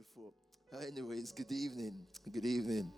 beautiful. Anyways, good evening. Good evening.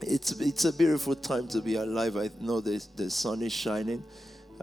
It's it's a beautiful time to be alive. I know the the sun is shining.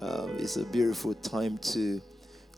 Um, it's a beautiful time to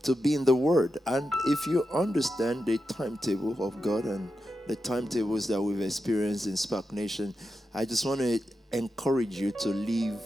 to be in the Word. And if you understand the timetable of God and the timetables that we've experienced in Spark Nation, I just want to encourage you to leave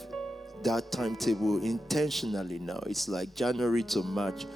that timetable intentionally now. It's like January to March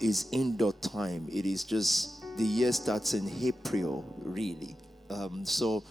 is indoor time. It is just the year starts in April, really. Um, so,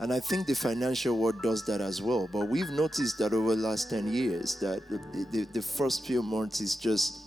and I think the financial world does that as well. But we've noticed that over the last 10 years, that the, the, first few months is just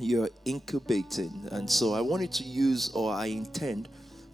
you're incubating. And so I wanted to use, or I intend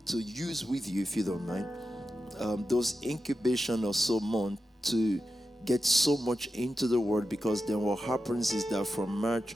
to use with you, if you don't mind, um, those incubation or so months to get so much into the word because then what happens is that from March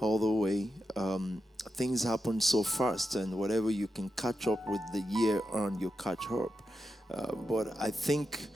all the way, um, things happen so fast, and whatever you can catch up with the year on, you catch up. Uh, but I think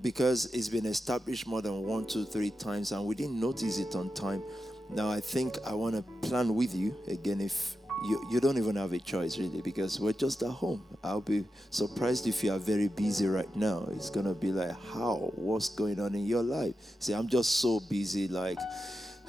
because it's been established more than one, two, three times, and we didn't notice it on time. Now I think I want to plan with you again. If you, you don't even have a choice really, because we're just at home. I'll be surprised if you are very busy right now. It's gonna be like, how? What's going on in your life? See, I'm just so busy, like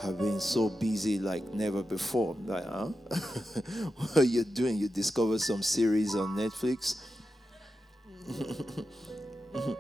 have been so busy like never before. Like, huh? what are you doing? You discover some series on Netflix?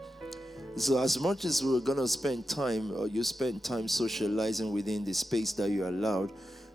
so, as much as we're going to spend time, or you spend time socializing within the space that you're allowed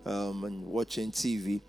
um, and watching TV,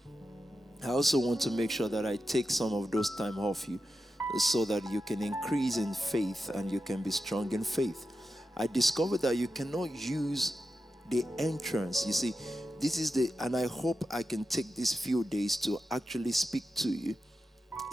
I also want to make sure that I take some of those time off you so that you can increase in faith and you can be strong in faith. I discovered that you cannot use the entrance. You see, this is the, and I hope I can take these few days to actually speak to you.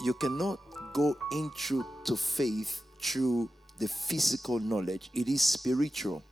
You cannot go into to faith through the physical knowledge, it is spiritual.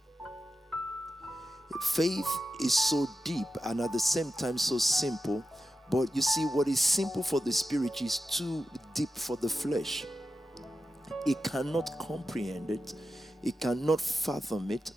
Faith is so deep and at the same time so simple. But you see, what is simple for the spirit is too deep for the flesh. It cannot comprehend it, it cannot fathom it,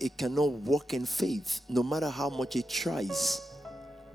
it cannot walk in faith no matter how much it tries.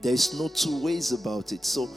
There's no two ways about it. So,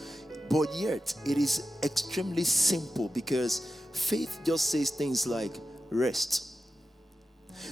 but yet it is extremely simple because faith just says things like rest.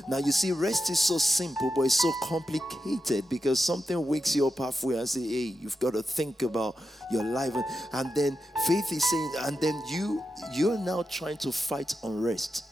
Now you see, rest is so simple, but it's so complicated because something wakes you up halfway and say, "Hey, you've got to think about your life," and then faith is saying, and then you you're now trying to fight on rest.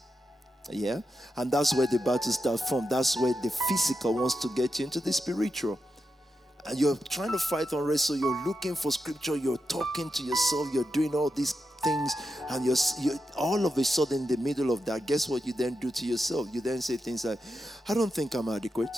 Yeah? And that's where the battle starts from. That's where the physical wants to get you into the spiritual. And you're trying to fight on rest, so you're looking for scripture, you're talking to yourself, you're doing all these things, and you're, you're all of a sudden in the middle of that. Guess what you then do to yourself? You then say things like, I don't think I'm adequate.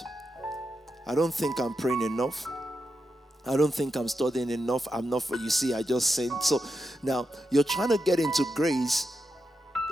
I don't think I'm praying enough. I don't think I'm studying enough. I'm not, you see, I just said. So now you're trying to get into grace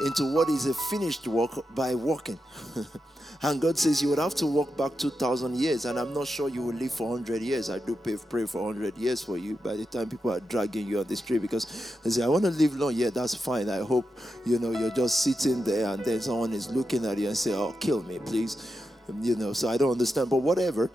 into what is a finished work by walking. and God says you would have to walk back 2,000 years, and I'm not sure you will live for 100 years. I do pray, pray for 100 years for you by the time people are dragging you on the street because they say, I want to live long. Yeah, that's fine. I hope, you know, you're just sitting there and then someone is looking at you and say, Oh, kill me, please. You know, so I don't understand. But whatever.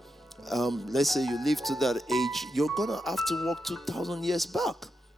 Um, let's say you live to that age, you're going to have to walk 2,000 years back.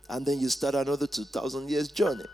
And then you start another 2,000 years journey.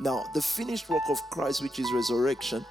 Now, the finished work of Christ, which is resurrection,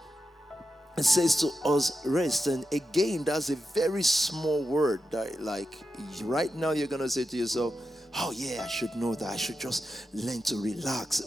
it says to us rest. And again, that's a very small word that, like, right now you're going to say to yourself, Oh, yeah, I should know that. I should just learn to relax.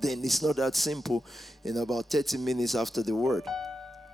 Then it's not that simple in about 30 minutes after the word.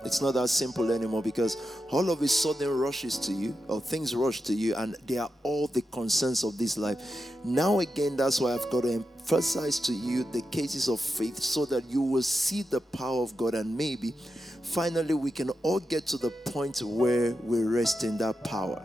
It's not that simple anymore because all of a sudden rushes to you, or things rush to you, and they are all the concerns of this life. Now, again, that's why I've got to emphasize to you the cases of faith so that you will see the power of God, and maybe finally we can all get to the point where we rest in that power.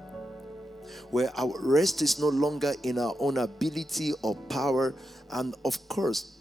Where our rest is no longer in our own ability or power, and of course,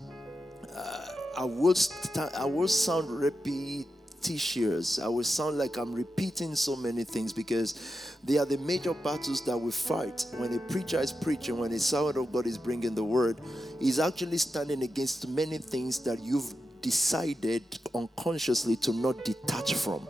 uh, I will st- I will sound repeat t-shirts. I will sound like I'm repeating so many things because they are the major battles that we fight. When a preacher is preaching, when a servant of God is bringing the word, he's actually standing against many things that you've decided unconsciously to not detach from.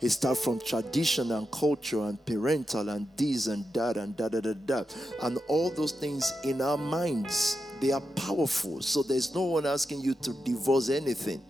It starts from tradition and culture and parental and this and that and da da da da. And all those things in our minds they are powerful. So there's no one asking you to divorce anything.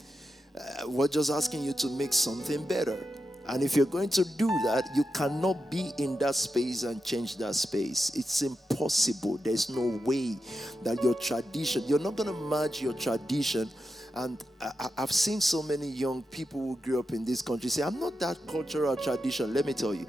Uh, we're just asking you to make something better. And if you're going to do that, you cannot be in that space and change that space. It's impossible. There's no way that your tradition, you're not going to merge your tradition. And I, have seen so many young people who grew up in this country say, I'm not that cultural tradition. Let me tell you,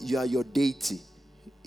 you are your deity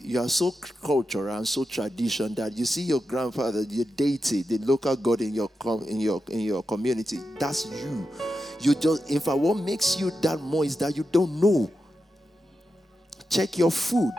you are so cultural and so tradition that you see your grandfather, your deity, the local god in your com- in your in your community. That's you. You just in fact, what makes you that more is that you don't know. Check your food.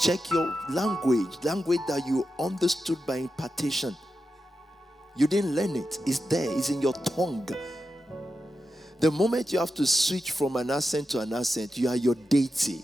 Check your language, language that you understood by impartation. You didn't learn it. It's there. It's in your tongue. The moment you have to switch from an accent to an accent, you are your deity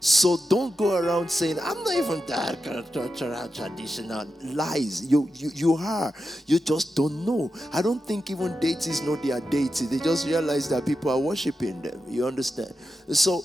so don't go around saying, I'm not even that cultural, traditional. Lies. You, you, you are. You just don't know. I don't think even deities know they are deities. They just realize that people are worshiping them. You understand? So,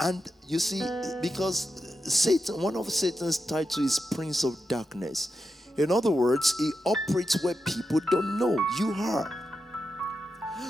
and you see, because Satan, one of Satan's titles is Prince of Darkness. In other words, he operates where people don't know. You are.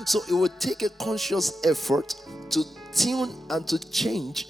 So it would take a conscious effort to tune and to change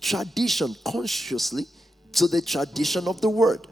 tradition consciously to the tradition of the word.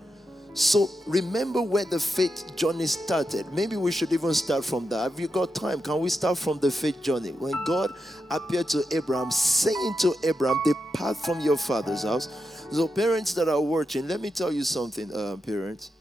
So remember where the faith journey started. Maybe we should even start from that. Have you got time? Can we start from the faith journey? When God appeared to Abraham, saying to Abraham, Depart from your father's house. So, parents that are watching, let me tell you something, uh, parents.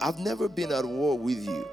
I've never been at war with you.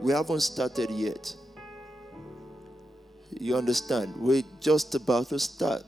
We haven't started yet. You understand? We're just about to start.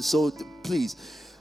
So please,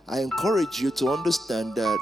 I encourage you to understand that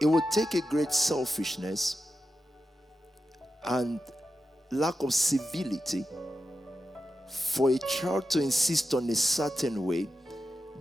it would take a great selfishness and lack of civility for a child to insist on a certain way.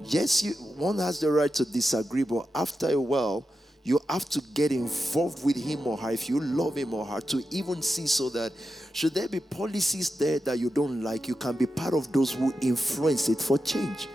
Yes, you, one has the right to disagree, but after a while, you have to get involved with him or her if you love him or her to even see so that should there be policies there that you don't like, you can be part of those who influence it for change.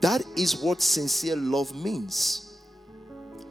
That is what sincere love means.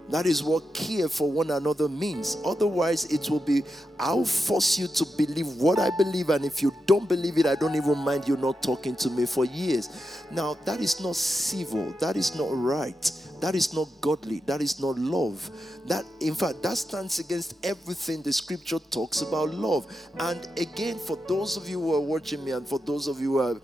That is what care for one another means. Otherwise, it will be, I'll force you to believe what I believe, and if you don't believe it, I don't even mind you not talking to me for years. Now, that is not civil, that is not right. That is not godly. That is not love. That, in fact, that stands against everything the scripture talks about love. And again, for those of you who are watching me, and for those of you who are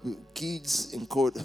kids in court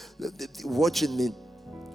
watching me,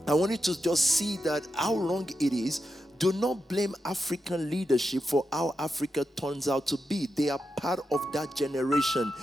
I want you to just see that how wrong it is. Do not blame African leadership for how Africa turns out to be. They are part of that generation.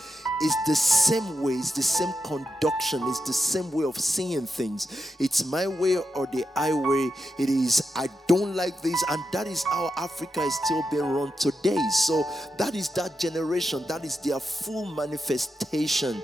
It's the same way, it's the same conduction, it's the same way of seeing things. It's my way or the highway. It is, I don't like this, and that is how Africa is still being run today. So, that is that generation, that is their full manifestation.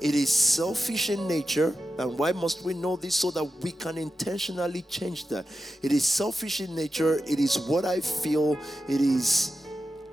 It is selfish in nature. And why must we know this? So that we can intentionally change that. It is selfish in nature. It is what I feel. It is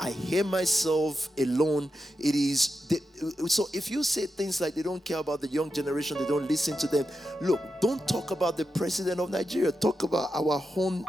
I hear myself alone. It is the, so if you say things like they don't care about the young generation, they don't listen to them. Look, don't talk about the president of Nigeria. Talk about our own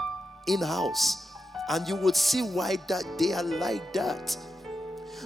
in-house, and you would see why that they are like that.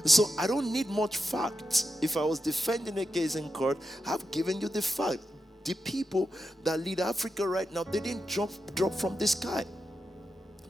So I don't need much facts. If I was defending a case in court, I've given you the fact. The people that lead Africa right now, they didn't drop drop from the sky.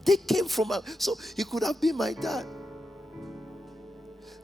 They came from so he could have been my dad.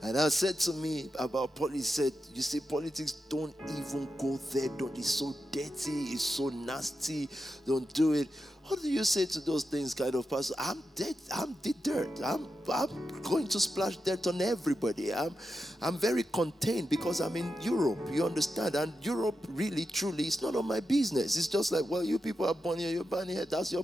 And I said to me about politics, said, You see, politics don't even go there. Don't it's so dirty, it's so nasty, don't do it. What do you say to those things, kind of person? I'm dead. I'm the dirt. I'm, I'm going to splash dirt on everybody. I'm, I'm very contained because I'm in Europe. You understand? And Europe, really, truly, it's not on my business. It's just like, well, you people are born here. You're born here. That's your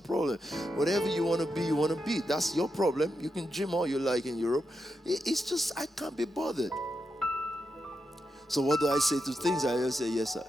problem. Whatever you want to be, you want to be. That's your problem. You can dream all you like in Europe. It's just I can't be bothered. So what do I say to things? I just say, yes, sir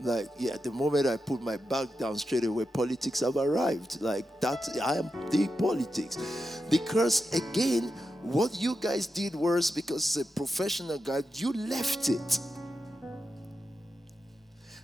like yeah the moment i put my back down straight away politics have arrived like that i am the politics because again what you guys did was because it's a professional guy you left it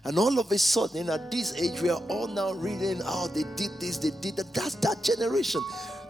And all of a sudden, at this age, we are all now reading, oh, they did this, they did that. That's that generation.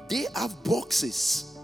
They have boxes.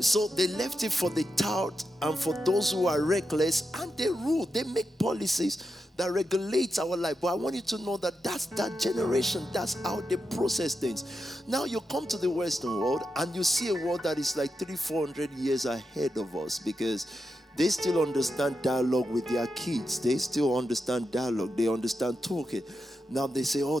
So they left it for the tout and for those who are reckless, and they rule. They make policies that regulate our life. But I want you to know that that's that generation. That's how they process things. Now you come to the Western world and you see a world that is like three, four hundred years ahead of us because they still understand dialogue with their kids. They still understand dialogue. They understand talking. Now they say, oh,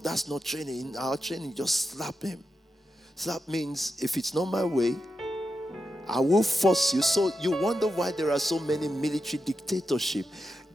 that's not training. In our training, just slap him. Slap means if it's not my way, I will force you. So you wonder why there are so many military dictatorship.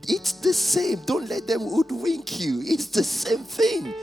It's the same. Don't let them hoodwink you. It's the same thing.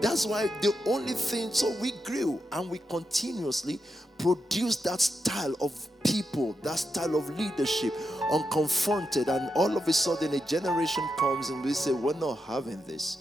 That's why the only thing, so we grew and we continuously produce that style of people, that style of leadership, unconfronted. And all of a sudden, a generation comes and we say, We're not having this.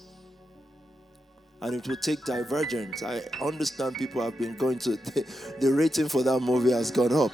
And it will take divergence. I understand people have been going to, the, the rating for that movie has gone up.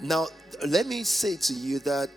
Now, let me say to you that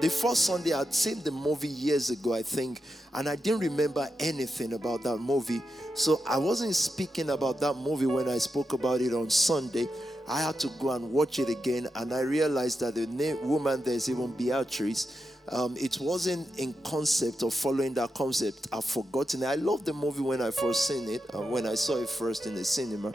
the first Sunday I'd seen the movie years ago, I think, and I didn't remember anything about that movie. So I wasn't speaking about that movie when I spoke about it on Sunday. I had to go and watch it again, and I realized that the name, woman there's even Beatrice. Um, it wasn't in concept or following that concept. I've forgotten. I loved the movie when I first seen it, uh, when I saw it first in the cinema.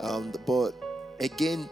Um, but again,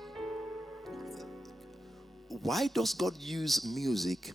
why does God use music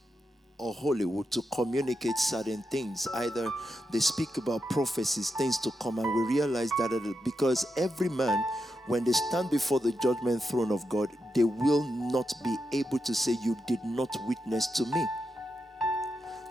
or Hollywood to communicate certain things. Either they speak about prophecies, things to come, and we realize that because every man, when they stand before the judgment throne of God, they will not be able to say, You did not witness to me.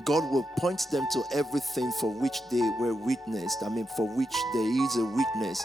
God will point them to everything for which they were witnessed, I mean, for which there is a witness.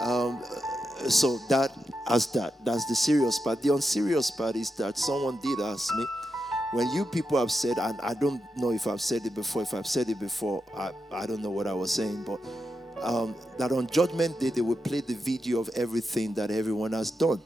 Um, so that as that that's the serious part the unserious part is that someone did ask me when you people have said, and I don't know if I've said it before, if I've said it before, I, I don't know what I was saying, but um, that on Judgment Day they will play the video of everything that everyone has done.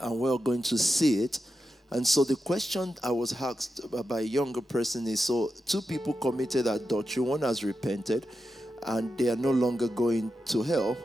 And we're going to see it. And so the question I was asked by a younger person is so two people committed adultery, one has repented, and they are no longer going to hell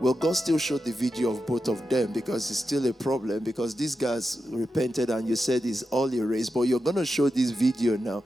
well, God still showed the video of both of them because it's still a problem because these guys repented and you said it's all erased, but you're going to show this video now.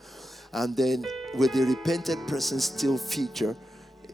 And then with the repented person still feature,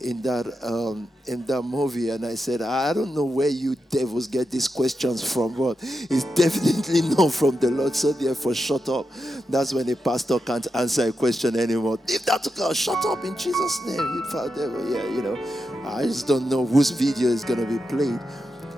in that um, in that movie, and I said, I don't know where you devils get these questions from, but it's definitely not from the Lord. So therefore, shut up. That's when a pastor can't answer a question anymore. If that took out, shut up in Jesus' name, you devil. Yeah, you know, I just don't know whose video is gonna be played.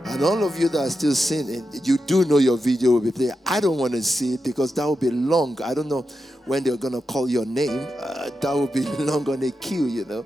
And all of you that are still sinning, you do know your video will be played. I don't want to see it because that will be long. I don't know when they're going to call your name. Uh, that will be long on a queue, you know.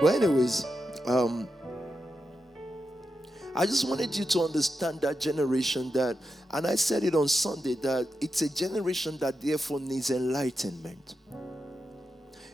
But, anyways, um, I just wanted you to understand that generation that, and I said it on Sunday, that it's a generation that therefore needs enlightenment.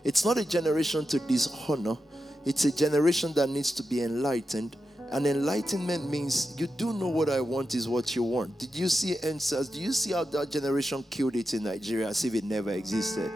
It's not a generation to dishonor, it's a generation that needs to be enlightened and enlightenment means you do know what I want is what you want. Did you see EndSARS? Do you see how that generation killed it in Nigeria as if it never existed?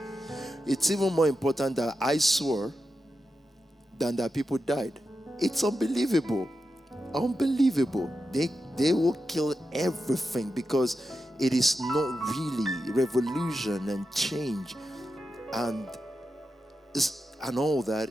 It's even more important that I swore than that people died. It's unbelievable. Unbelievable. They they will kill everything because it is not really revolution and change and and all that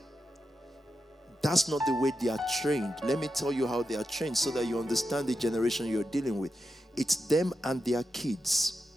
that's not the way they are trained. Let me tell you how they are trained so that you understand the generation you're dealing with. It's them and their kids.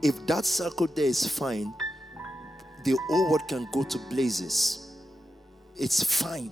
If that circle there is fine, the whole world can go to blazes. It's fine.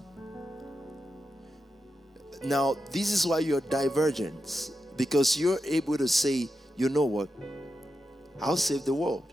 Now, this is why you're divergent because you're able to say, you know what? I'll save the world.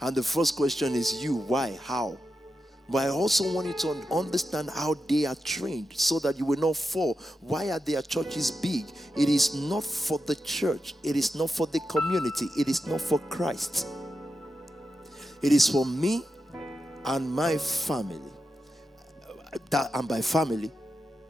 And the first question is you, why, how? But I also want you to understand how they are trained so that you will not fall. Why are their churches big? It is not for the church, it is not for the community, it is not for Christ. It is for me and my family. That and by family,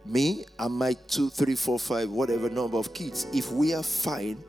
me and my two, three, four, five, whatever number of kids. If we are fine,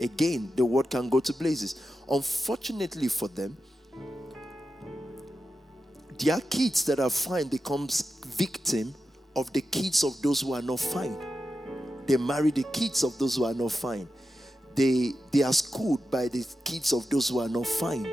again, the world can go to blazes. Unfortunately for them, their kids that are fine becomes victim of the kids of those who are not fine. They marry the kids of those who are not fine. They they are schooled by the kids of those who are not fine.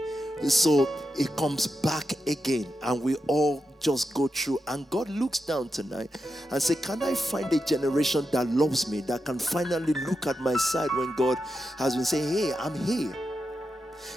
So it comes back again, and we all just go through. And God looks down tonight and say, Can I find a generation that loves me, that can finally look at my side when God has been saying, Hey, I'm here.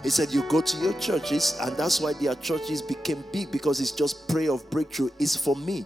He said, You go to your churches, and that's why their churches became big because it's just prayer of breakthrough. It's for me.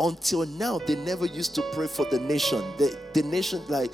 Until now, they never used to pray for the nation. The, the nation, like,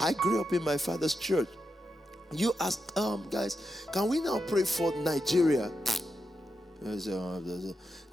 I grew up in my father's church. You ask, um, guys, can we now pray for Nigeria?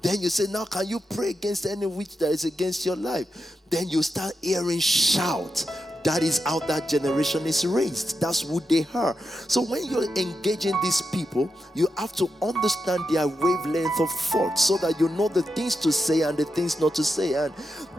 Then you say, Now can you pray against any witch that is against your life? Then you start hearing shout. That is how that generation is raised. That's who they are. So when you're engaging these people, you have to understand their wavelength of thought so that you know the things to say and the things not to say. And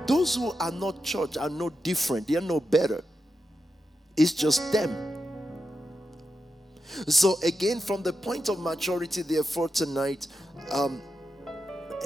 those who are not church are no different, they are no better. It's just them. So, again, from the point of maturity, therefore, tonight, um,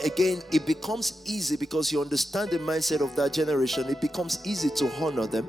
again, it becomes easy because you understand the mindset of that generation. It becomes easy to honor them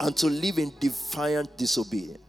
and to live in defiant disobedience.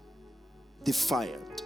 Defiant.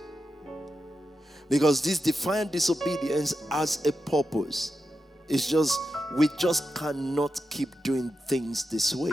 Because this defiant disobedience has a purpose. It's just, we just cannot keep doing things this way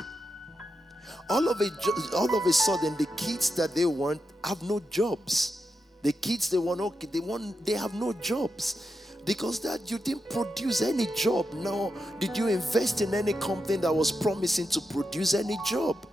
all of it all of a sudden the kids that they want have no jobs the kids they want okay they want they have no jobs because that you didn't produce any job nor did you invest in any company that was promising to produce any job.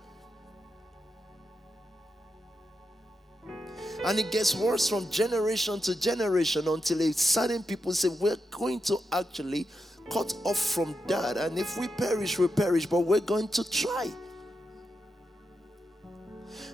And it gets worse from generation to generation until a certain people say we're going to actually cut off from that and if we perish we perish but we're going to try.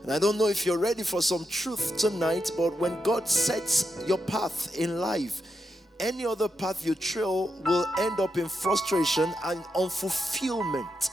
And I don't know if you're ready for some truth tonight, but when God sets your path in life, any other path you trail will end up in frustration and unfulfillment.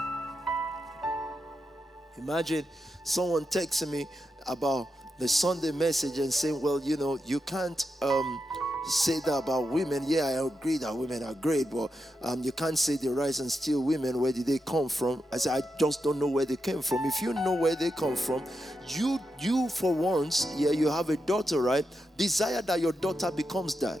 Imagine someone texting me about the Sunday message and saying, Well, you know, you can't um, say that about women. Yeah, I agree that women are great, but um, you can't say they rise and steal women. Where did they come from? I said, I just don't know where they came from. If you know where they come from, you, you for once, yeah, you have a daughter, right? Desire that your daughter becomes that.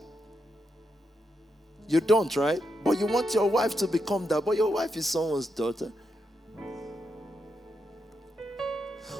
You don't, right? But you want your wife to become that, but your wife is someone's daughter.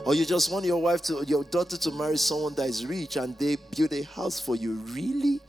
Or you just want your wife to, your daughter to marry someone that is rich and they build a house for you. Really?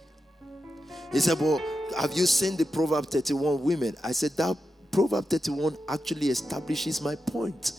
He said, Well, have you seen the Proverb 31 women? I said, That Proverb 31 actually establishes my point.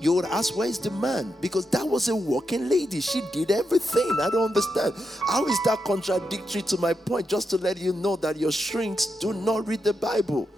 You would ask, Where is the man? Because that was a working lady. She did everything. I don't understand. How is that contradictory to my point? Just to let you know that your shrinks do not read the Bible.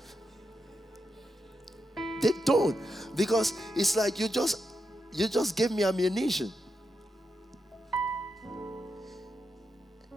They don't. Because it's like you just you just gave me ammunition.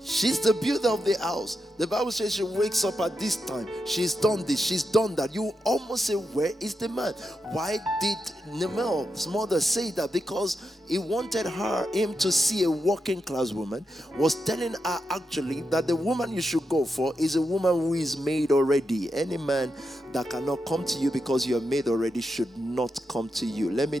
She's the builder of the house. The Bible says she wakes up at this time. She's done this, she's done that. You almost say, Where is the man? Why did Lemuel's mother say that? Because he wanted her, him to see a working class woman, was telling her actually that the woman you should go for is a woman who is made already. Any man that cannot come to you because you're made already should not come to you. Let me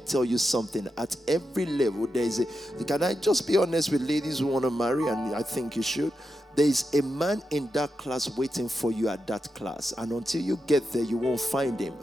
tell you something. At every level, there is a can I just be honest with ladies who want to marry, and I think you should there is a man in that class waiting for you at that class. And until you get there, you won't find him.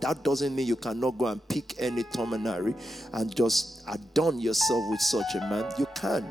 That doesn't mean you cannot go and pick any terminary and just adorn yourself with such a man. You can.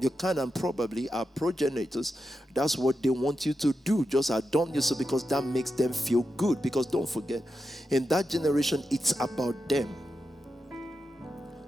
You can, and probably our progenitors, that's what they want you to do. Just adorn yourself because that makes them feel good. Because don't forget, in that generation, it's about them.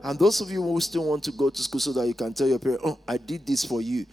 And those of you who still want to go to school so that you can tell your parents, oh, I did this for you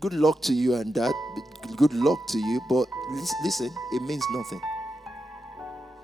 Good luck to you and that. Good luck to you. But listen, it means nothing.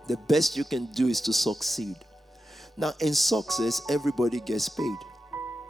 The best you can do is to succeed. Now, in success, everybody gets paid,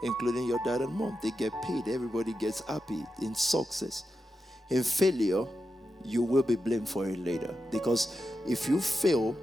including your dad and mom. They get paid. Everybody gets happy in success. In failure, you will be blamed for it later. Because if you fail,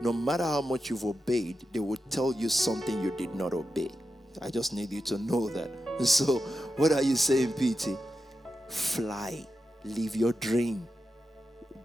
no matter how much you've obeyed, they will tell you something you did not obey. I just need you to know that. So, what are you saying, PT? Fly. Live your dream.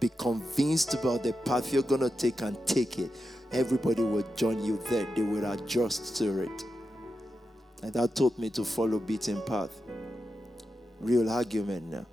Be convinced about the path you're going to take and take it. Everybody will join you there, they will adjust to it. And that taught me to follow beaten path. Real argument now.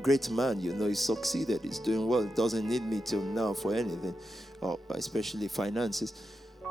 Great man, you know, he succeeded, he's doing well, doesn't need me till now for anything, or especially finances.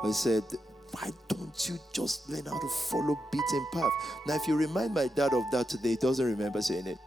He said, why don't you just learn how to follow beaten path? Now, if you remind my dad of that today, he doesn't remember saying it.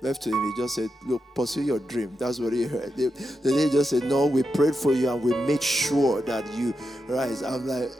Left to him, he just said, Look, pursue your dream. That's what he heard. They, they just said, No, we prayed for you and we made sure that you rise. I'm like,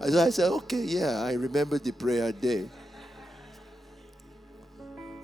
I said, Okay, yeah, I remember the prayer day.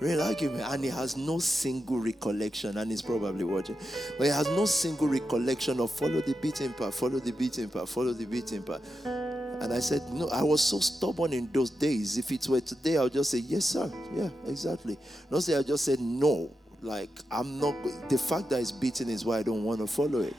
Real argument, and he has no single recollection, and he's probably watching, but he has no single recollection of follow the beating path, follow the beating path, follow the beating path. And I said, No, I was so stubborn in those days. If it were today, I would just say, Yes, sir. Yeah, exactly. Not say I just said no. Like, I'm not, the fact that it's beaten is why I don't want to follow it.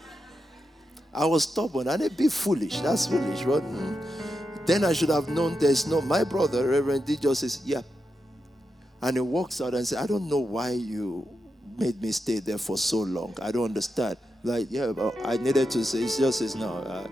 I was stubborn and a bit foolish. That's foolish, but mm, then I should have known there's no, my brother, Reverend D, just says, Yeah, and he walks out and says, I don't know why you made me stay there for so long. I don't understand. Like, yeah, I needed to say, it's just says, no. Uh,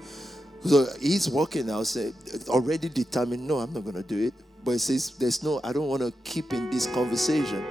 so he's walking out, say, already determined, no, I'm not going to do it. But he says, there's no, I don't want to keep in this conversation.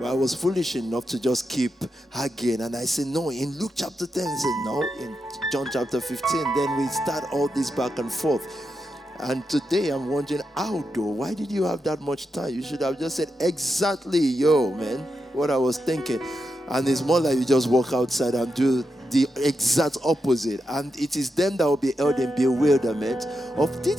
But I was foolish enough to just keep again. And I said, no, in Luke chapter 10, he said, no, in John chapter 15, then we start all this back and forth. And today I'm wondering, how though? Why did you have that much time? You should have just said, exactly, yo, man, what I was thinking. And it's more like you just walk outside and do the exact opposite. And it is them that will be held in bewilderment of did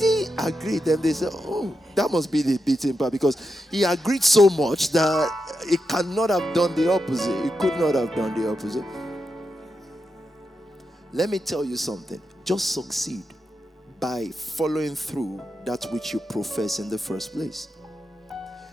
he agree? Then they say, Oh, that must be the beating part because he agreed so much that he cannot have done the opposite. He could not have done the opposite. Let me tell you something. Just succeed by following through that which you profess in the first place.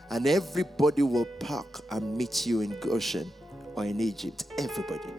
And everybody will park and meet you in Goshen or in Egypt. Everybody.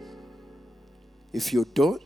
If you don't,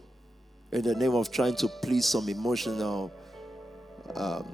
in the name of trying to please some emotional, um,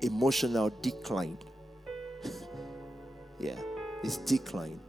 emotional decline, yeah, it's decline.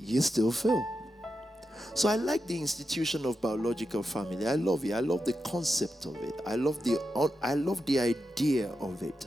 You still fail. So I like the institution of biological family. I love it. I love the concept of it. I love the I love the idea of it.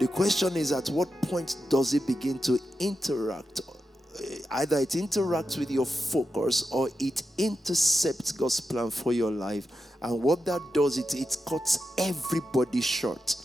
The question is at what point does it begin to interact? Uh, either it interacts with your focus or it intercepts God's plan for your life. And what that does, it, it cuts everybody short,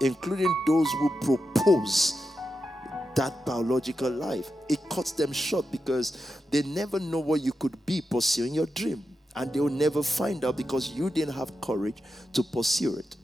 including those who propose that biological life. It cuts them short because they never know what you could be pursuing your dream. And they'll never find out because you didn't have courage to pursue it.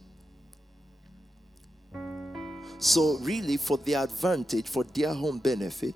So, really, for their advantage, for their own benefit,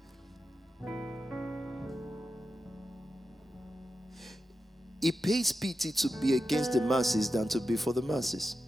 it pays pity to be against the masses than to be for the masses.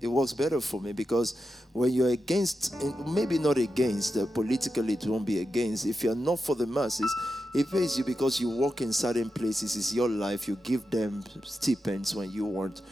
It works better for me because when you're against, maybe not against, uh, politically it won't be against. If you're not for the masses, it pays you because you work in certain places. It's your life. You give them stipends when you want.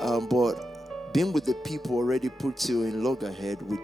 Um, but being with the people already puts you in loggerhead with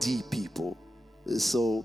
the people. So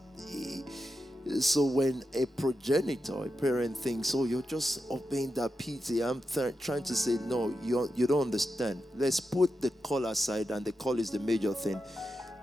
so when a progenitor, a parent thinks, "Oh, you're just obeying that pity," I'm th- trying to say, "No, you you don't understand. Let's put the call aside, and the call is the major thing."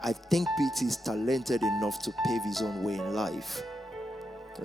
I think Pete is talented enough to pave his own way in life,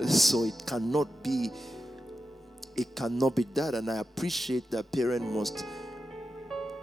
so it cannot be. It cannot be that, and I appreciate that parent must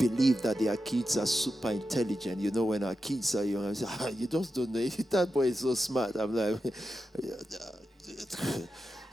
believe that their kids are super intelligent. You know, when our kids are young, I say, ah, you just don't know. that boy is so smart. I'm like,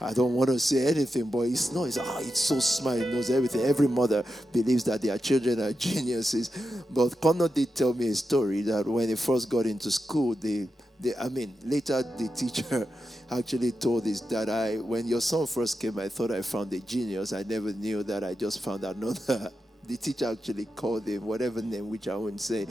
I don't want to say anything, but it's not. It's, ah, it's so smart. He knows everything. Every mother believes that their children are geniuses. But Connor did tell me a story that when he first got into school, they, they I mean, later the teacher actually told his dad, I, when your son first came, I thought I found a genius. I never knew that I just found another the teacher actually called him whatever name, which I wouldn't say.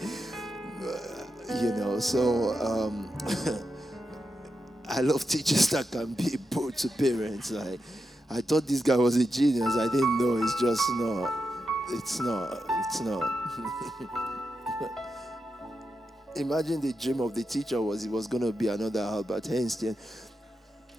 Uh, you know, so um, I love teachers that can be both to parents. Like, I thought this guy was a genius. I didn't know. It's just not. It's not. It's not. imagine the dream of the teacher was he was going to be another Albert Einstein.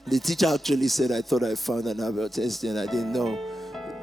The teacher actually said, I thought I found an Albert Einstein. I didn't know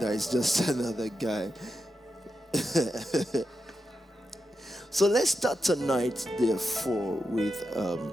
that it's just another guy. so let's start tonight, therefore, with um,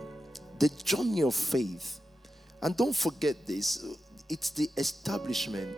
the journey of faith. And don't forget this it's the establishment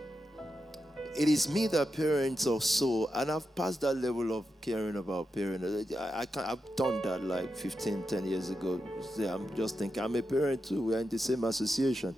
it is me that parents of soul, and I've passed that level of caring about parents. I, I can, I've done that like 15, 10 years ago. I'm just thinking, I'm a parent too. We're in the same association.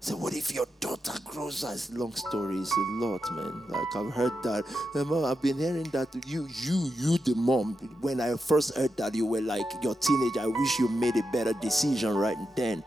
So what if your daughter grows as long story? A lot, man. Like I've heard that. Mom, I've been hearing that you, you, you, the mom. When I first heard that, you were like your teenager. I wish you made a better decision right then.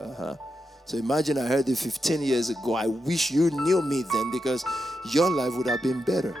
Uh huh. So imagine I heard it 15 years ago. I wish you knew me then because your life would have been better.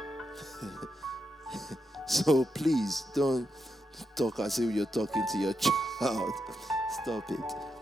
so please don't talk as if you're talking to your child. Stop it.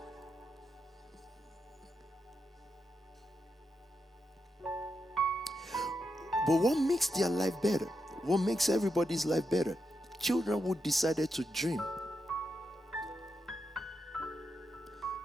But what makes their life better? What makes everybody's life better? Children who decided to dream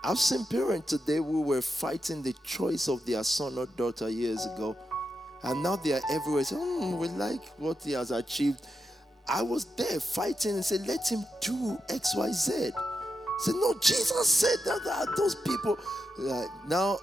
I've seen parents today who were fighting the choice of their son or daughter years ago, and now they are everywhere. Say, mm, we like what he has achieved. I was there fighting and said, let him do X, Y, Z. Say, no, Jesus said that, that those people. Uh, now,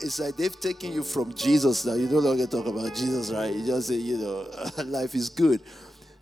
it's like they've taken you from Jesus now. You no longer talk about Jesus, right? You just say, you know, life is good.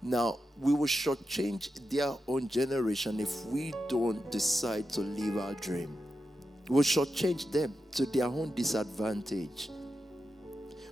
Now, we will shortchange their own generation if we don't decide to live our dream. We'll shortchange them to their own disadvantage.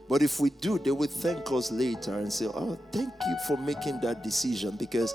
But if we do, they will thank us later and say, Oh, thank you for making that decision because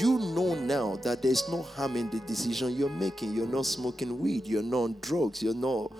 you know now that there's no harm in the decision you're making. You're not smoking weed, you're not on drugs, you're not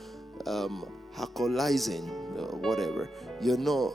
um, alcoholizing, uh, whatever. You're not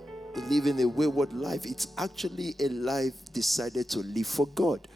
living a wayward life. It's actually a life decided to live for God.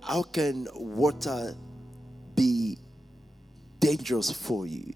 How can water be dangerous for you?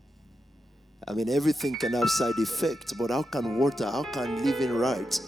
I mean, everything can have side effects, but how can water, how can living right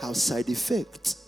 have side effects?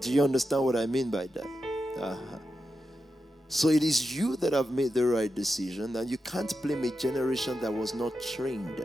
Do you understand what I mean by that? Uh-huh. So it is you that have made the right decision, and you can't blame a generation that was not trained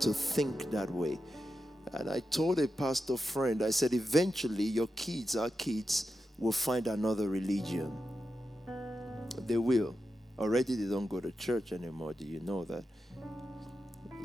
to think that way. And I told a pastor friend, I said, eventually your kids, our kids, will find another religion. They will. Already they don't go to church anymore. Do you know that?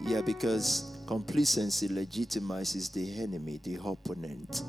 Yeah, because complacency legitimizes the enemy, the opponent.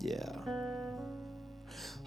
Yeah.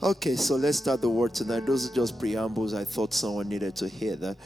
Okay, so let's start the word tonight. Those are just preambles. I thought someone needed to hear that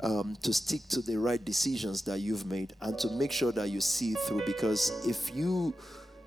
um, to stick to the right decisions that you've made and to make sure that you see through because if you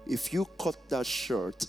if you cut that short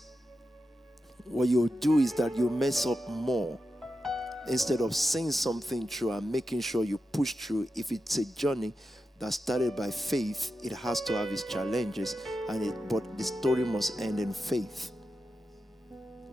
what you'll do is that you mess up more instead of saying something through and making sure you push through if it's a journey that started by faith it has to have its challenges and it but the story must end in faith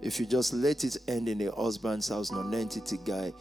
if you just let it end in a husband's house non-entity guy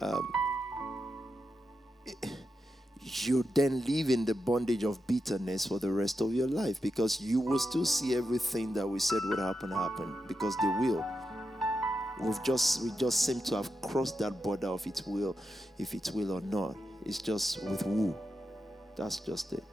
um, you then live in the bondage of bitterness for the rest of your life because you will still see everything that we said would happen happen because they will. We've just we just seem to have crossed that border of its will, if it will or not. It's just with who. That's just it.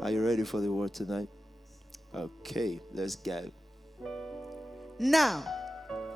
Are you ready for the word tonight? Okay, let's go. Now,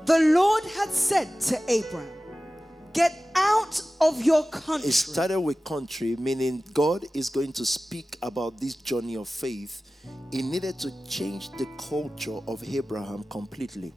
the Lord had said to Abram, Get out of your country. It started with country, meaning God is going to speak about this journey of faith. He needed to change the culture of Abraham completely.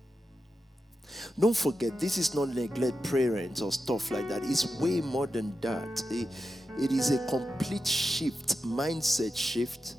Don't forget, this is not neglect parents or stuff like that. It's way more than that. it, it is a complete shift, mindset shift,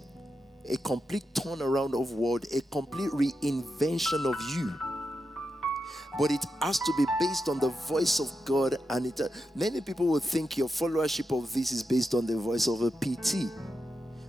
a complete turnaround of world, a complete reinvention of you but it has to be based on the voice of God. And it, uh, many people will think your followership of this is based on the voice of a PT.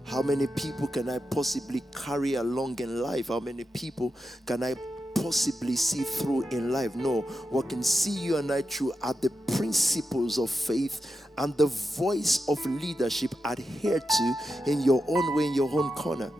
How many people can I possibly carry along in life? How many people can I possibly see through in life? No, what can see you and I through are the principles of faith and the voice of leadership adhere to in your own way, in your own corner.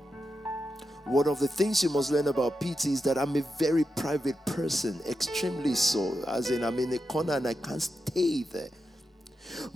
one of the things you must learn about PT is that I'm a very private person, extremely so. As in, I'm in a corner and I can't stay there.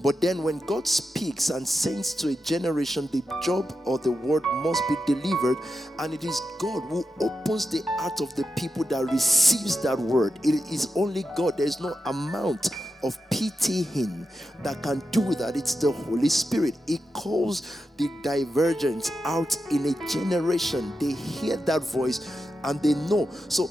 But then, when God speaks and sends to a generation, the job or the word must be delivered, and it is God who opens the heart of the people that receives that word. It is only God. There is no amount of pitying that can do that. It's the Holy Spirit. It calls the divergence out in a generation. They hear that voice and they know. So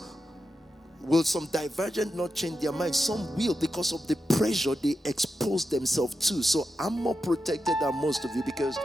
Will some divergent not change their mind? Some will because of the pressure they expose themselves to. So I'm more protected than most of you because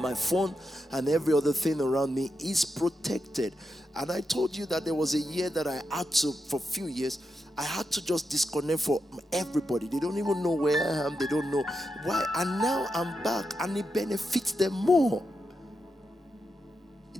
my phone and every other thing around me is protected. And I told you that there was a year that I had to, for a few years, I had to just disconnect for everybody. They don't even know where I am, they don't know why. And now I'm back and it benefits them more.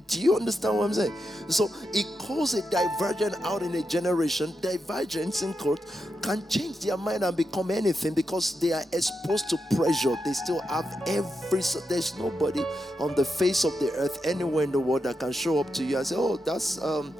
Do you understand what I'm saying? So it calls a divergent out in a generation. Divergence in court can change their mind and become anything because they are exposed to pressure. They still have every. There's nobody on the face of the earth anywhere in the world that can show up to you and say, "Oh, that's um,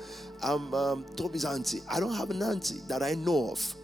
I'm um, Tobi's auntie." I don't have an auntie that I know of.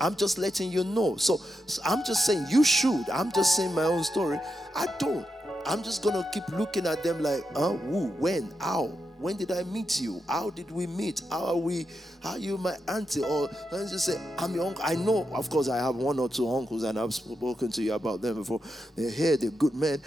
I'm just letting you know. So, so I'm just saying you should. I'm just saying my own story. I don't. I'm just gonna keep looking at them like, huh? Who? When? How? When did I meet you? How did we meet? How are we? How are you my auntie? Or let's just say, I'm your uncle. I know, of course, I have one or two uncles and I've spoken to you about them before. They're here, they're good men.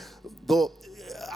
Uh,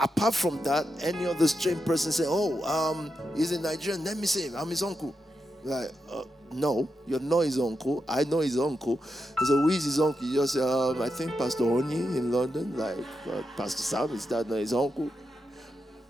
apart from that, any other strange person say, Oh, um, he's a Nigerian, let me say him, I'm his uncle. Like, uh, no, you're not his uncle. I know his uncle. Said, who is his uncle? You just um, I think Pastor Oni in London, like uh, Pastor Sam, is that not his uncle?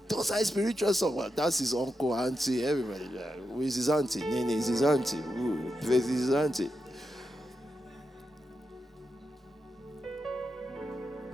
Those are spiritual stuff. Well, that's his uncle, auntie, everybody. who is his auntie? Nene is his auntie. Who is his auntie?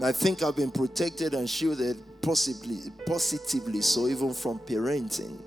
I think I've been protected and shielded possibly positively so even from parenting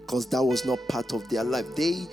because that was not part of their life. They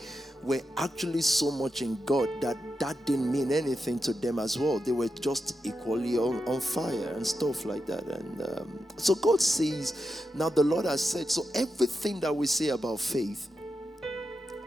were actually so much in God that that didn't mean anything to them as well. They were just equally on, on fire and stuff like that. And um, so God says, now the Lord has said, so everything that we say about faith,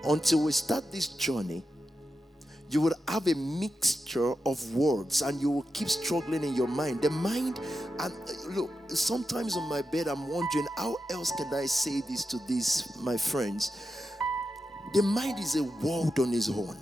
until we start this journey, you will have a mixture of words and you will keep struggling in your mind. The mind, and uh, look, sometimes on my bed, I'm wondering, how else can I say this to these, my friends? The mind is a world on its own.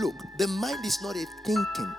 Look, the mind is not a thinking.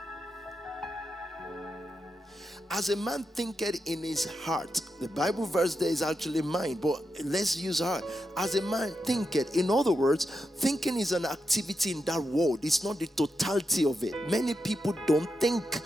As a man thinketh in his heart, the Bible verse there is actually mind, but let's use heart. As a man thinketh, in other words, thinking is an activity in that world, it's not the totality of it. Many people don't think.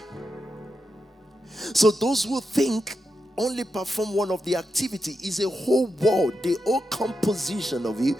So, those who think only perform one of the activity is a whole world the whole composition of you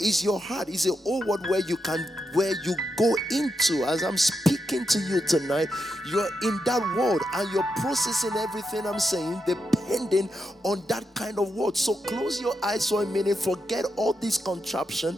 is your heart is a whole world where you can where you go into. As i'm speaking to you tonight you're in that world and you're processing everything i'm saying depending on that kind of world. So close your eyes for a minute forget all this contraption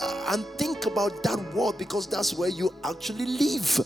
uh, and think about that world because that's where you actually live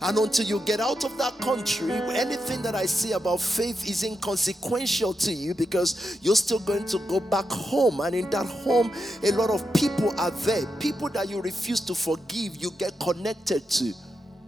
and until you get out of that country, anything that I say about faith is inconsequential to you because you're still going to go back home. And in that home, a lot of people are there. People that you refuse to forgive, you get connected to.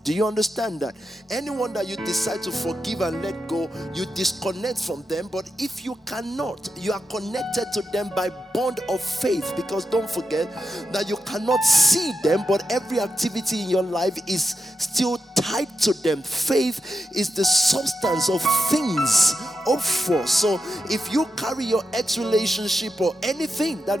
Do you understand that? Anyone that you decide to forgive and let go, you disconnect from them. But if you cannot, you are connected to them by bond of faith. Because don't forget that you cannot see them, but every activity in your life is still tied to them. Faith is the substance of things hoped for. So if you carry your ex relationship or anything that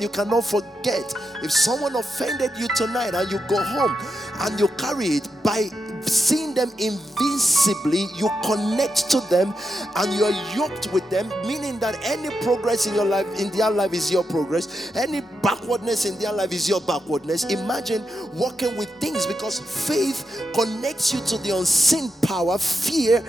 you cannot forget, if someone offended you tonight and you go home and you carry it by seeing them invisibly, you connect to them and you are yoked with them, meaning that any progress in your life, in their life, is your progress. Any backwardness in their life is your backwardness. Imagine walking with things because faith connects you to the unseen power, fear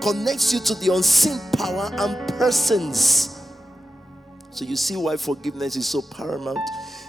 connects you to the unseen power and persons. So you see why forgiveness is so paramount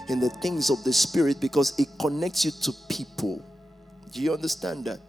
in the things of the spirit because it connects you to people. Do you understand that?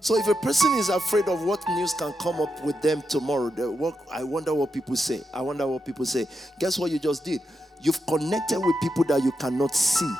So if a person is afraid of what news can come up with them tomorrow, what, I wonder what people say. I wonder what people say. Guess what you just did? You've connected with people that you cannot see.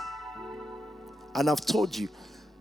And I've told you,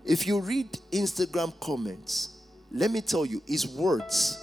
if you read Instagram comments, let me tell you, it's words.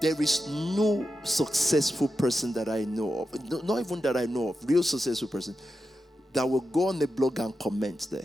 There is no successful person that I know of, not even that I know of, real successful person, that will go on the blog and comment there.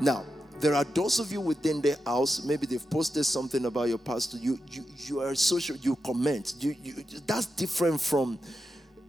Now, there are those of you within the house, maybe they've posted something about your pastor. You you, you are social, you comment. You, you that's different from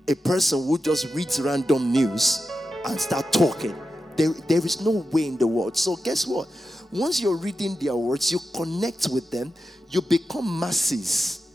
a person who just reads random news and start talking. There, there is no way in the world. So guess what? Once you're reading their words, you connect with them, you become masses.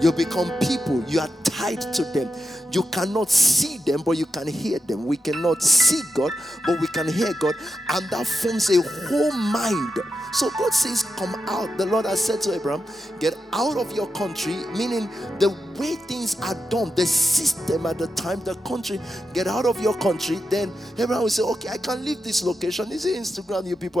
You become people. You are tied to them. You cannot see them, but you can hear them. We cannot see God, but we can hear God, and that forms a whole mind. So God says, Come out. The Lord has said to Abraham, Get out of your country, meaning the way things are done, the system at the time, the country, get out of your country. Then Abraham will say, Okay, I can leave this location. Is it Instagram? You people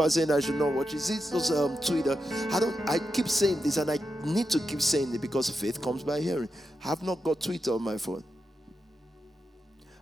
are saying I should not watch. Is it um, Twitter? I don't I keep saying this and I need to keep saying it because faith comes by hearing. I have not got Twitter on my phone.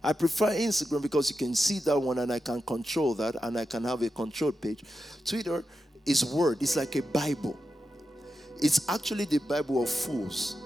I prefer Instagram because you can see that one and I can control that and I can have a control page. Twitter is word, it's like a Bible. It's actually the Bible of fools.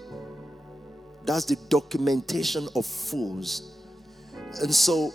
That's the documentation of fools. And so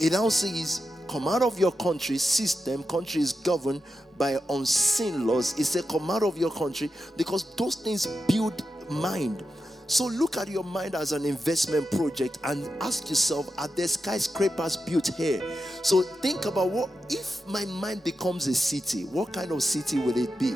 it now says, Come out of your country system. Country is governed by unseen laws. It said, Come out of your country because those things build mind. So look at your mind as an investment project and ask yourself, are there skyscrapers built here? So think about what if my mind becomes a city, what kind of city will it be?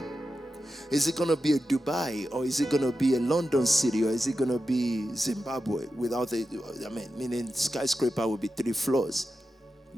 Is it going to be a Dubai or is it going to be a London city or is it going to be Zimbabwe without a, I mean, meaning skyscraper will be three floors.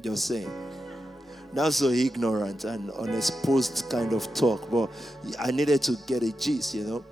Just saying. That's so ignorant and unexposed kind of talk, but I needed to get a gist, you know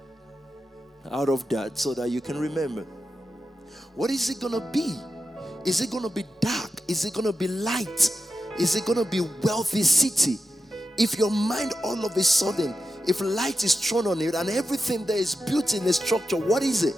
out of that so that you can remember. What is it going to be? Is it going to be dark? Is it going to be light? Is it going to be wealthy city? If your mind all of a sudden, if light is thrown on it and everything there is built in a structure, what is it?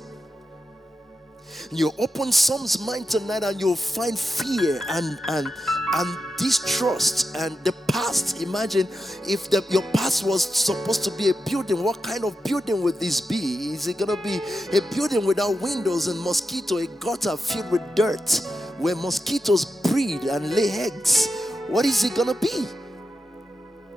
You open some's mind tonight and you'll find fear and and and distrust and the past. Imagine if the, your past was supposed to be a building, what kind of building would this be? Is it to be a building without windows and mosquito, a gutter filled with dirt where mosquitoes breed and lay eggs? What is it to be?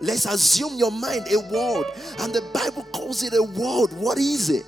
Let's assume your mind a world, and the Bible calls it a world. What is it?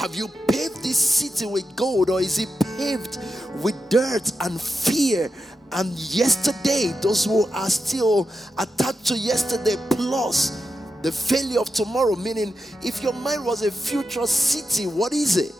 Have you paved this city with gold or is it paved with dirt and fear and yesterday? Those who are still attached to yesterday, plus the failure of tomorrow. Meaning, if your mind was a future city, what is it?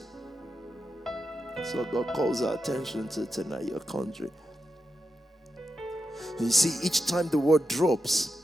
So God calls our attention to tonight, your country. You see, each time the word drops,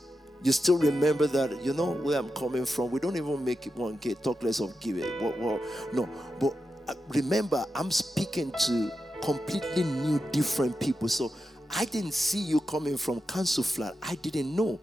you still remember that, you know, where I'm coming from. We don't even make it 1K, talk less of give it. Well, no, but uh, remember, I'm speaking to completely new, different people. So I didn't see you coming from Council Flat. I didn't know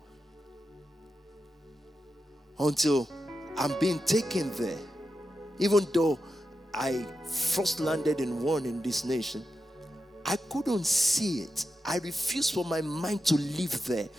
until I'm being taken there. Even though I first landed in one in this nation, I couldn't see it. I refused for my mind to live there.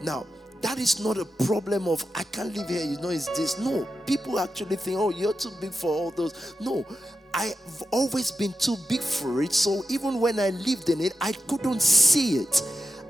Now, that is not a problem of I can't live here, you know, it's this. No, people actually think, oh, you're too big for all those. No, I've always been too big for it. So even when I lived in it, I couldn't see it.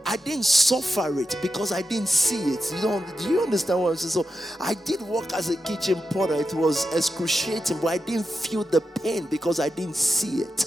I didn't suffer it because I didn't see it. You know, do you understand what I'm saying? So I did work as a kitchen porter. It was excruciating, but I didn't feel the pain because I didn't see it,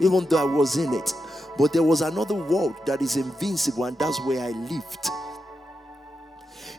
even though I was in it. But there was another world that is invincible, and that's where I lived.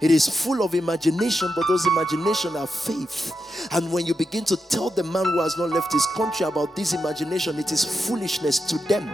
It is full of imagination, but those imagination are faith. And when you begin to tell the man who has not left his country about this imagination, it is foolishness to them.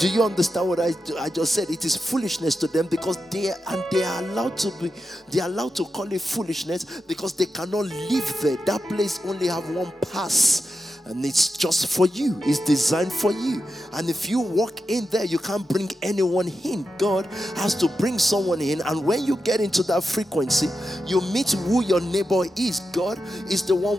Do you understand what I, I just said? It is foolishness to them because they and they are allowed to be they are allowed to call it foolishness because they cannot live there. That place only have one pass and it's just for you. It's designed for you. And if you walk in there, you can't bring anyone in. God has to bring someone in. And when you get into that frequency, you meet who your neighbor is. God is the one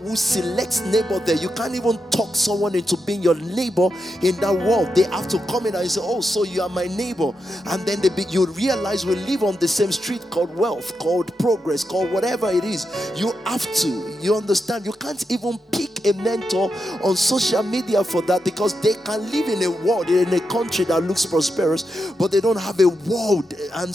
who selects neighbor there. You can't even talk someone into being your neighbor in that world. They have to come in and say, Oh, so you are my neighbor. And then they be, you realize we live on the same street called wealth, called progress, called whatever it is. You have to. You understand? You can't even pick a mentor on social media for that because they can live in a world, in a country that looks prosperous, but they don't have a world. And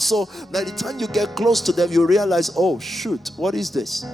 so by the time you get close to them, you realize, oh, shoot, what is this?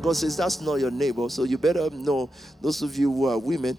God says, that's not your neighbor. So you better know, those of you who are women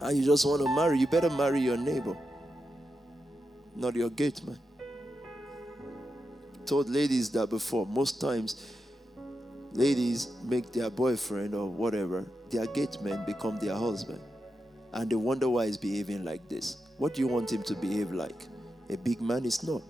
and you just want to marry, you better marry your neighbor, not your gate man. Told ladies that before. Most times, ladies make their boyfriend or whatever, their gate man become their husband. And they wonder why he's behaving like this. What do you want him to behave like? A big man is not.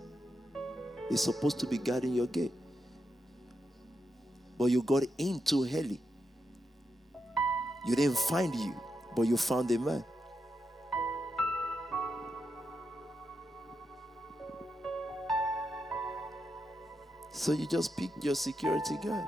He's supposed to be guarding your gate. But you got in too early. You didn't find you, but you found a man. So you just picked your security guard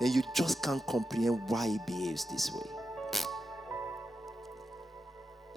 then you just can't comprehend why he behaves this way.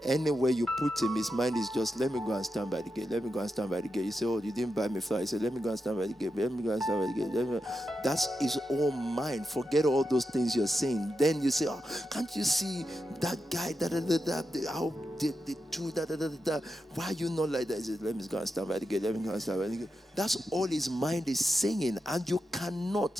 Anywhere you put him, his mind is just, let me go and stand by the gate. Let me go and stand by the gate. You say, oh, you didn't buy me flower. He said, let me go and stand by the gate. Let me go and stand by the gate. That's his own mind. Forget all those things you're saying. Then you say, oh, can't you see that guy, da da da da, how they, they do da da da da. Why are you not like that? He said, let me go and stand by the gate. Let me go and stand by the gate. That's all his mind is saying. And you cannot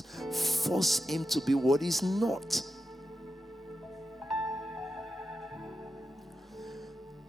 force him to be what he's not.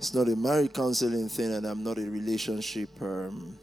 It's not a marriage counseling thing, and I'm not a relationship um,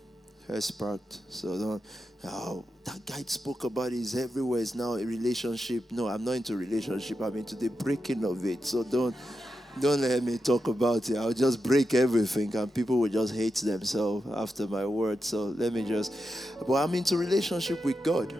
expert. So don't. Oh, that guy spoke about is everywhere. It's now a relationship. No, I'm not into relationship. I'm into the breaking of it. So don't. Don't let me talk about it. I'll just break everything and people will just hate themselves after my words. So let me just. But I'm into relationship with God.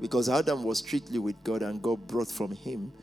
Because Adam was strictly with God and God brought from him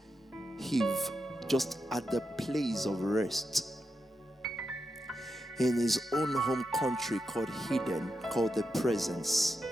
Eve just at the place of rest in his own home country called Eden, called the presence.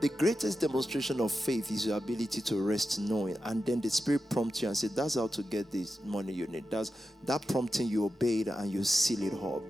The greatest demonstration of faith is your ability to rest knowing, and then the Spirit prompts you and says, That's how to get this money you need. That's that prompting you obeyed and you seal it up.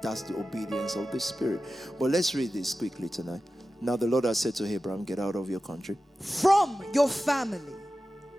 That's the obedience of the Spirit. But let's read this quickly tonight. Now the Lord has said to Abraham, Get out of your country. From your family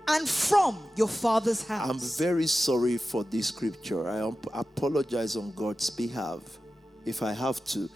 and from your father's house. I'm very sorry for this scripture. I apologize on God's behalf if I have to.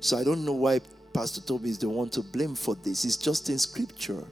So I don't know why Pastor Tobi is the one to blame for this. It's just in scripture.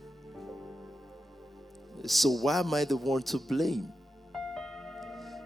So why am I the one to blame?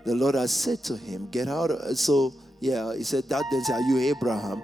The Lord has said to him, Get out. Of, so, yeah, he said, That then, say, are you Abraham?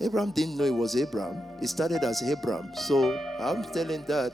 Abraham didn't know it was Abraham. It started as Abraham. So I'm telling that,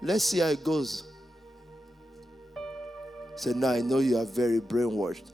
let's see how it goes. Said, Now I know you are very brainwashed.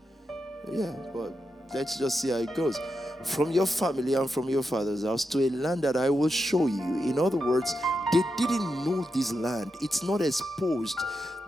Yeah, but let's just see how it goes. From your family and from your father's house to a land that I will show you. In other words, they didn't know this land, it's not exposed.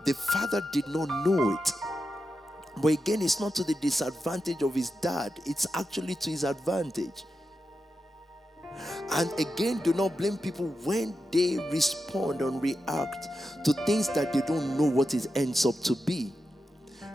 The father did not know it. But again, it's not to the disadvantage of his dad, it's actually to his advantage. And again, do not blame people when they respond and react to things that they don't know what it ends up to be.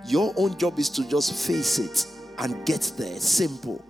Your own job is to just face it and get there. Simple.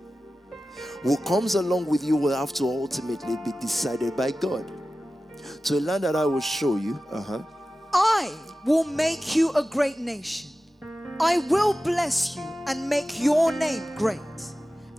Who comes along with you will have to ultimately be decided by God. To a land that I will show you, uh-huh. I will make you a great nation. I will bless you and make your name great,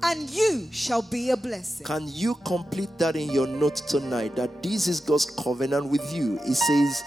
and you shall be a blessing. Can you complete that in your note tonight? That this is God's covenant with you. It says,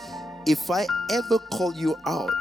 If I ever call you out,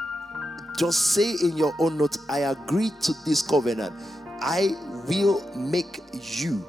just say in your own note, I agree to this covenant. I will make you.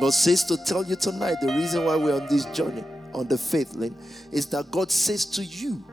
God says to tell you tonight the reason why we're on this journey, on the faith lane, is that God says to you.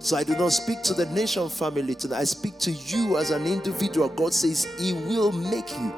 So I do not speak to the NXTION family tonight. I speak to you as an individual. God says He will make you.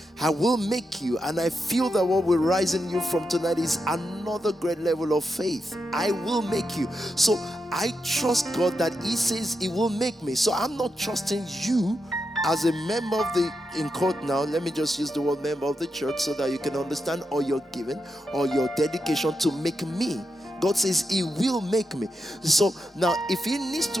I will make you, and I feel that what will rise in you from tonight is another great level of faith. I will make you. So I trust God that He says He will make me. So I'm not trusting you as a member of the in court now let me just use the word member of the church so that you can understand all your giving or your dedication to make me God says He will make me. So now, if He needs to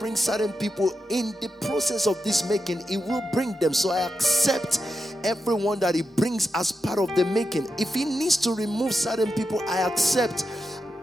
bring certain people in the process of this making, He will bring them. So I accept everyone that He brings as part of the making. If He needs to remove certain people, I accept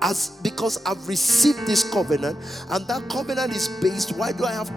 as because I've received this covenant, and that covenant is based. Why do I have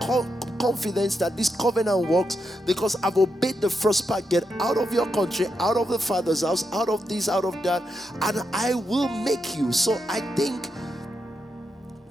confidence that this covenant works? Because I've obeyed the first part. Get out of your country, out of the father's house, out of this, out of that, and I will make you. So I think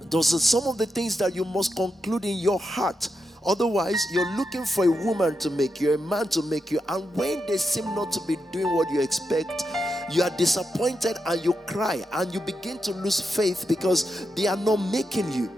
those are some of the things that you must conclude in your heart. Otherwise, you're looking for a woman to make you, a man to make you, and when they seem not to be doing what you expect, you are disappointed and you cry and you begin to lose faith because they are not making you.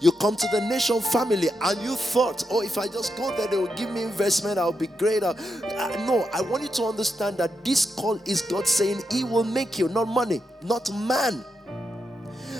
You come to the NXTION family and you thought, oh, if I just go there, they will give me investment, I'll be greater. Uh, no, I want you to understand that this call is God saying He will make you, not money, not man.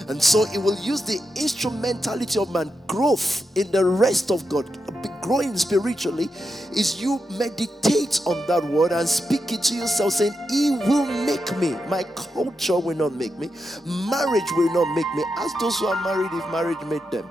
And so He will use the instrumentality of man, growth in the rest of God, growing spiritually, is you meditate on that word and speak it to yourself, saying, He will make me. My culture will not make me. Marriage will not make me. Ask those who are married if marriage made them.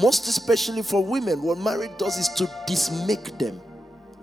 Most especially for women, what marriage does is to dismake them.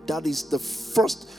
That is the first.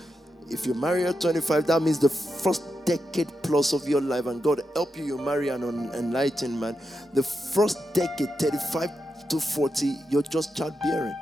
If you marry at 25, that means the first decade plus of your life, and God help you, you marry an enlightened man. The first decade, 35 to 40, you're just childbearing.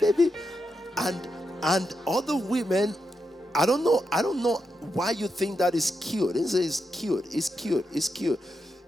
Baby. And and other women, I don't know, I don't know why you think that is cute. It's, it's cute, it's cute, it's cute,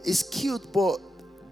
it's cute, but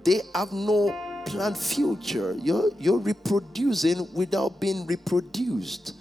they have no planned future. You're you're reproducing without being reproduced.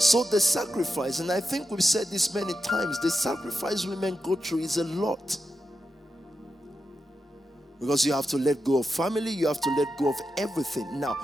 So the sacrifice, and I think we've said this many times, the sacrifice women go through is a lot. Because you have to let go of family, you have to let go of everything. Now,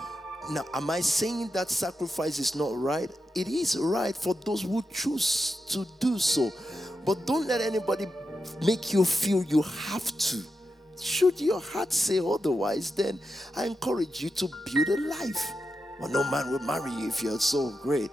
now, am I saying that sacrifice is not right? It is right for those who choose to do so. But don't let anybody make you feel you have to. Should your heart say otherwise, then I encourage you to build a life. Well, no man will marry you if you're so great.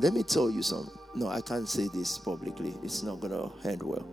Let me tell you something. No, I can't say this publicly. It's not going to end well.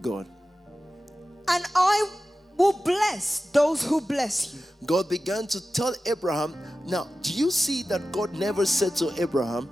Go on. And I will bless those who bless you. God began to tell Abraham. Now, do you see that God never said to Abraham,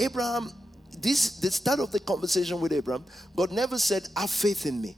Abraham, this the start of the conversation with Abraham, God never said, Have faith in me.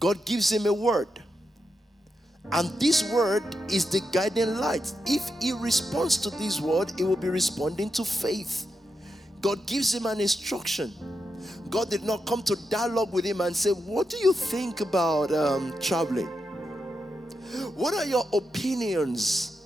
God gives him a word. And this word is the guiding light. If he responds to this word, he will be responding to faith. God gives him an instruction. God did not come to dialogue with him and say, What do you think about um, traveling? What are your opinions?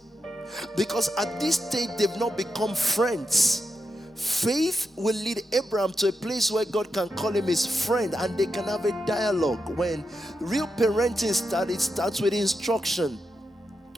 Because at this stage, they've not become friends. Faith will lead Abraham to a place where God can call him his friend and they can have a dialogue. When real parenting starts, it starts with instruction.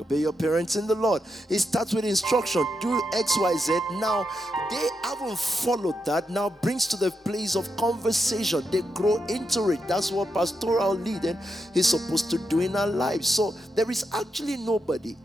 Obey your parents in the Lord. It starts with instruction. Do X, Y, Z. Now, they haven't followed that. Now brings to the place of conversation. They grow into it. That's what pastoral leading is supposed to do in our lives. So there is actually nobody.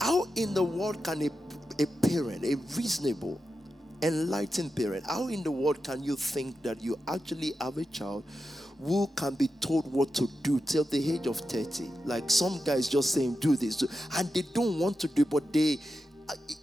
How in the world can a, a parent, a reasonable, enlightened parent, how in the world can you think that you actually have a child who can be told what to do till the age of 30. Like some guys just saying, do this, and they don't want to do, but they,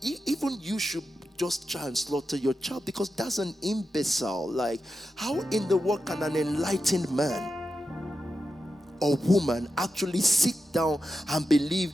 even you should just try and slaughter your child because that's an imbecile. Like, how in the world can an enlightened man or woman actually sit down and believe,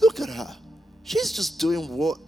look at her, she's just doing what?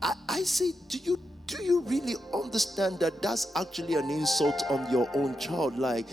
I, I say, do you do you really understand that that's actually an insult on your own child? Like,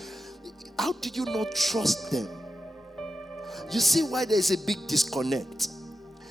how do you not trust them? You see why there is a big disconnect.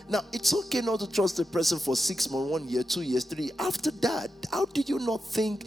Now, it's okay not to trust a person for six months, one year, two years, three. After that, how did you not think,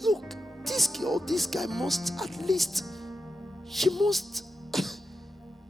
look, this girl, this guy must at least, she must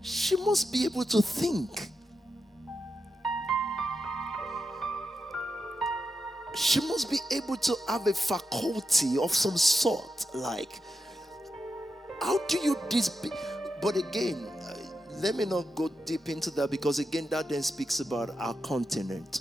she must be able to think. She must be able to have a faculty of some sort. Like, how do you this? But again, uh, let me not go deep into that because again, that then speaks about our continent.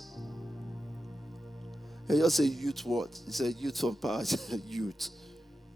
You just say youth what? He said youth from past youth.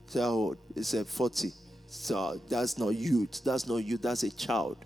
Say how old? He said 40. So that's not youth. That's not youth. That's a child.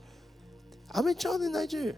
I'm a child in Nigeria.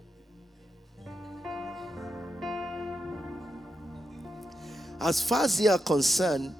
As far as they are concerned,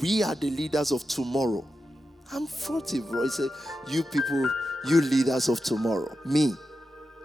we are the leaders of tomorrow. I'm 40, bro. He said, You people, you leaders of tomorrow. Me,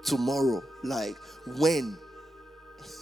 tomorrow. Like, when?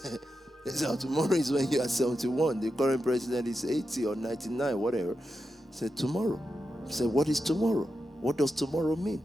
so tomorrow is when you are 71. The current president is 80 or 99, whatever. Said tomorrow. Said, what is tomorrow? What does tomorrow mean?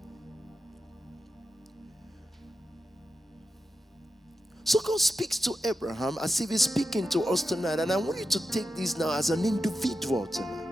So God speaks to Abraham as if he's speaking to us tonight. And I want you to take this now as an individual tonight.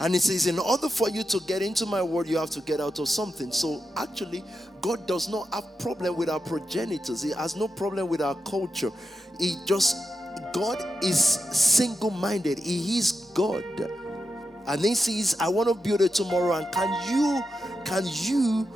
And it says, in order for you to get into my word, you have to get out of something. So actually, God does not have problem with our progenitors. He has no problem with our culture. He just God is single-minded. He is God. And he says, I want to build it tomorrow. And can you, can you,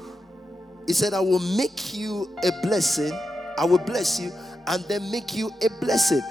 he said, I will make you a blessing. I will bless you and then make you a blessing.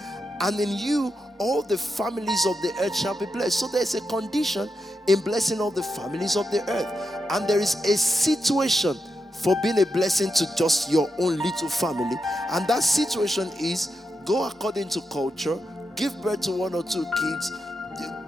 And in you, all the families of the earth shall be blessed. So there's a condition in blessing all the families of the earth. And there is a situation for being a blessing to just your own little family. And that situation is go according to culture, give birth to one or two kids,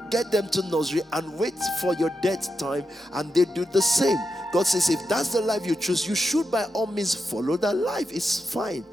get them to nursery, and wait for your death time, and they do the same. God says, if that's the life you choose, you should by all means follow that life. It's fine.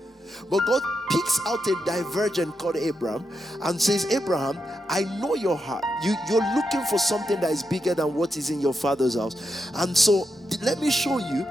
But God picks out a divergent called Abraham and says, Abraham, I know your heart. You, you're looking for something that is bigger than what is in your father's house. And so let me show you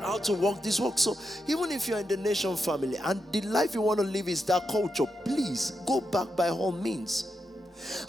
how to walk this walk. So even if you're in the NXTION family and the life you want to live is that culture, please go back by all means.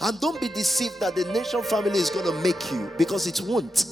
And don't be deceived that the NXTION family is going to make you because it won't.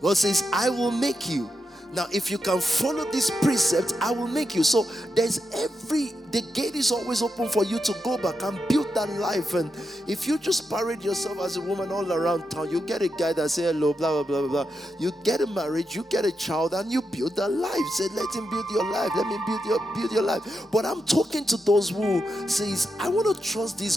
God says, I will make you. Now, if you can follow this precept, I will make you. So there's every the gate is always open for you to go back and build that life. And if you just parade yourself as a woman all around town, you get a guy that say hello, blah blah blah blah. blah. You get a marriage, you get a child, and you build that life. Say, let him build your life. Let me build your build your life. But I'm talking to those who says, I want to trust this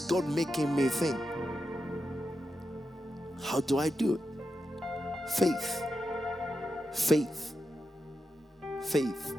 God making me thing. How do I do it? Faith. Faith faith.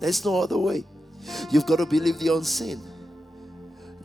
There's no other way. You've got to believe the unseen.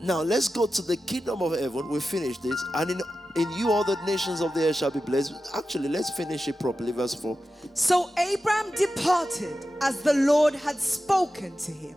Now let's go to the kingdom of heaven. We finish this. And in, in you all the nations of the earth shall be blessed. Actually, let's finish it properly. Verse 4. So Abram departed as the Lord had spoken to him,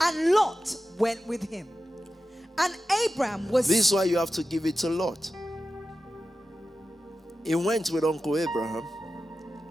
and Lot went with him. And Abram was. This is why you have to give it to Lot. He went with Uncle Abraham,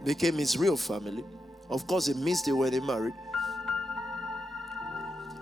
became his real family. Of course, he missed it when he married.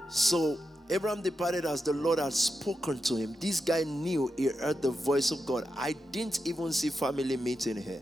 So Abraham departed as the Lord had spoken to him. This guy knew he heard the voice of God. I didn't even see family meeting here.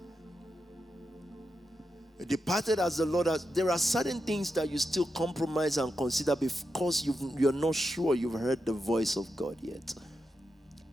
He departed as the Lord has. There are certain things that you still compromise and consider because you're not sure you've heard the voice of God yet.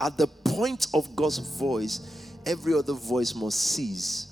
At the point of God's voice, every other voice must cease.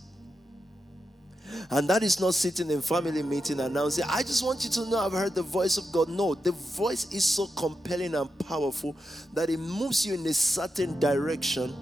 And that is not sitting in family meeting announcing, I just want you to know I've heard the voice of God. No, the voice is so compelling and powerful that it moves you in a certain direction.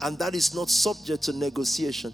And that is not subject to negotiation.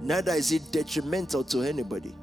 Neither is it detrimental to anybody.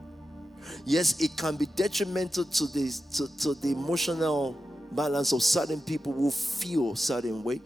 Yes, it can be detrimental to the to, to the emotional balance of certain people who feel certain way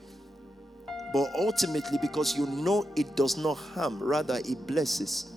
but ultimately because you know it does not harm, rather it blesses.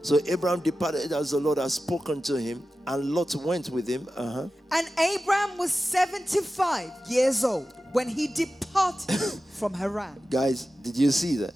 So Abraham departed as the Lord has spoken to him, and Lot went with him. Uh-huh. And Abraham was 75 years old when he departed from Haran. Guys, did you see that?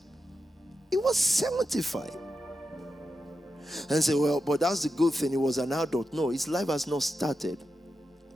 He was 75. And say, well, but that's the good thing. He was an adult. No, his life has not started.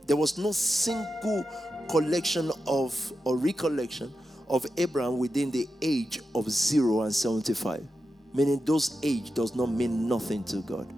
There was no single collection of or recollection of Abraham within the age of 0 and 75. Meaning those age does not mean nothing to God.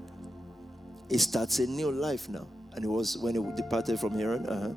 It starts a new life now. And it was when he departed from Haran. Uh-huh.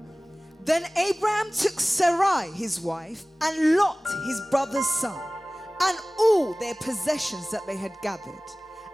Then Abraham took Sarai, his wife, and Lot, his brother's son, and all their possessions that they had gathered,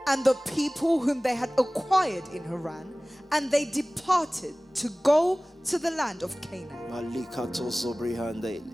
and the people whom they had acquired in Haran, and they departed to go to the land of Canaan.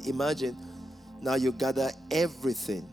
Imagine now you gather everything.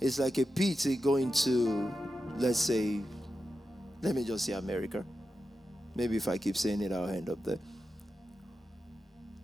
It's like a PT going to, let's say, let me just say America. Maybe if I keep saying it, I'll end up there.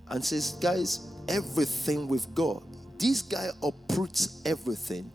And says, guys, everything we've got. This guy uproots everything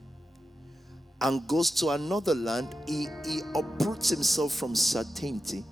and goes to another land. He, he uproots himself from certainty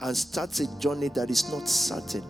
and starts a journey that is not certain.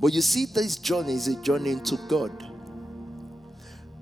But you see, this journey is a journey into God.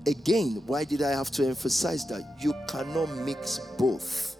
Again, why did I have to emphasize that? You cannot mix both.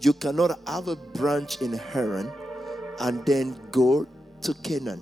You cannot have a branch in Haran and then go to Canaan.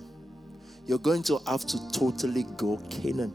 You're going to have to totally go Canaan.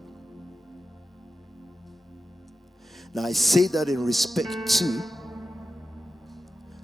Now, I say that in respect to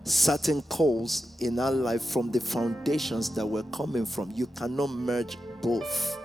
certain calls in our life from the foundations that we're coming from. You cannot merge both.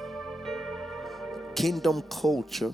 Kingdom culture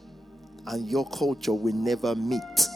and your culture will never meet.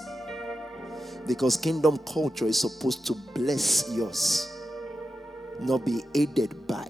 Because kingdom culture is supposed to bless yours, not be aided by.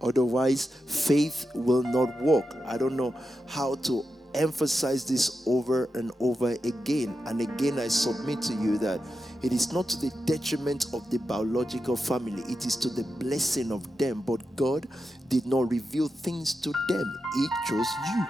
Otherwise, faith will not work. I don't know how to emphasize this over and over again. And again, I submit to you that it is not to the detriment of the biological family, it is to the blessing of them. But God did not reveal things to them, He chose you.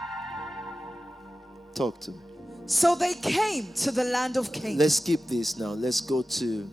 Talk to me. So they came to the land of Canaan. Let's skip this now. Let's go to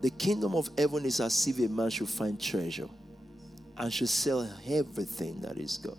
the kingdom of heaven is as if a man should find treasure and should sell everything that is God.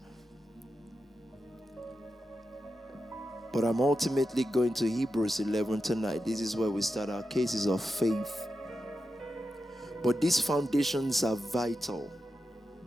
But I'm ultimately going to Hebrews 11 tonight. This is where we start our cases of faith. But these foundations are vital.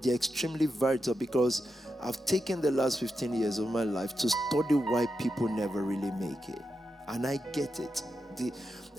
They're extremely vital because I've taken the last 15 years of my life to study why people never really make it. And I get it. The,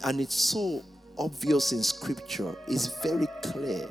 and it's so obvious in scripture, it's very clear.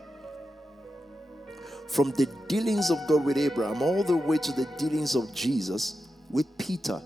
From the dealings of God with Abraham all the way to the dealings of Jesus with Peter.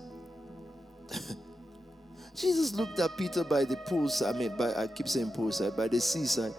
Jesus looked at Peter by the poolside, I mean, by, I keep saying poolside, by the seaside,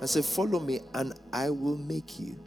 and said, Follow me, and I will make you.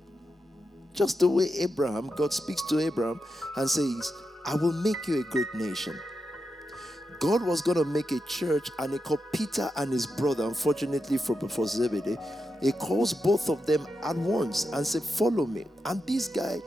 Just the way Abraham, God speaks to Abraham and says, I will make you a great nation. God was going to make a church, and he called Peter and his brother, unfortunately for, for Zebedee, he calls both of them at once and said, Follow me. And this guy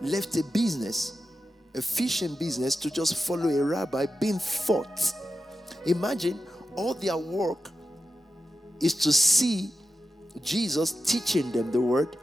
left a business a fishing business to just follow a rabbi being taught. Imagine all their work is to see Jesus teaching them the word.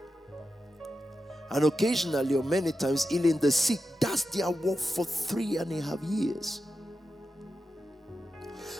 And occasionally, or many times, healing the sick. That's their work for three and a half years.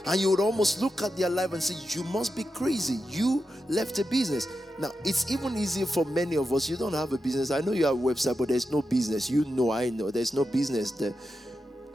And you would almost look at their life and say, You must be crazy. You left a business. Now, it's even easier for many of us. You don't have a business. I know you have a website, but there's no business. You know, I know, there's no business there.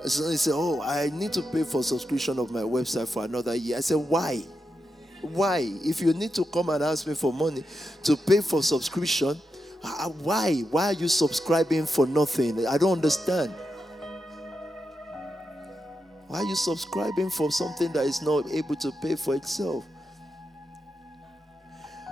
So they say, Oh, I need to pay for subscription of my website for another year. I said, Why? Why? If you need to come and ask me for money to pay for subscription, uh, why? Why are you subscribing for nothing? I don't understand. Why are you subscribing for something that is not able to pay for itself?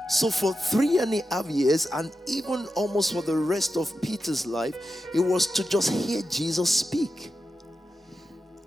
So, for three and a half years, and even almost for the rest of Peter's life, it was to just hear Jesus speak.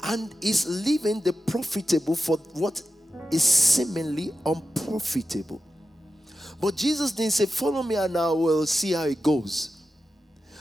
And is leaving the profitable for what is seemingly unprofitable. But Jesus didn't say, Follow me and I will see how it goes.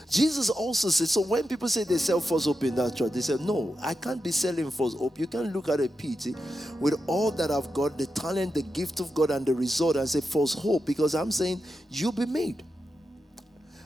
Jesus also said, so when people say they sell false hope in that church, they say, no, I can't be selling false hope. You can't look at a pity with all that I've got, the talent, the gift of God, and the result, and say false hope because I'm saying you'll be made.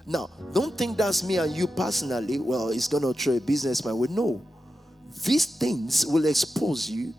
Now, don't think that's me and you personally. Well, it's gonna throw a businessman with no. These things will expose you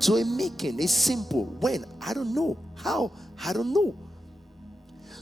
to a making. It's simple. When? I don't know. How? I don't know.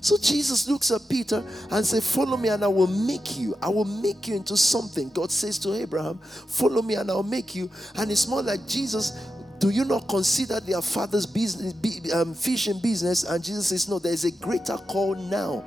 So Jesus looks at Peter and says, Follow me and I will make you. I will make you into something. God says to Abraham, Follow me and I'll make you. And it's more like Jesus do you not consider their father's business, um, fishing business? And Jesus says, No, there is a greater call now.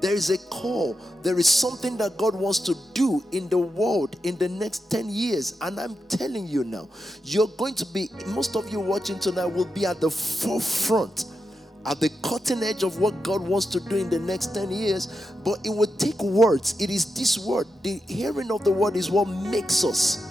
There is a call. There is something that God wants to do in the world in the next 10 years. And I'm telling you now, you're going to be, most of you watching tonight will be at the forefront, at the cutting edge of what God wants to do in the next 10 years. But it will take words. It is this word. The hearing of the word is what makes us.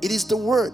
It is the word.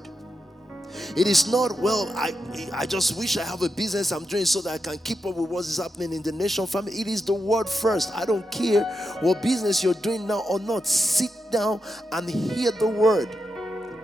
It is not, well, I, I just wish I have a business I'm doing so that I can keep up with what is happening in the NXTION family. It is the word first. I don't care what business you're doing now or not. Sit down and hear the word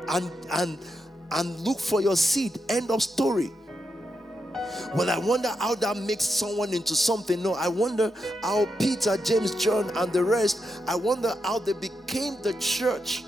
and and and look for your seed. End of story. Well, I wonder how that makes someone into something. No, I wonder how Peter, James, John, and the rest, I wonder how they became the church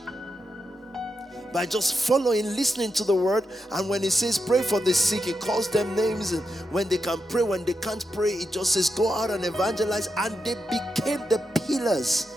by just following, listening to the word. And when he says pray for the sick, he calls them names. And when they can pray, when they can't pray, he just says go out and evangelize. And they became the pillars.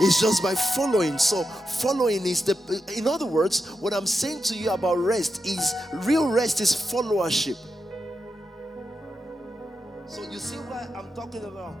It's just by following. So, following is the, in other words, what I'm saying to you about rest is real rest is followership. So, you see what I'm talking about?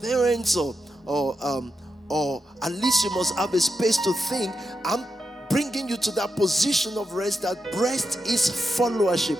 Parents or, or um, or at least you must have a space to think. I'm bringing you to that position of rest that rest is followership,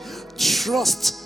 trust.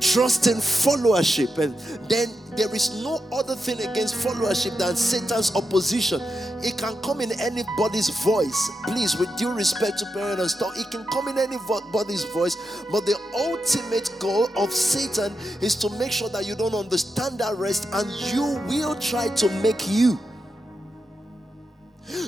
Trust and followership, and then there is no other thing against followership than Satan's opposition. It can come in anybody's voice. Please, with due respect to parents and stuff, it can come in anybody's voice. But the ultimate goal of Satan is to make sure that you don't understand that rest and you will try to make you.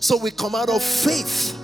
So we come out of faith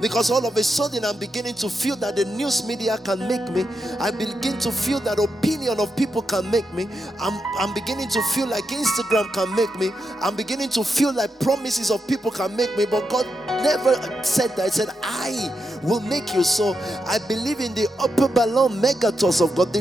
because all of a sudden I'm beginning to feel that the news media can make me. I begin to feel that opinion of people can make me. I'm, I'm beginning to feel like Instagram can make me. I'm beginning to feel like promises of people can make me. But God never said that. He said, I will make you. So I believe in the huperballon megethos of God, the,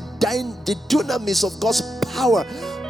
the dunamis of God's power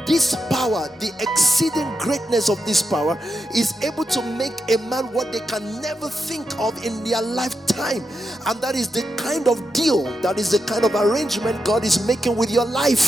this power, the exceeding greatness of this power, is able to make a man what they can never think of in their lifetime. And that is the kind of deal, that is the kind of arrangement God is making with your life.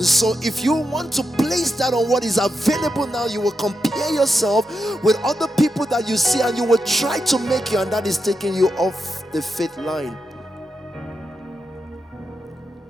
So, if you want to place that on what is available now, you will compare yourself with other people that you see and you will try to make you, and that is taking you off the faith line.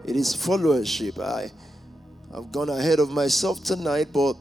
It is followership. I I've gone ahead of myself tonight, but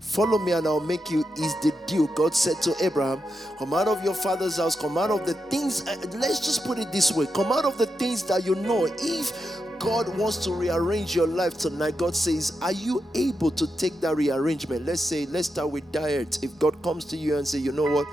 follow me and I'll make you is the deal. God said to Abraham, Come out of your father's house, come out of the things. Uh, let's just put it this way come out of the things that you know. If God wants to rearrange your life tonight, God says, Are you able to take that rearrangement? Let's say, let's start with diet. If God comes to you and say, You know what?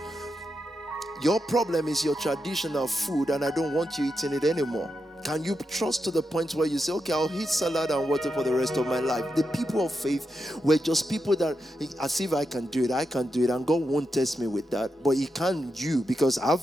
Your problem is your traditional food, and I don't want you eating it anymore. Can you trust to the point where you say, okay, I'll eat salad and water for the rest of my life? The people of faith were just people that, as if I can do it, I can do it, and God won't test me with that. But He can you because I've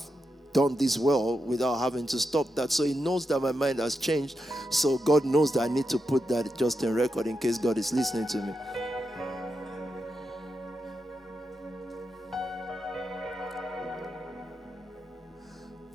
done this well without having to stop that. So He knows that my mind has changed. So God knows that I need to put that just in record in case God is listening to me.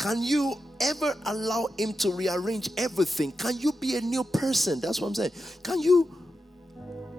Can you ever allow Him to rearrange everything? Can you be a new person? That's what I'm saying. Can you?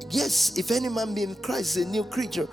Yes, if any man be in Christ is a new creature,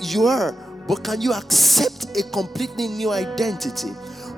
you are. But can you accept a completely new identity?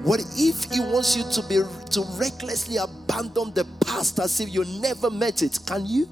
What if he wants you to be to recklessly abandon the past as if you never met it? Can you?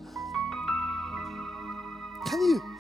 Can you?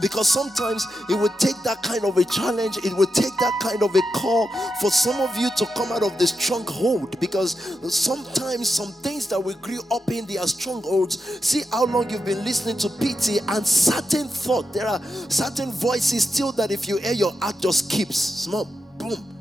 Because sometimes it would take that kind of a challenge, it would take that kind of a call for some of you to come out of the stronghold. Because sometimes some things that we grew up in, they are strongholds. See how long you've been listening to PT and certain thought. There are certain voices still that if you hear your heart just keeps small, boom.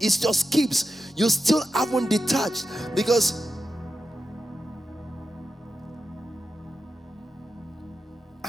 It just keeps. You still haven't detached because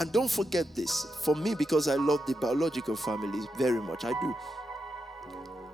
And don't forget this for me, because I love the biological family very much. I do.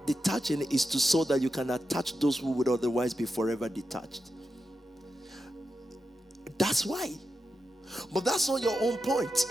detaching is to so that you can attach those who would otherwise be forever detached. That's why. But that's not your own point.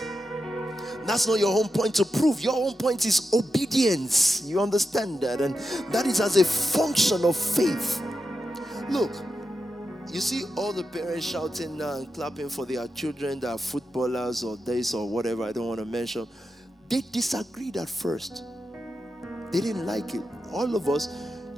That's not your own point to prove. Your own point is obedience. You understand that? And that is as a function of faith. Look, you see all the parents shouting now and clapping for their children that are footballers or this or whatever, I don't want to mention. They disagreed at first. They didn't like it. All of us,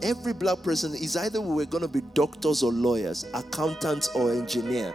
every black person is either we were going to be doctors or lawyers, accountants or engineer.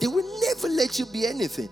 They will never let you be anything.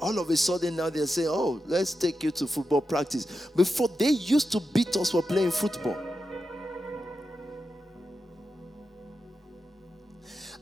All of a sudden now they're saying, oh, let's take you to football practice. Before they used to beat us for playing football.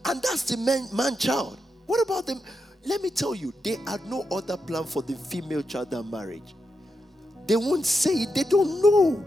And that's the man, man child. What about them? Let me tell you, they had no other plan for the female child than marriage. They won't say it, they don't know.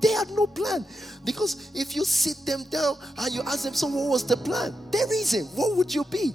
They had no plan. Because if you sit them down and you ask them, so what was the plan? There isn't. What would you be?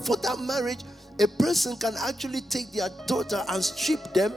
For that marriage, a person can actually take their daughter and strip them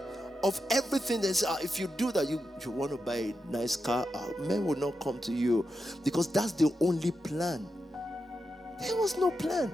of everything say, ah, if you do that, you, you want to buy a nice car, uh, men will not come to you because that's the only plan. There was no plan.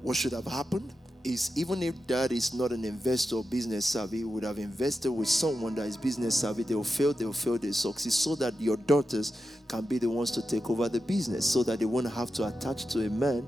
What should have happened is even if dad is not an investor or business savvy, he would have invested with someone that is business savvy. They will fail, they will fail, they succeed, so that your daughters can be the ones to take over the business, so that they won't have to attach to a man,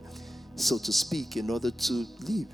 so to speak, in order to live.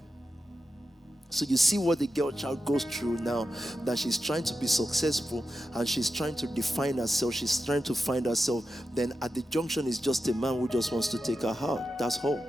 So you see what the girl child goes through now that she's trying to be successful and she's trying to define herself, she's trying to find herself. Then at the junction is just a man who just wants to take her out. That's all.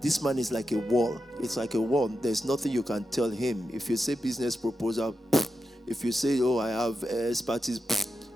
This man is like a wall. It's like a wall. There's nothing you can tell him. If you say business proposal, if you say, oh, I have expertise,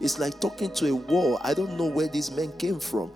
it's like talking to a wall. I don't know where these men came from.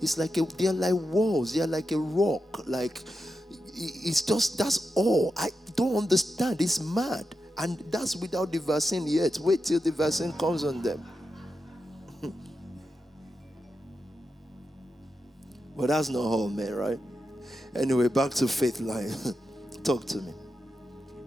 It's like a, they're like walls. They're like a rock. Like it's just that's all. I don't understand. It's mad. And that's without the vaccine yet. Wait till the vaccine comes on them. but that's not all, man, right? Anyway, back to faith line. Talk to me.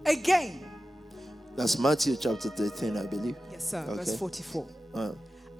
Again. That's Matthew chapter 13, I believe. Yes, sir. Okay. Verse 44. Uh.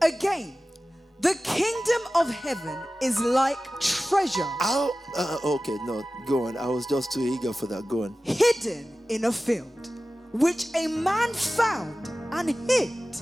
Again, the kingdom of heaven is like treasure. Oh, uh, okay, no, go on. I was just too eager for that. Go on. Hidden in a field, which a man found and hid.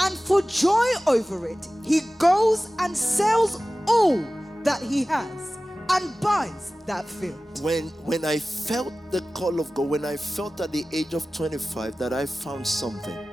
And for joy over it, he goes and sells all that he has and buys that field. When when I felt the call of God, when I felt at the age of 25 that I found something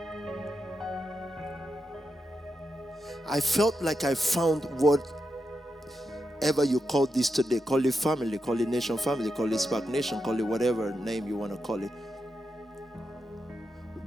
I felt like I found whatever you call this today. Call it family, call it NXTION family, call it Spark Nation, call it whatever name you want to call it.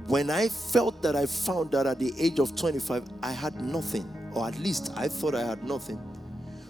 When I felt that I found that at the age of 25, I had nothing, or at least I thought I had nothing.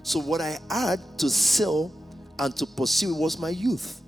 So what I had to sell and to pursue was my youth.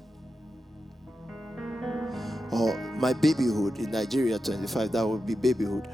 Or my babyhood in Nigeria 25, that would be babyhood.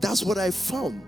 That's what I found.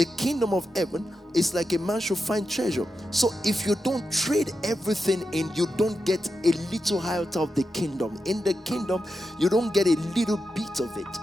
The kingdom of heaven is like a man should find treasure. So if you don't trade everything in, you don't get a little out of the kingdom. In the kingdom, you don't get a little bit of it.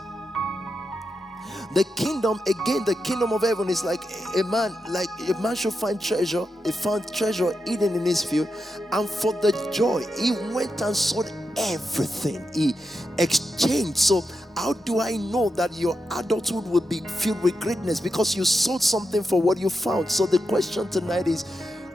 The kingdom, again, the kingdom of heaven is like a man, like a man should find treasure. He found treasure hidden in his field, and for the joy, he went and sold everything. He exchanged. So how do I know that your adulthood will be filled with greatness? Because you sold something for what you found. So the question tonight is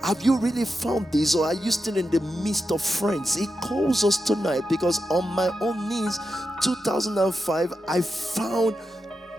have you really found this or are you still in the midst of friends? He calls us tonight because on my own knees, 2005, I found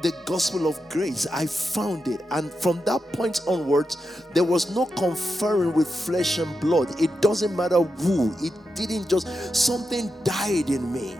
the gospel of grace. I found it. And from that point onwards, there was no conferring with flesh and blood. It doesn't matter who, it didn't just, something died in me.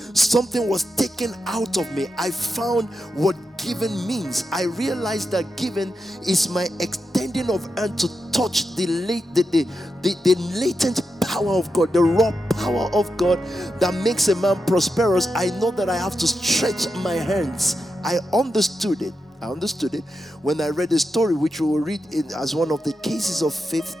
Something was taken out of me. I found what giving means. I realized that giving is my extending of hand to touch the, late, the, the, the, the latent power of God, the raw power of God that makes a man prosperous. I know that I have to stretch my hands. I understood it. I understood it when I read the story, which we will read as one of the cases of faith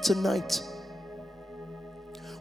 tonight.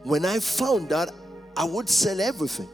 When I found that, I would sell everything.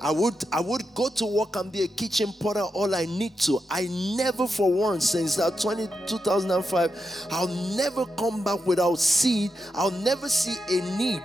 I would I would go to work and be a kitchen potter all I need to. I never for once since that 20, 2005, I'll never come back without seed. I'll never see a need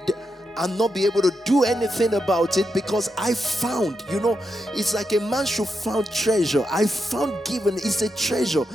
and not be able to do anything about it because I found, you know, it's like a man should found treasure. I found given it's a treasure.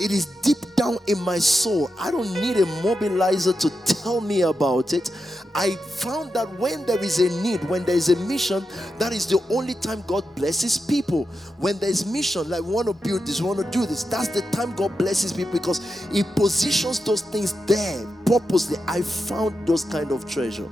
It is deep down in my soul. I don't need a mobilizer to tell me about it. I found that when there is a need, when there is a mission, that is the only time God blesses people. When there is mission, like we want to build this, we want to do this, that's the time God blesses people because He positions those things there purposely. I found those kind of treasure.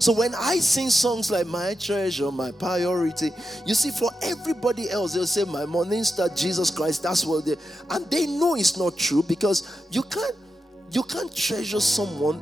So when I sing songs like My Treasure, My Priority, you see, for everybody else, they'll say, My morning star, Jesus Christ, that's what they and they know it's not true because you can't you can't treasure someone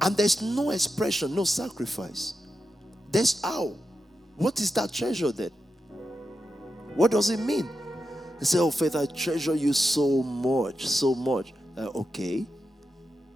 and there's no expression, no sacrifice. There's how. What is that treasure then? What does it mean? They say, Oh, Faith, I treasure you so much, so much. Uh, okay.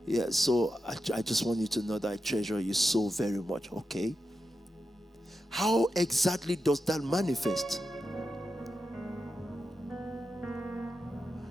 Yeah, so I, I just want you to know that I treasure you so very much. Okay. How exactly does that manifest?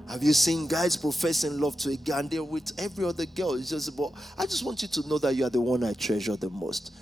Have you seen guys professing love to a girl and they're with every other girl? It's just about, I just want you to know that you are the one I treasure the most.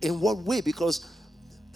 In what way? Because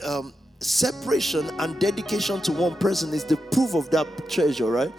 um, separation and dedication to one person is the proof of that treasure, right?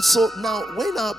So now, when our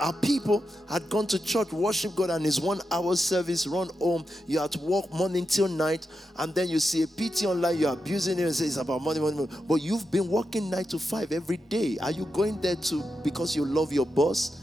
our people had gone to church, worship God, and his one hour service, run home. You had to work morning till night, and then you see a PT online, you're abusing it and say it's about money, money, money. But you've been working nine to five every day. Are you going there to because you love your boss?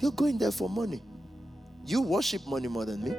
You're going there for money. You worship money more than me.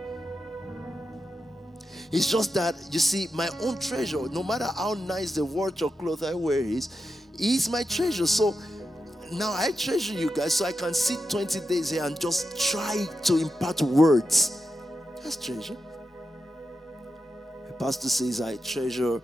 It's just that you see, my own treasure, no matter how nice the watch or cloth I wear is, is my treasure. So now I treasure you guys so I can sit 20 days here and just try to impart words. That's treasure. The pastor says, I treasure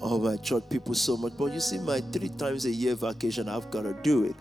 all my church people so much. But you see, my three times a year vacation, I've got to do it.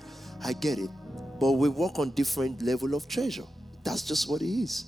I get it. But we work on different level of treasure. That's just what it is.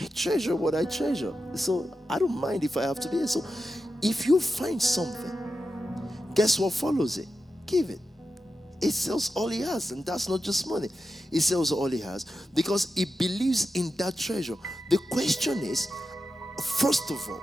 I treasure what I treasure. So I don't mind if I have to be here. So if you find something, guess what follows it? Give it. It sells all he has, and that's not just money. He sells all he has because he believes in that treasure. The question is, first of all,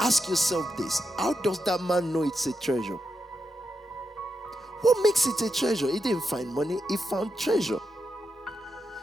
ask yourself this how does that man know it's a treasure? What makes it a treasure? He didn't find money, he found treasure.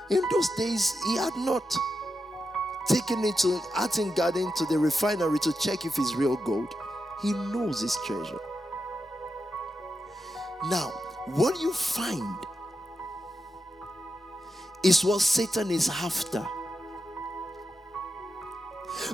In those days, he had not taken it to Hatton Garden to the refinery to check if it's real gold. He knows his treasure. Now, what you find is what Satan is after.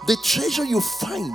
The treasure you find,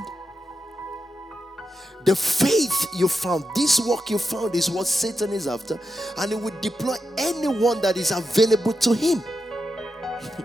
the faith you found, this work you found is what Satan is after, and he will deploy anyone that is available to him.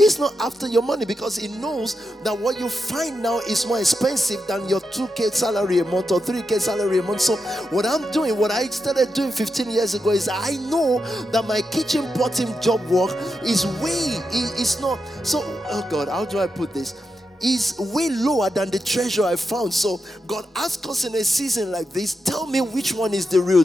He's not after your money because he knows that what you find now is more expensive than your 2k salary a month or 3k salary a month. So, what I'm doing, what I started doing 15 years ago, is I know that my kitchen potting job work is way, it's not. So, oh God, how do I put this? is way lower than the treasure I found. So God asked us in a season like this, tell me which one is the real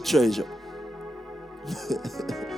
treasure.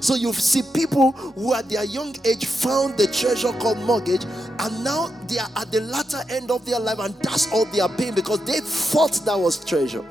So you see people who at their young age found the treasure called mortgage, and now they are at the latter end of their life, and that's all they are paying because they thought that was treasure.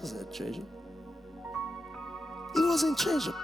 Was that treasure? It wasn't treasure.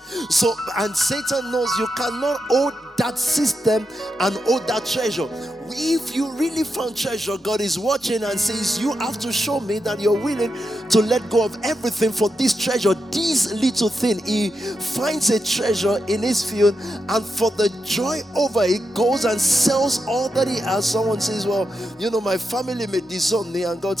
So, and Satan knows you cannot hold that system and hold that treasure. If you really found treasure, God is watching and says, You have to show me that you're willing to let go of everything for this treasure, this little thing. He finds a treasure in his field, and for the joy over he goes and sells all that he has. Someone says, Well, you know, my family may disown me, and God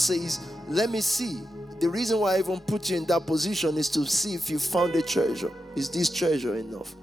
says, Let me see the reason why I even put you in that position is to see if you found a treasure. Is this treasure enough?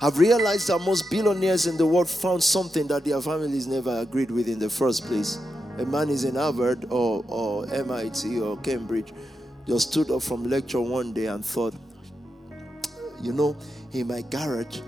I've realized that most billionaires in the world found something that their families never agreed with in the first place. A man is in Harvard or, or MIT or Cambridge, just stood up from lecture one day and thought, you know, in my garage,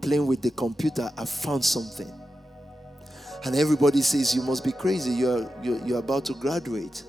playing with the computer, I found something. And everybody says, You must be crazy. You're, you're, you're about to graduate.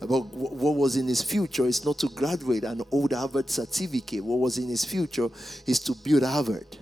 About what was in his future is not to graduate an old Harvard certificate. What was in his future is to build Harvard.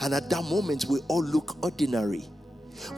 And at that moment, we all look ordinary.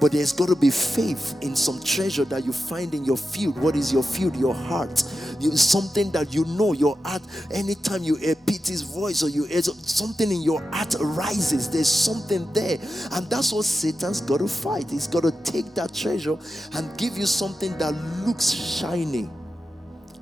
But there's got to be faith in some treasure that you find in your field. What is your field? Your heart. You, something that you know, your heart. Anytime you hear Peter's voice or you hear something in your heart rises, there's something there. And that's what Satan's got to fight. He's got to take that treasure and give you something that looks shiny.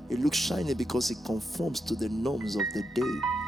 It looks shiny because it conforms to the norms of the day.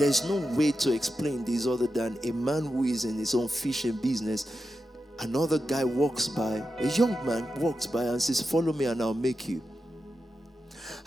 There's no way to explain this other than a man who is in his own fishing business. Another guy walks by, a young man walks by and says, Follow me and I'll make you.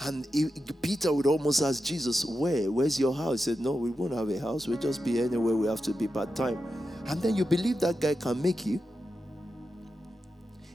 And he, Peter would almost ask Jesus, Where? Where's your house? He said, No, we won't have a house. We'll just be anywhere we have to be part time. And then you believe that guy can make you?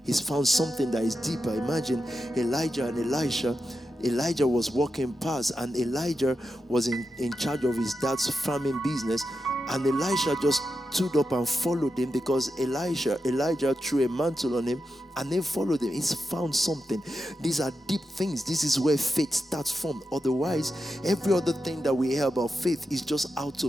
He's found something that is deeper. Imagine Elijah and Elisha Elijah was walking past, and Elijah was in, in charge of his dad's farming business. And Elisha just stood up and followed him because Elisha, Elijah threw a mantle on him and then followed him. He's found something. These are deep things. This is where faith starts from. Otherwise, every other thing that we hear about faith is just how to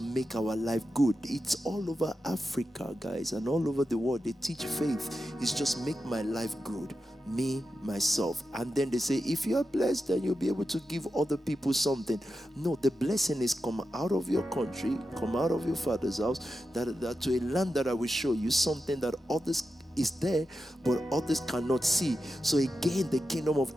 make our life good. It's all over Africa, guys, and all over the world. They teach faith. It's just make my life good me, myself. And then they say, if you are blessed, then you'll be able to give other people something. No, the blessing is come out of your country, come out of your father's house, that, that to a land that I will show you something that others is there, but others cannot see. So again, the kingdom of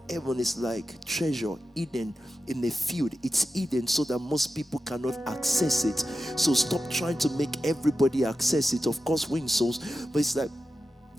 heaven is like treasure hidden in a field. It's hidden so that most people cannot access it. So stop trying to make everybody access it. Of course, win souls, but it's like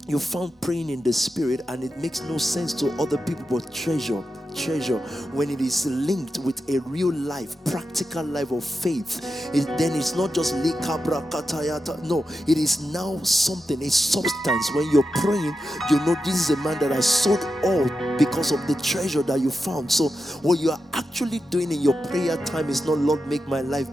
you found praying in the spirit and it makes no sense to other people but treasure treasure. When it is linked with a real life practical life of faith it, then it's not just no it is now something a substance. When you're praying you know this is a man that has sold all because of the treasure that you found. So what you are actually doing in your prayer time is not lord make my life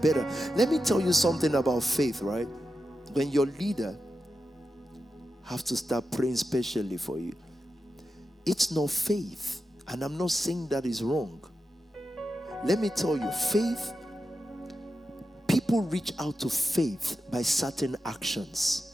better. Let me tell you something about faith right? When your leader have to start praying specially for you. It's not faith. And I'm not saying that is wrong. Let me tell you, faith, people reach out to faith by certain actions.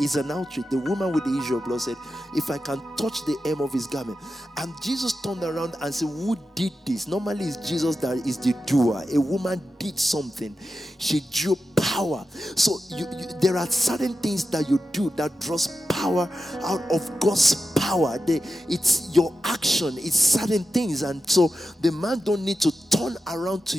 Is an outreach. The woman with the issue of blood said, If I can touch the hem of his garment. And Jesus turned around and said, Who did this? Normally, it's Jesus that is the doer. A woman did something. She drew power. So you, you, there are certain things that you do that draws power out of God's power. They, it's your action. It's certain things, and so the man don't need to turn around to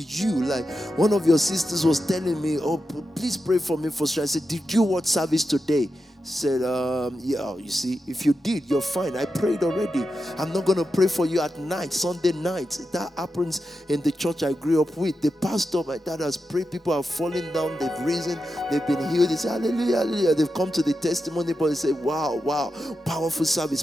you. Like one of your sisters was telling me, "Oh, please pray for me for sure." I said, "Did you watch service today?" Said, um, Yeah, you see, if you did, you're fine. I prayed already. I'm not going to pray for you at night, Sunday night. That happens in the church I grew up with. The pastor, my dad, has prayed. People are falling down, they've risen, they've been healed. They say, Hallelujah, hallelujah. They've come to the testimony, but they say, Wow, wow, powerful service,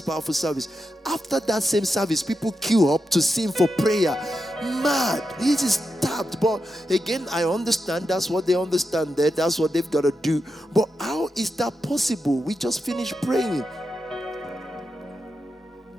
powerful service. After that same service, people queue up to sing for prayer. Mad. This is tapped. But again, I understand that's what they understand there. That's what they've got to do. But how is that possible? We just finished praying.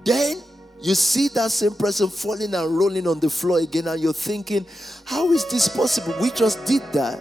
Then you see that same person falling and rolling on the floor again, and you're thinking, How is this possible? We just did that.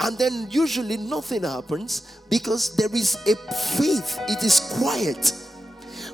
And then usually nothing happens because there is a faith, it is quiet.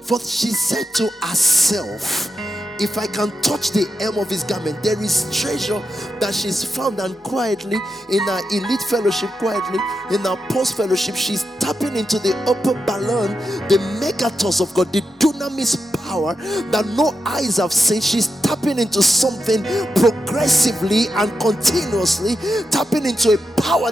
For she said to herself, if I can touch the hem of his garment, there is treasure that she's found. And quietly, in our elite fellowship, quietly, in our post fellowship, she's tapping into the upper balloon, the megethos of God, the dunamis power that no eyes have seen. She's tapping into something progressively and continuously, tapping into a power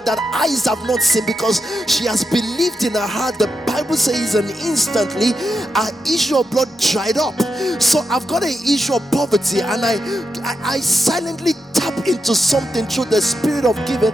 that eyes have not seen because she has believed in her heart. The Bible says, and instantly her issue of blood dried up. So I've got an issue of poverty, and I, I, I silently tap into something through the spirit of giving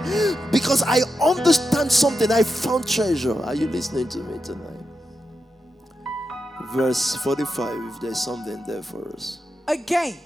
because I understand something. I found treasure. Are you listening to me tonight? verse 45, if there's something there for us. Again,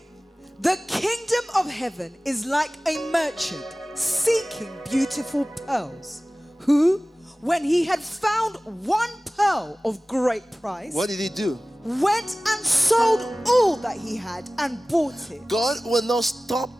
the kingdom of heaven is like a merchant seeking beautiful pearls, who, when he had found one pearl of great price, What did he do? went and sold all that he had and bought it. God will not stop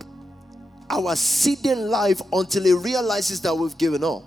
our seeding life until he realizes that we've given all.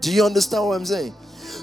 Do you understand what I'm saying?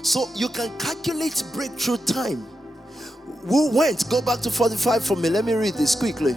So you can calculate breakthrough time. Who went? Go back to 45 for me. Let me read this quickly.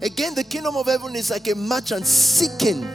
Again, the kingdom of heaven is like a merchant seeking.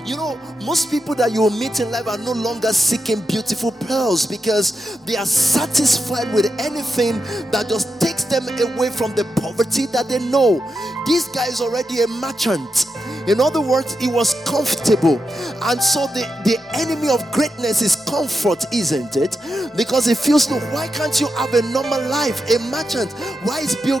You know, most people that you will meet in life are no longer seeking beautiful pearls because they are satisfied with anything that just takes them away from the poverty that they know. This guy is already a merchant. In other words, he was comfortable. And so the, the enemy of greatness is comfort, isn't it? Because it feels, no, why can't you have a normal life? A merchant. Why is Bill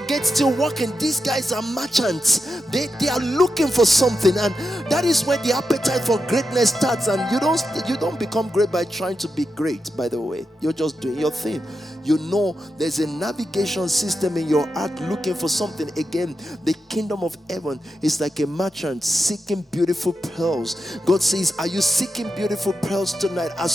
Gates still working? These guys are merchants. They, they are looking for something. And that is where the appetite for greatness starts. And you don't you don't become great by trying to be great, by the way. You're just doing your thing. You know there's a navigation system in your heart looking for something. Again, the kingdom of heaven is like a merchant seeking beautiful pearls. God says, Are you seeking beautiful pearls tonight? As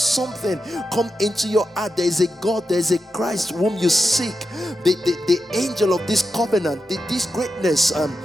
something come into your heart, there is a God, there is a Christ whom you seek. The, the, the angel of this covenant, the, this greatness. Um,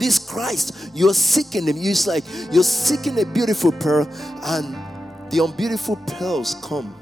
this Christ, you're seeking him. It's like you're seeking a beautiful pearl, and the unbeautiful pearls come.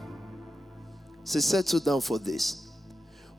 Say, settle down for this.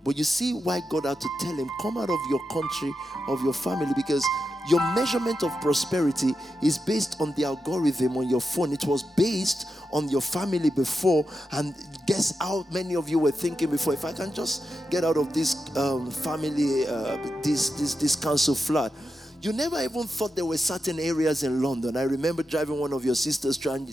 But you see why God had to tell him, come out of your country, of your family, because your measurement of prosperity is based on the algorithm on your phone. It was based on your family before. And guess how many of you were thinking before, if I can just get out of this um, family, uh, this, this, this council flat. You never even thought there were certain areas in London. I remember driving one of your sisters trying,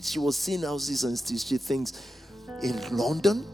she was seeing houses and she thinks, in London?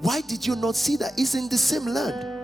Why did you not see that? It's in the same land.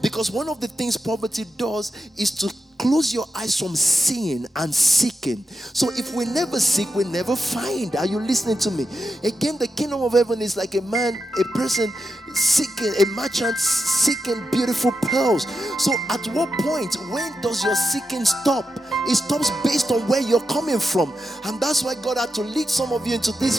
Because one of the things poverty does is to close your eyes from seeing and seeking. So if we never seek, we never find. Are you listening to me? Again, the kingdom of heaven is like a man, a person seeking, a merchant seeking beautiful pearls. So at what point, when does your seeking stop? It stops based on where you're coming from. And that's why God had to lead some of you into this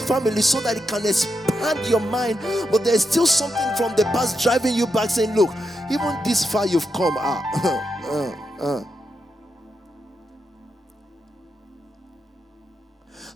family so that it can expand your mind. But there's still something from the past driving you back saying, look, even this far you've come, ah, uh, uh.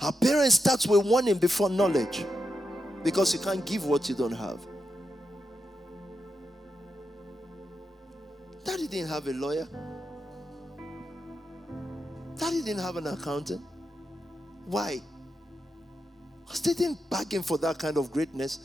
Our parents starts with warning before knowledge because you can't give what you don't have. Daddy didn't have a lawyer. Daddy didn't have an accountant. Why? Because they didn't bargain for that kind of greatness.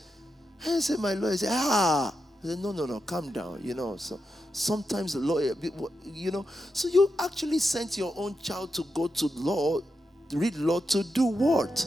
And I said, my lawyer said, ah. I said, no, no, no, calm down. You know, so sometimes the lawyer, you know, so you actually sent your own child to go to law, read law to do what?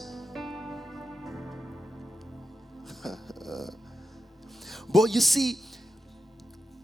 but you see,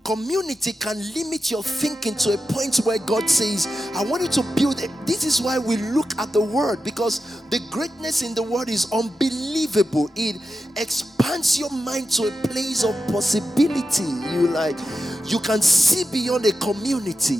community can limit your thinking to a point where God says, I want you to build. This is why we look at the word because the greatness in the word is unbelievable. It expands your mind to a place of possibility. You like, you can see beyond a community.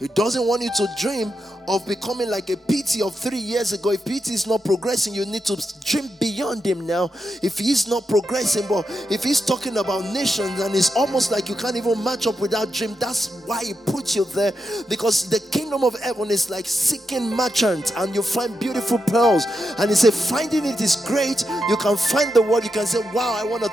He doesn't want you to dream of becoming like a PT of three years ago. If PT is not progressing, you need to dream beyond him now. If he's not progressing, but if he's talking about nations and it's almost like you can't even match up with that dream, that's why he puts you there. Because the kingdom of heaven is like seeking merchants and you find beautiful pearls. And he said, finding it is great. You can find the word, you can say, Wow, I want to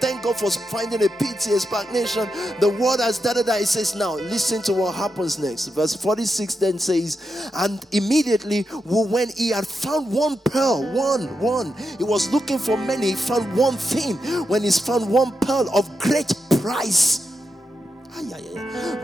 thank God for finding a PT, a Spark Nation. The word has that. He says, Now listen to what happens next. Verse 46 then says, And immediately when he had found one pearl, one, one, he was looking for many, he found one thing. When he's found one pearl of great price.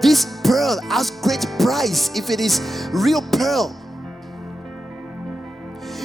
This pearl has great price if it is real pearl.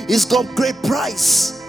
It's got great price.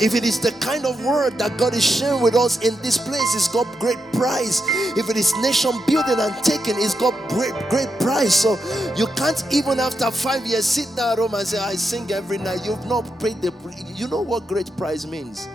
If it is the kind of word that God is sharing with us in this place, it's got great price. If it is nation building and taking, it's got great, great price. So you can't even after five years sit down at home and say, I sing every night. You've not paid the. You know what great price means?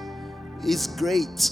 It's great.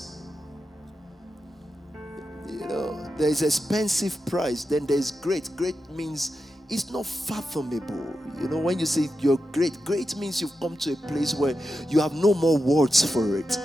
You know, there's expensive price, then there's great. Great means it's not fathomable. You know, when you say you're great, great means you've come to a place where you have no more words for it.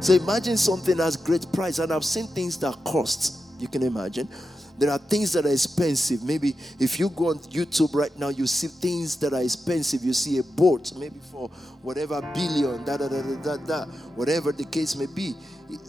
So imagine something as great price, and I've seen things that cost. You can imagine. There are things that are expensive. Maybe if you go on YouTube right now, you see things that are expensive. You see a boat, maybe for whatever billion, da da da da da, da whatever the case may be.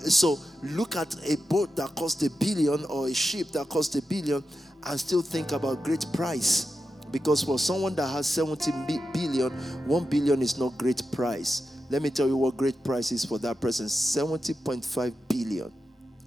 So look at a boat that costs a billion or a ship that costs a billion and still think about great price. Because for someone that has 70 billion, 1 billion is not great price. Let me tell you what great price is for that person 70.5 billion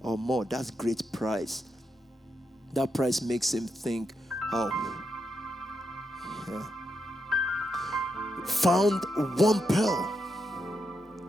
or more. That's great price. That price makes him think, oh, yeah. found one pearl.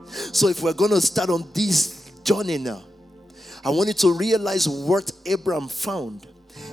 So if we're going to start on this journey now, I want you to realize what Abraham found.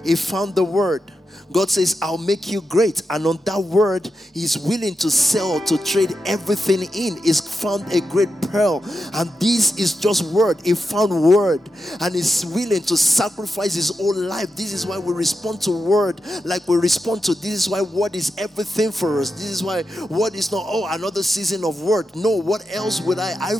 He found the word. God says, I'll make you great. And on that word, He's willing to sell, to trade everything in. He's found a great pearl. And this is just word. He found word. And He's willing to sacrifice His whole life. This is why we respond to word like we respond to. This is why word is everything for us. This is why word is not, oh, another season of word. No, what else would I? I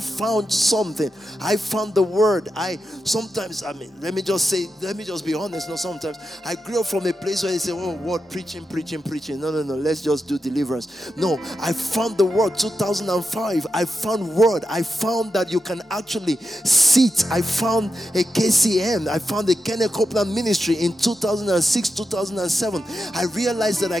found something. I found the word. I sometimes, I mean, let me just say, let me just be honest. No, sometimes I grew up from a place where they say, oh, word, preaching, preaching, preaching. No, no, no. Let's just do deliverance. No, I found the word 2005. I found word. I found that you can actually sit. I found a KCM. I found a Kenneth Copeland ministry in 2006, 2007. I realized that I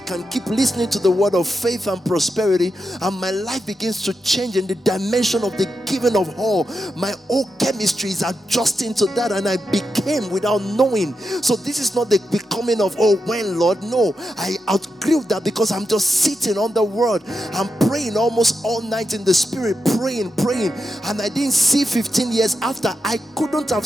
can keep listening to the word of faith and prosperity, and my life begins to change in the dimension of the giving of all. My old chemistry is adjusting to that, and I became without knowing. So, this is not the becoming of, oh, when, Lord? No, I outgrew that because I'm just sitting on the word. I'm praying almost all night in the spirit, praying, praying. And I didn't see 15 years after. I couldn't have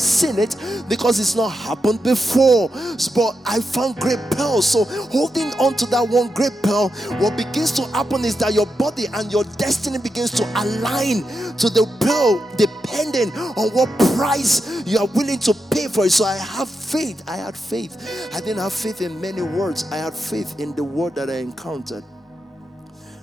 seen it because it's not happened before. But I found great pearls. So holding on to that one great pearl, what begins to happen is that your body and your destiny begins to align to the pearl, depending on what price you are willing to pay for it. So I have faith. I had faith. I didn't have faith in many words. I had faith in the word that I encountered.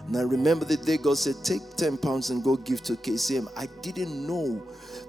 And I remember the day God said, Take 10 pounds and go give to KCM. I didn't know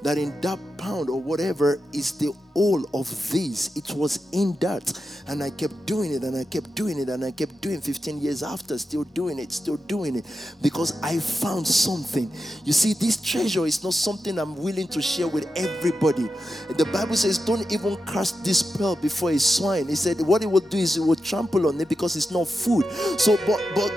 that in that pound or whatever is the all of this. It was in that. And I kept doing it and I kept doing it and I kept doing 15 years after, still doing it, still doing it because I found something. You see, this treasure is not something I'm willing to share with everybody. The Bible says, Don't even cast this pearl before a swine. He said, What it will do is it will trample on it because it's not food. So, but, but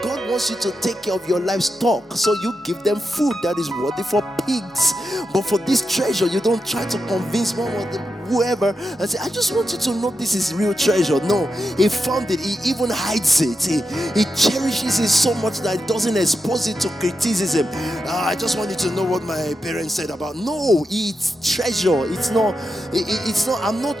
God wants you to take care of your livestock. So you give them food that is worthy for pigs. But for this treasure, you don't try to convince one or them whoever and say, I just want you to know this is real treasure. No, he found it, he even hides it, he, he cherishes it so much that it doesn't expose it to criticism. Uh, I just want you to know what my parents said about. No, it's treasure. It's not, it, it's not, I'm not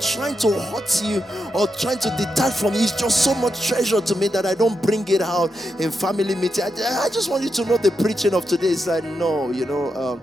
trying to hurt you or trying to detach from you. It's just so much treasure to me that I don't bring it out in family meeting. I, I just want you to know the preaching of today is like, no, you know. Um,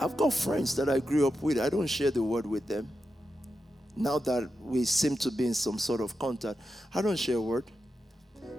I've got friends that I grew up with. I don't share the word with them. Now that we seem to be in some sort of contact, I don't share a word.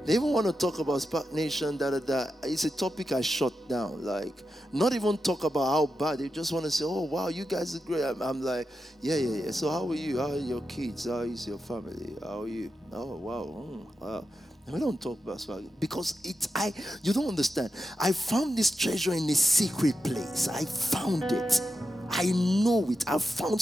They even want to talk about Spark Nation, da da da. It's a topic I shut down. Like, not even talk about how bad. They just want to say, oh, wow, you guys are great. I'm, I'm, like, yeah, yeah, yeah. So, how are you? How are your kids? How is your family? How are you? Oh, wow. Mm, wow. We don't talk about swag because it's I. You don't understand. I found this treasure in a secret place. I found it. I know it. I found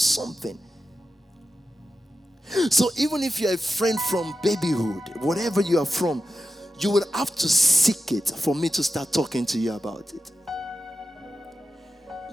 something. So even if you're a friend from babyhood, whatever you are from, you would have to seek it for me to start talking to you about it.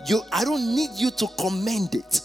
You, I don't need you to commend it.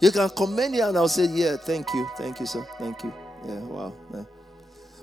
You can commend it, and I'll say, "Yeah, thank you, thank you, sir, thank you." Yeah, wow. Yeah.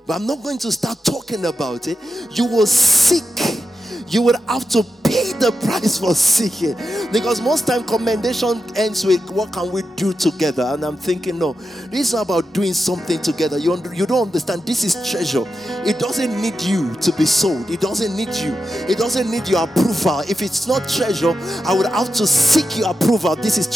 But I'm not going to start talking about it. You will seek you would have to pay the price for seeking. Because most time commendation ends with what can we do together? And I'm thinking, no, this is about doing something together. You, you don't understand. This is treasure. It doesn't need you to be sold. It doesn't need you. It doesn't need your approval. If it's not treasure, I would have to seek your approval. This is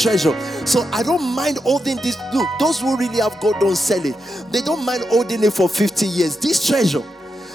treasure. So I don't mind holding this. Look, those who really have God don't sell it. They don't mind holding it for 50 years. This treasure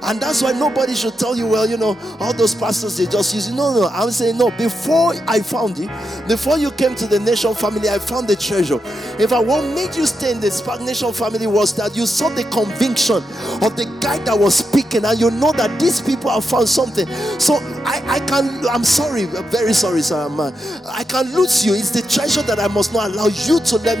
and that's why nobody should tell you, well, you know, all those pastors they just use. No, no, I'm saying no. Before I found you, before you came to the NXTION family, I found the treasure. If I what made you stay in the NXTION family was that you saw the conviction of the guy that was speaking, and you know that these people have found something. So I, I can, I'm sorry, very sorry, sir, man. Uh, I can lose you. It's the treasure that I must not allow you to let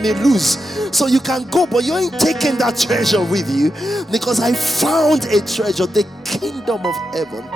me lose. So you can go, but you ain't taking that treasure with you because I found a treasure the kingdom of heaven.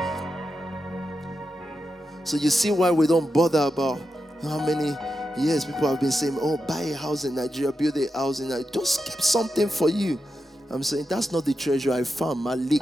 So you see why we don't bother about how many years people have been saying, oh, buy a house in Nigeria, build a house in Nigeria. Just keep something for you. I'm saying that's not the treasure I found. The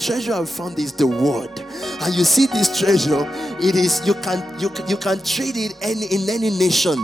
treasure I found is the word. And you see this treasure, it is you can you, you can trade it any in any nation.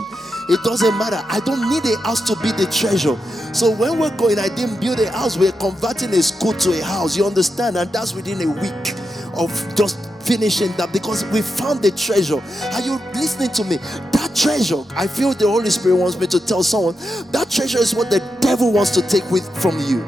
It doesn't matter. I don't need a house to be the treasure. So when we're going, I didn't build a house. We're converting a school to a house. You understand? And that's within a week of just finishing that because we found the treasure. Are you listening to me? That treasure, I feel the Holy Spirit wants me to tell someone that treasure is what the devil wants to take with from you.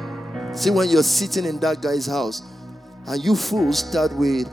See, when you're sitting in that guy's house and you fools start with,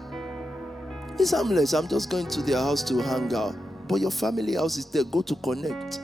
it's harmless. I'm just going to their house to hang out. But your family house is there. Go to connect.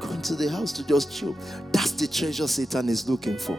Go into the house to just chill. That's the treasure Satan is looking for.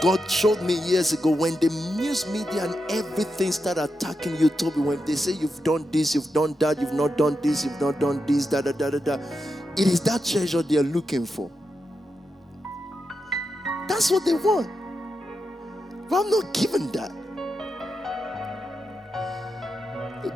God showed me years ago when the news media and everything started attacking you, Tobi. When they say you've done this, you've done that, you've not done this, you've not done this, da da da da da. It is that treasure they are looking for. That's what they want. But I'm not given that.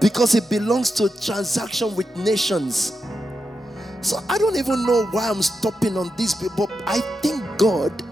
Because it belongs to transaction with nations. So I don't even know why I'm stopping on this, but I think God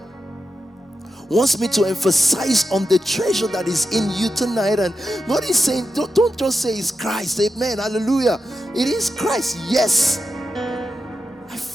wants me to emphasize on the treasure that is in you tonight. And God is saying, don't, don't just say it's Christ, amen, hallelujah. It is Christ, yes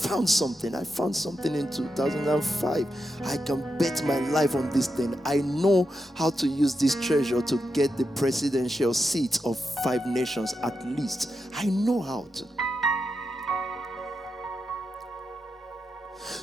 found something. I found something in 2005. I can bet my life on this thing. I know how to use this treasure to get the presidential seat of five nations at least. I know how to.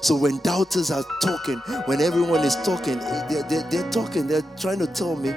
So when doubters are talking, when everyone is talking, they're, they're, they're talking, they're trying to tell me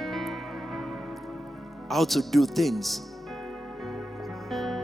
how to do things.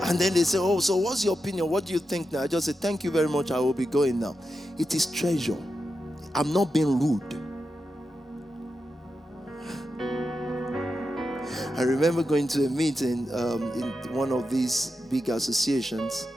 And then they say, Oh, so what's your opinion? What do you think now? I just say, Thank you very much. I will be going now. It is treasure. I'm not being rude. I remember going to a meeting um, in one of these big associations.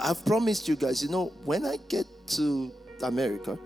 I've promised you guys, you know, when I get to America,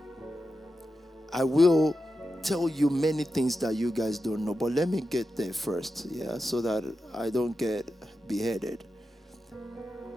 I will tell you many things that you guys don't know. But let me get there first, yeah, so that I don't get beheaded.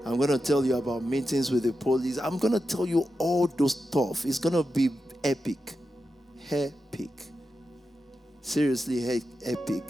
I'm going to tell you about meetings with the police. I'm going to tell you all those stuff. It's going to be epic. Epic. Seriously, epic.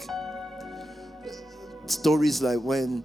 Stories like when.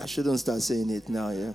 I shouldn't start saying it now, yeah.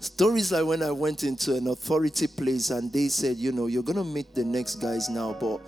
Stories like when I went into an authority place and they said, you know, you're going to meet the next guys now, but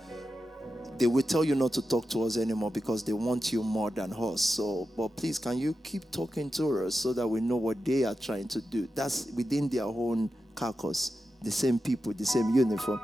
they will tell you not to talk to us anymore because they want you more than us. So, but please, can you keep talking to us so that we know what they are trying to do? That's within their own carcass, the same people, the same uniform.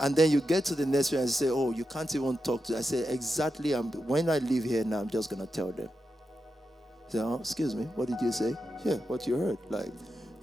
And then you get to the next one and say, "Oh, you can't even talk to." I say, "Exactly. I'm, when I leave here now, I'm just gonna tell them." So, oh, excuse me, what did you say? Yeah, what you heard, like.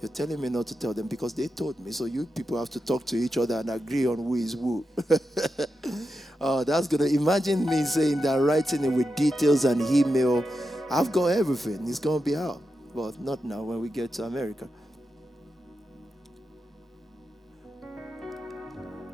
You're telling me not to tell them because they told me. So you people have to talk to each other and agree on who is who. oh, that's gonna imagine me saying that, writing it with details and email. I've got everything. It's gonna be out. But not now when we get to America.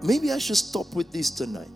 Maybe I should stop with this tonight.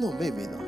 No, maybe not.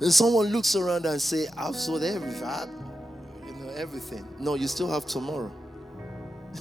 And someone looks around and say, I've sold everything everything. No, you still have tomorrow.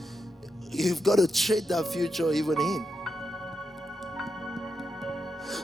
You've got to trade that future even in.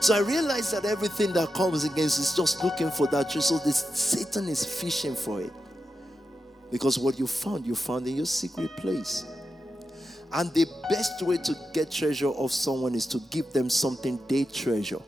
So I realized that everything that comes against is just looking for that truth. So this Satan is fishing for it. Because what you found, you found in your secret place. And the best way to get treasure of someone is to give them something they treasure.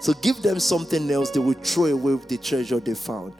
So give them something else, they will throw away the treasure they found.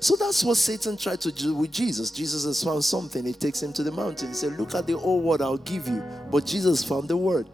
So that's what Satan tried to do with Jesus. Jesus has found something. He takes him to the mountain. He said, Look at the old word I'll give you. But Jesus found the word.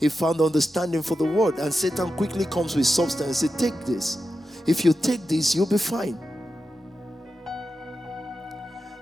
He found understanding for the word. And Satan quickly comes with substance He said, Take this. If you take this, you'll be fine.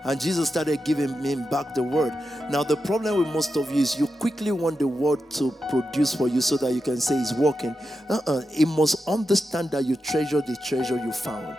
And Jesus started giving him back the word. Now, the problem with most of you is you quickly want the word to produce for you so that you can say it's working. Uh-uh. It must understand that you treasure the treasure you found.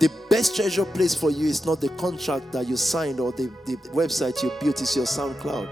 The best treasure place for you is not the contract that you signed or the, the website you built, it's your SoundCloud.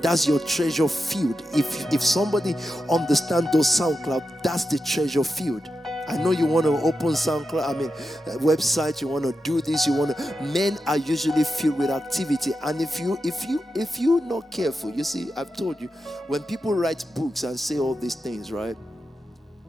That's your treasure field. If if somebody understand those SoundCloud, that's the treasure field. I know you want to open SoundCloud, I mean, uh, website. You want to do this. You want to. Men are usually filled with activity, and if you, if you, if you're not careful, you see, I've told you, when people write books and say all these things, right?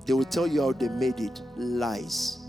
They will tell you how they made it. Lies.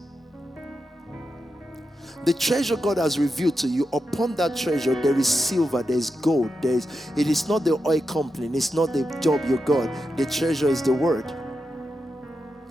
The treasure God has revealed to you, upon that treasure, there is silver, there is gold. There is, it is not the oil company, it's not the job you got. The treasure is the word.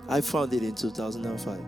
I found it in 2005.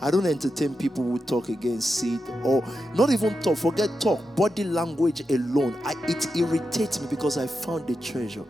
I don't entertain people who talk against seed or not even talk, forget talk, body language alone. I, it irritates me because I found the treasure.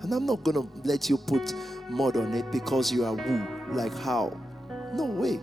And I'm not going to let you put mud on it because you are woo. Like how? No way.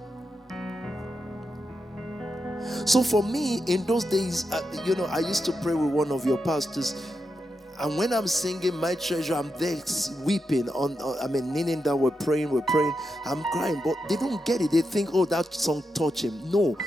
So for me, in those days, uh, you know, I used to pray with one of your pastors and when I'm singing my treasure, I'm there weeping on, on, I mean, kneeling down, we're praying, we're praying, I'm crying, but they don't get it. They think, oh, that song touch him. No.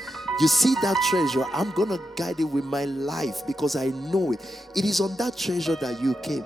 You see that treasure, I'm gonna guide it with my life because I know it. It is on that treasure that you came.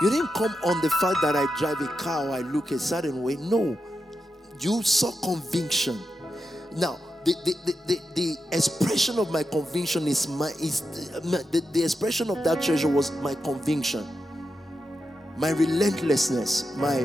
You didn't come on the fact that I drive a car or I look a certain way. No. You saw conviction. Now, the, the, the, the, expression of my conviction is my is the, the expression of that treasure was my conviction. My relentlessness my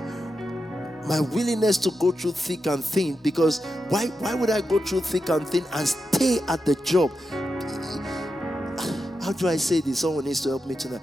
my willingness to go through thick and thin because why why would i go through thick and thin and stay at the job? How do i say this? Someone needs to help me tonight.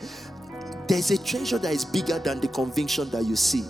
There's a treasure that is bigger than the conviction that you see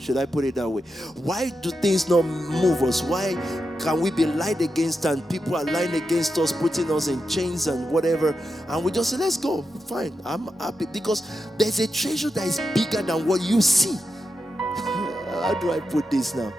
should I put it that way? Why do things not move us? Why can we be lied against and people are lying against us, putting us in chains and whatever? And we just say, let's go. Fine. I'm happy because there's a treasure that is bigger than what you see. How do I put this now?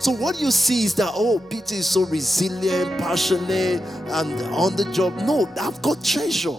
So what you see is that oh, Peter is so resilient, passionate, and on the job. No, I've got treasure.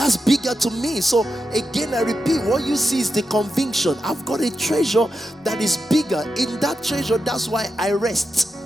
That's bigger to me. So, again, I repeat what you see is the conviction. I've got a treasure that is bigger. In that treasure, that's why I rest.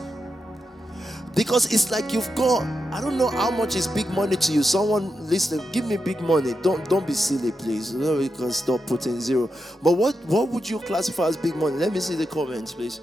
Because it's like you've got, I don't know how much is big money to you. Someone listen, give me big money. Don't don't be silly, please. You can stop putting zero. But what what would you classify as big money? Let me see the comments, please.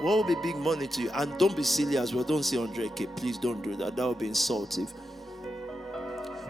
What would be big money to you? And don't be silly as well. Don't say 100k. Please don't do that. That would be insultive.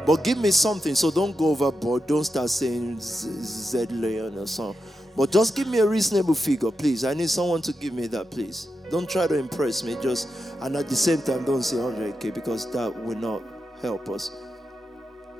But give me something. So don't go overboard. Don't start saying Z Leon or something. But just give me a reasonable figure, please. I need someone to give me that, please. Don't try to impress me. Just and at the same time, don't say 100k because that will not help us.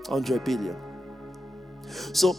100 billion. So,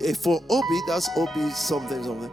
if for Obi, that's Obi something something.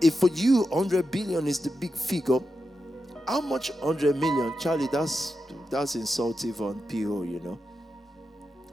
If for you 100 billion is the big figure, how much 100 million, Charlie? That's that's insultive on PO, you know.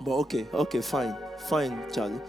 But okay, okay, fine, fine, Charlie.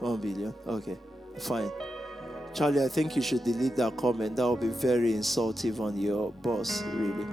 One billion. Okay, fine. Charlie, I think you should delete that comment. That would be very insultive on your boss, really.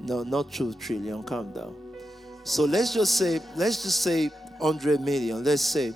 No, not true, trillion. Calm down. So let's just say, let's just say 100 million. Let's say,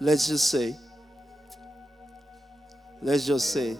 let's just say, let's just say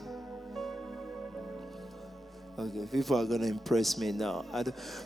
Okay, people are gonna impress me now.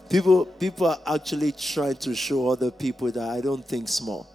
people, people are actually trying to show other people that I don't think small.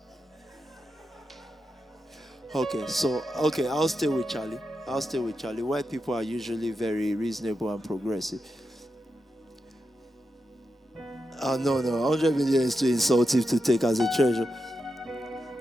Okay, so okay, I'll stay with Charlie. I'll stay with Charlie. White people are usually very reasonable and progressive. Oh no, no, 100 million is too insultive to take as a treasure.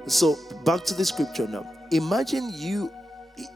So back to the scripture now. Imagine you,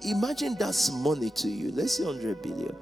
imagine that's money to you. Let's say 100 billion.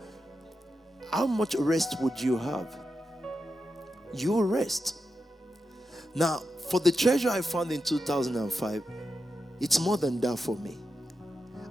How much rest would you have? You rest. Now, for the treasure I found in 2005, it's more than that for me.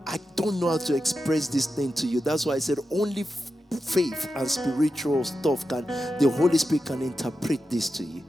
I don't know how to express this thing to you. That's why I said only faith and spiritual stuff can the Holy Spirit can interpret this to you.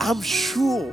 I'm sure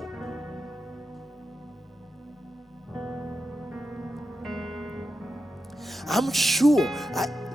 I'm sure I,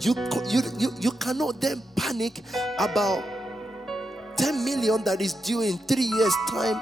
you, you, you, you cannot then panic about 10 million that is due in three years' time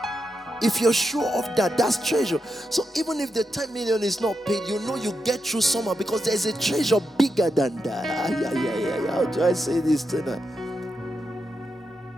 if you're sure of that, that's treasure. So even if the 10 million is not paid, you know you get through somehow because there's a treasure bigger than that. Ah, yeah, yeah, yeah, yeah. How do I say this tonight?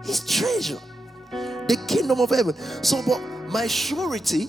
It's treasure. The kingdom of heaven. So, but my surety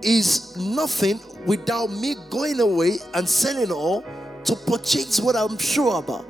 is nothing without me going away and selling all to purchase what I'm sure about.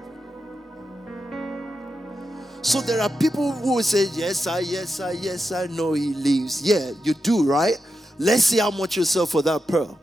So there are people who will say, Yes, I, yes, I, yes, I know he lives. Yeah, you do, right? Let's see how much you sell for that pearl.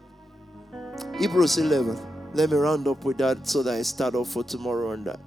Hebrews 11. Let me round up with that so that I start off for tomorrow on that.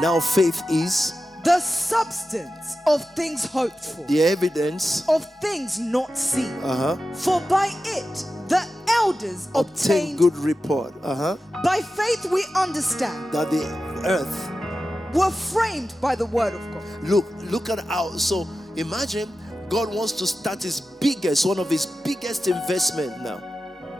Now, faith is the substance of things hoped for, the evidence of things not seen. Uh-huh. For by it the elders obtain obtained. good report. Uh-huh. By faith we understand That the earth were framed by the word of God. Look, look at how. So imagine God wants to start his biggest, one of his biggest investment now.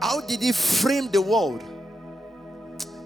How did he frame the world?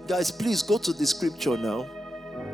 Guys, please go to the scripture now.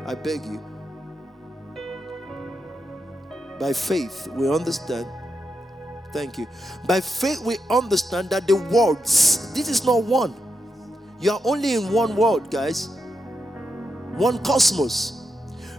I beg you. By faith, we understand. Thank you. By faith, we understand that the worlds, this is not one. You are only in one world, guys one cosmos.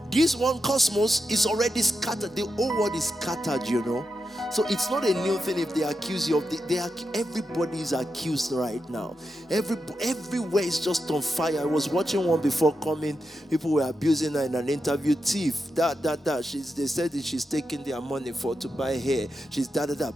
This one cosmos is already scattered. The whole world is scattered, you know. So it's not a new thing if they accuse you of the, they are, everybody is accused right now. Every everywhere is just on fire. I was watching one before coming. People were abusing her in an interview. Thief, that that that. She's they said that she's taking their money for to buy hair. She's da da da.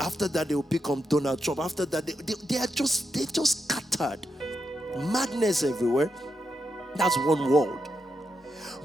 After that they will pick on Donald Trump. After that they, they, they are just they just scattered. Madness everywhere. That's one world.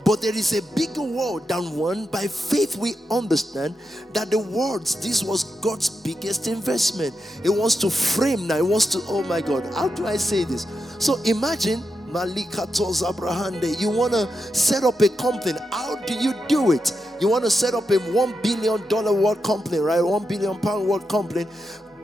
But there is a bigger world than one. By faith, we understand that the words, this was God's biggest investment. It wants to frame now. It wants to, oh my God, how do I say this? So imagine Malika Abrahande. You want to set up a company. How do you do it? You want to set up a one billion dollar world company, right? One billion pound world company.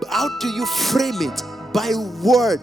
How do you frame it? By word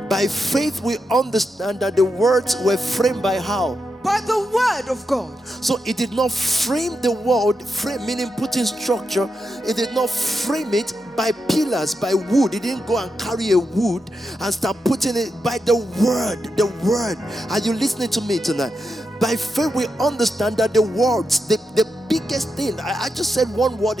by faith, we understand that the words were framed by how? By the word of God. So it did not frame the world, frame meaning put in structure. It did not frame it by pillars, by wood. It didn't go and carry a wood and start putting it by the word. The word. Are you listening to me tonight? By faith, we understand that the words, the, the biggest thing, I, I just said one word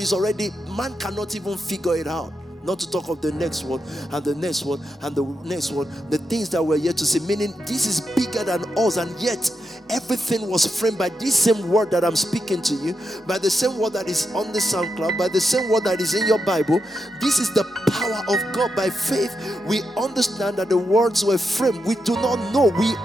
is already, man cannot even figure it out. Not to talk of the next one and the next one and the next one. The things that we're yet to see. Meaning, this is bigger than us, and yet everything was framed by this same word that I'm speaking to you, by the same word that is on the SoundCloud, by the same word that is in your Bible. This is the power of God. By faith, we understand that the words were framed. We do not know, we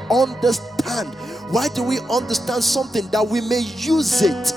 understand. Why do we understand something that we may use it?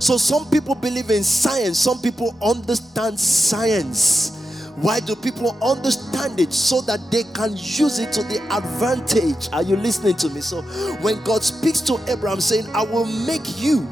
So some people believe in science, some people understand science. Why do people understand it? So that they can use it to the advantage. Are you listening to me? So when God speaks to Abraham saying, I will make you,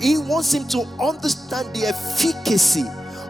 he wants him to understand the efficacy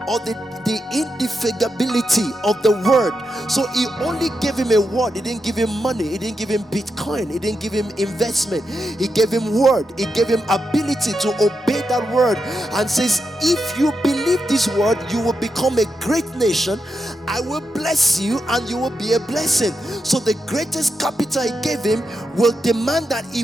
or the the indefatigability of the word. So he only gave him a word. He didn't give him money. He didn't give him Bitcoin. He didn't give him investment. He gave him word. He gave him ability to obey that word and says, if you believe this word, you will become a great nation. I will bless you and you will be a blessing. So the greatest capital he gave him will demand that he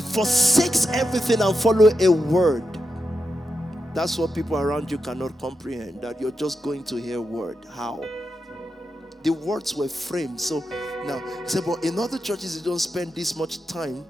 forsakes everything and follow a word. That's what people around you cannot comprehend. That you're just going to hear word. How? The words were framed. So now, say, but in other churches, you don't spend this much time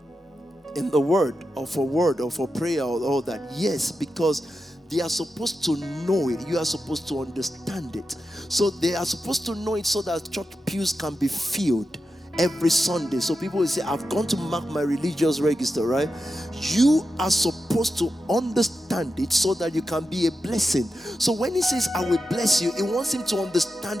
in the word or for word or for prayer or all that. Yes, because they are supposed to know it. You are supposed to understand it. So they are supposed to know it so that church pews can be filled every Sunday. So people will say, I've gone to mark my religious register, right? You are supposed to understand it so that you can be a blessing. So when he says, I will bless you, he wants him to understand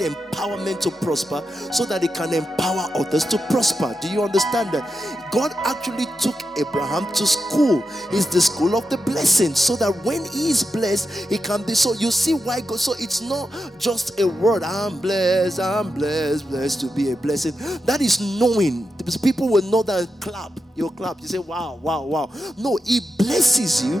empowerment to prosper so that he can empower others to prosper. Do you understand that? God actually took Abraham to school. It's the school of the blessing so that when he is blessed, he can be. So you see why God, so it's not just a word, I'm blessed, I'm blessed, blessed to be a blessing. That is knowing. People will know that clap. You clap. You say, wow, wow, wow. No, He blesses you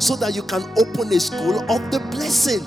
so that you can open a school of the blessing.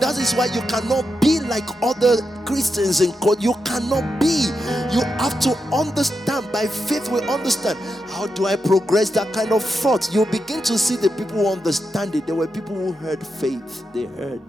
That is why you cannot be like other Christians in God. You cannot be. You have to understand. By faith, we understand. How do I progress that kind of thought? You begin to see the people who understand it. There were people who heard faith. They heard.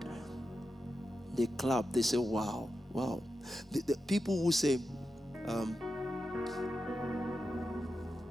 They clap. They say, wow, wow. The, the people who say, um,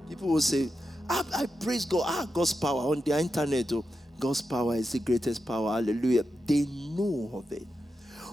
People will say, I, I praise God. Ah, God's power on the internet. Oh, God's power is the greatest power. Hallelujah. They know of it,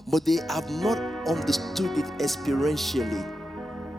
but they have not understood it experientially.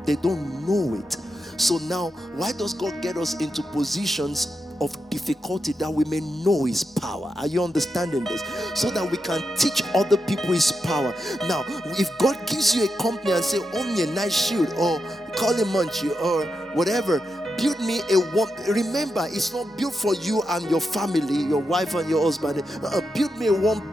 They don't know it. So now, why does God get us into positions of difficulty that we may know his power. Are you understanding this? So that we can teach other people his power. Now, if God gives you a company and say, own a nice shield or munchie or whatever, build me a one. Remember, it's not built for you and your family, your wife and your husband. Uh, build me a one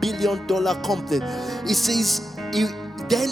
billion dollar company. It says, you, then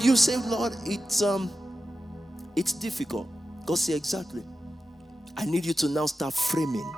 you say, Lord, it's um, it's difficult. God say exactly. I need you to now start framing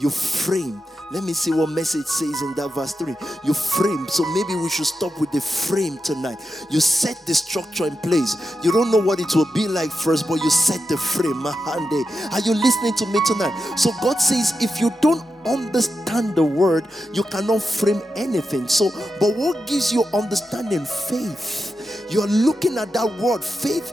you frame. Let me see what message says in that verse 3. You frame. So maybe we should stop with the frame tonight. You set the structure in place. You don't know what it will be like first, but you set the frame. Eh. Are you listening to me tonight? So God says, if you don't understand the word, you cannot frame anything. So, but what gives you understanding? Faith. You're looking at that word. Faith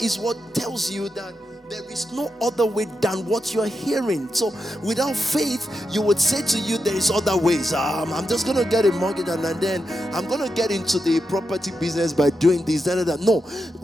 is what tells you that there is no other way than what you're hearing. So, without faith, you would say to you, There is other ways. Um, I'm just going to get a mortgage and, and then I'm going to get into the property business by doing this. Da, da. No.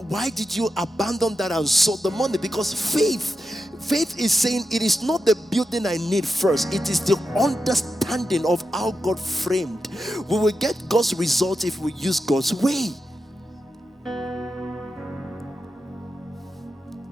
Why did you abandon that and sold the money? Because faith. Faith is saying it is not the building I need first, it is the understanding of how God framed. We will get God's result if we use God's way.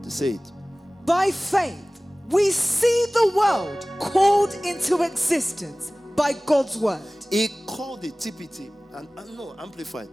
To say it. By faith, we see the world called into existence by God's word. He called it TPT and, and no amplified.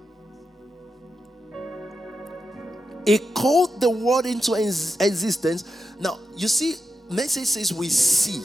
He called the word into existence. Now you see, message says we see,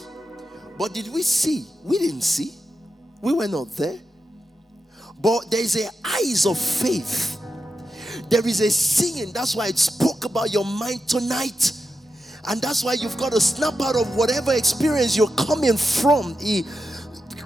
but did we see? We didn't see. We were not there. But there is a eyes of faith. There is a seeing. That's why it spoke about your mind tonight. And that's why you've got to snap out of whatever experience you're coming from. A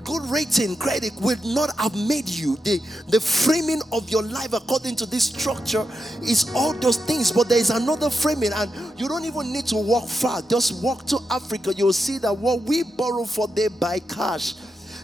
good rating, credit will not have made you. The, the framing of your life according to this structure is all those things. But there is another framing, and you don't even need to walk far. Just walk to Africa. You'll see that what we borrow for there by cash,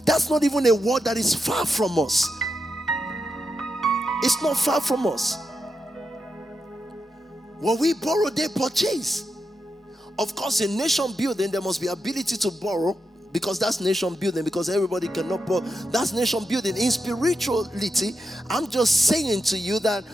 that's not even a word that is far from us. It's not far from us. What we borrow, they purchase. Of course, in nation building, there must be ability to borrow because that's nation building because everybody cannot borrow. That's nation building. In spirituality, I'm just saying to you that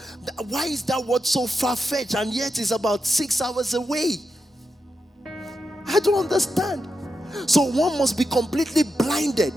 why is that word so far fetched and yet it's about six hours away? I don't understand. So one must be completely blinded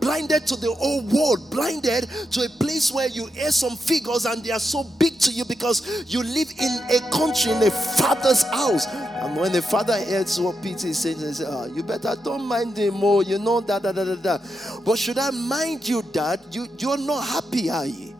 blinded to the old world, blinded to a place where you hear some figures and they are so big to you because you live in a country, in a father's house. And when the father hears what Peter is saying, he says, oh, You better don't mind him more, you know, that, da, da, da. But should I mind you that you, you're not happy, are you?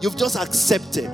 You've just accepted.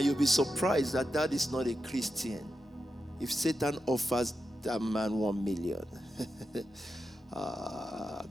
And you'll be surprised that that is not a Christian. If Satan offers that man one million, ah,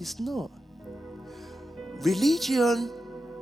it's not. Religion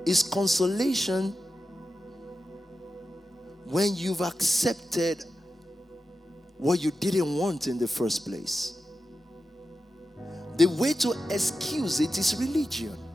is consolation when you've accepted what you didn't want in the first place. The way to excuse it is religion.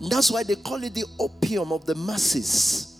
That's why they call it the opium of the masses.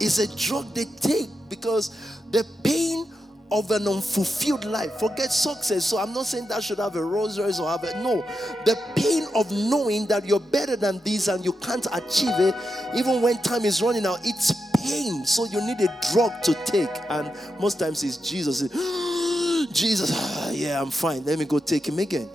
It's a drug they take because the pain of an unfulfilled life. Forget success. So I'm not saying that should have a Rolls or have a no. The pain of knowing that you're better than this and you can't achieve it, even when time is running out, it's pain. So you need a drug to take. And most times it's Jesus. Jesus, ah, yeah, I'm fine. Let me go take him again.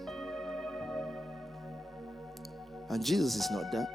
And Jesus is not that.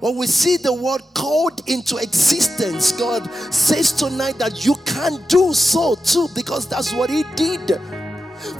When we see the word called into existence, God says tonight that you can do so too, because that's what He did.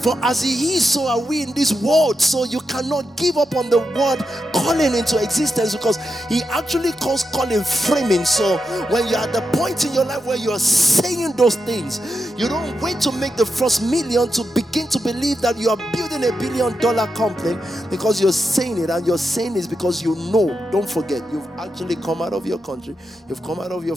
For as He is, so are we in this world. So you cannot give up on the word calling into existence because He actually calls calling framing. So when you're at the point in your life where you are saying those things, you don't wait to make the first million to begin to believe that you are building a billion dollar company because you're saying it, and you're saying it because you know. Don't forget, you've actually come out of your country, you've come out of your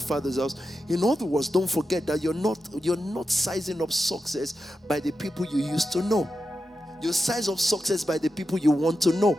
father's house. In other words, don't forget that you're not you're not sizing up success by the people you used to know. Your size of success by the people you want to know.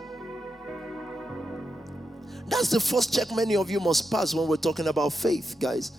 That's the first check many of you must pass when we're talking about faith, guys.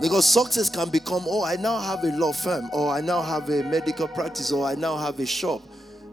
Because success can become, oh, I now have a law firm, or I now have a medical practice, or I now have a shop.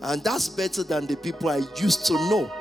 And that's better than the people I used to know.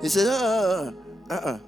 He said, uh, uh, uh, uh.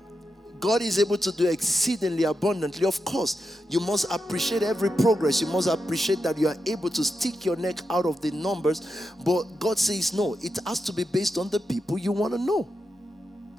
God is able to do exceedingly abundantly. Of course, you must appreciate every progress. You must appreciate that you are able to stick your neck out of the numbers. But God says, no, it has to be based on the people you want to know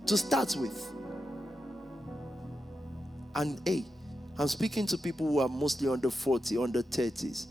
to start with. And hey, I'm speaking to people who are mostly under 40, under 30s.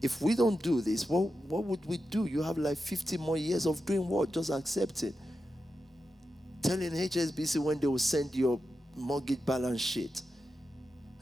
If we don't do this, what, what would we do? You have like 50 more years of doing what? Just accept it telling HSBC when they will send your mortgage balance sheet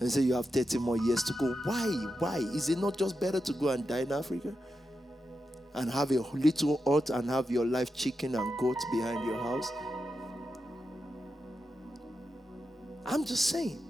and say you have 30 more years to go. Why? Why? Is it not just better to go and die in Africa? And have a little hut and have your life chicken and goat behind your house? I'm just saying.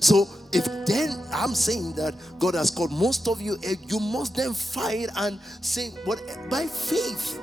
So if then I'm saying that God has called most of you, eh, you must then fight and say, but by faith.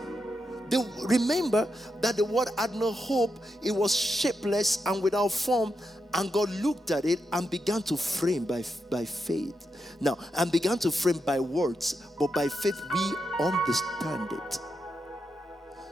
Remember that the word had no hope, it was shapeless and without form. And God looked at it and began to frame by, by faith. Now, and began to frame by words, but by faith we understand it.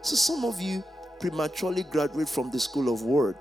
So some of you prematurely graduate from the school of word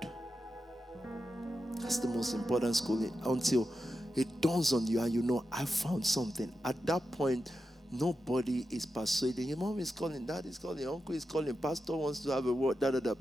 that's the most important schooling until it dawns on you and you know, I found something. At that point, nobody is persuading. Your mom is calling, dad is calling, uncle is calling, pastor wants to have a word, da da da.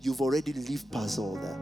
You've already lived past all that.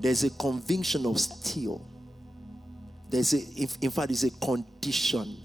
There's a conviction of steel. There's a, in fact, it's a condition.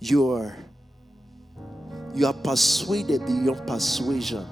You are, you are persuaded beyond persuasion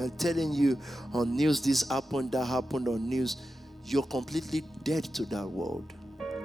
and telling you on news this happened, that happened on news, you're completely dead to that world.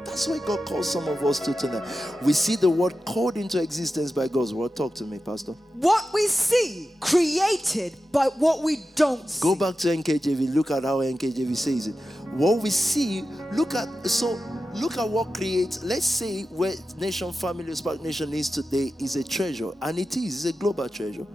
That's why God calls some of us to tonight. We see the word called into existence by God's word. Talk to me, Pastor. What we see created by what we don't see. Go back to NKJV. Look at how NKJV says it. What we see, look at so look at what creates. Let's say where NXTION Family SPAC Nation is today is a treasure, and it is, it's a global treasure.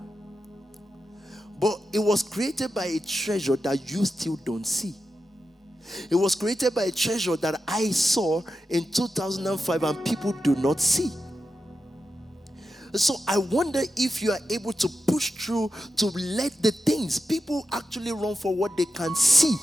But it was created by a treasure that you still don't see. It was created by a treasure that I saw in 2005 and people do not see. So I wonder if you are able to push through to let the things people actually run for what they can see.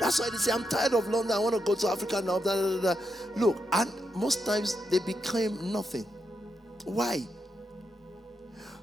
That's why they say, I'm tired of London, I want to go to Africa now. Look, and most times they became nothing. Why?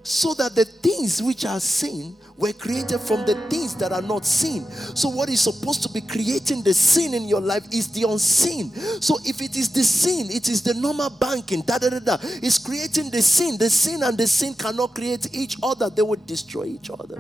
So that the things which are seen were created from the things that are not seen. So, what is supposed to be creating the sin in your life is the unseen. So, if it is the sin, it is the normal banking, da da da da. It's creating the sin. The sin and the sin cannot create each other, they would destroy each other.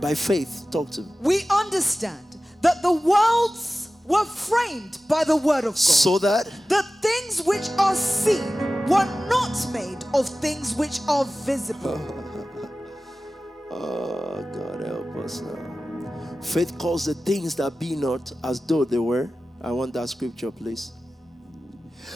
By faith, talk to me. We understand that the worlds were framed by the word of God. So that the things which are seen were not made of things which are visible. Oh, God help us now. Faith calls the things that be not as though they were. I want that scripture, please.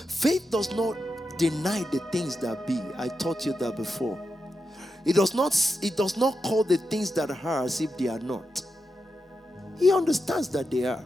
Faith does not deny the things that be. I taught you that before. It does not it does not call the things that are as if they are not. He understands that they are.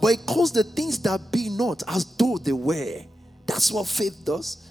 But it calls the things that be not as though they were. That's what faith does.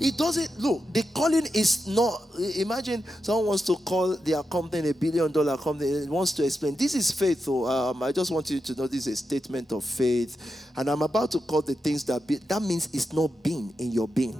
It doesn't look, the calling is not. Imagine someone wants to call their company a billion dollar company, and wants to explain. This is faith, though. Um, I just want you to know this is a statement of faith. And I'm about to call the things that be, that means it's not being in your being.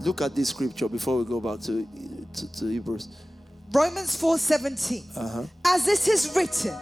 Look at this scripture before we go back to, to, to Hebrews. Romans 4:17. Uh-huh. As it is written,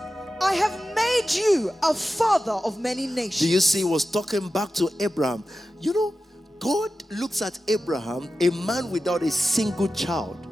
I have made you a father of many nations. Do you see? He was talking back to Abraham. You know, God looks at Abraham, a man without a single child,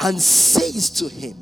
and says to him,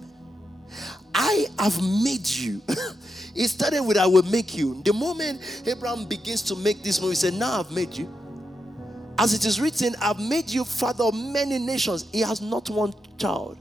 I have made you. it started with, I will make you. The moment Abraham begins to make this move, he said, Now I've made you. As it is written, I've made you father of many nations. He has not one child.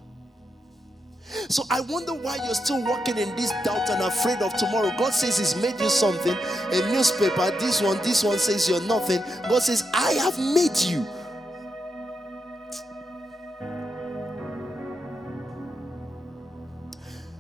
So I wonder why you're still walking in this doubt and afraid of tomorrow. God says He's made you something, a newspaper, this one, this one says you're nothing. God says, I have made you.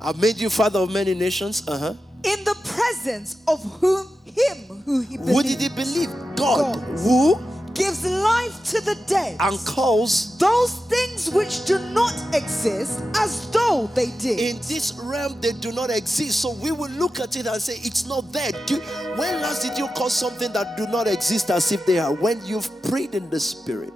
I've made you father of many nations. Uh-huh. In the presence of whom him who he believed. Who did he believe? God. God. Who? Gives life to the dead and calls those things which do not exist as though they did. In this realm, they do not exist. So we will look at it and say, It's not there. Do, when last did you call something that do not exist as if they are? When you've prayed in the spirit,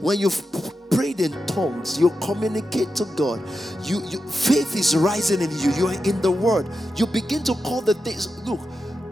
when you've prayed in tongues, you communicate to God. You, you faith is rising in you. You are in the word. You begin to call the things. Look,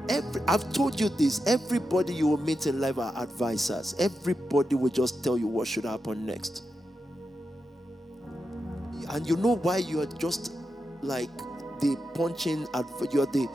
Every, I've told you this. Everybody you will meet in life are advisors. Everybody will just tell you what should happen next. And you know why you are just like the punching. You're the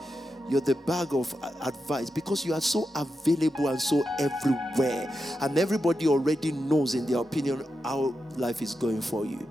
you're the bag of advice because you are so available and so everywhere, and everybody already knows in their opinion how life is going for you.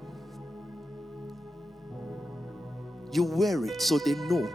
You wear it so they know,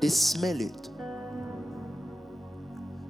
they smell it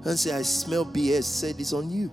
and say, I smell BS, said it's on you.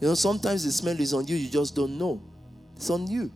You know, sometimes the smell is on you, you just don't know. It's on you.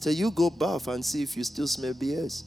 So you go bath and see if you still smell BS.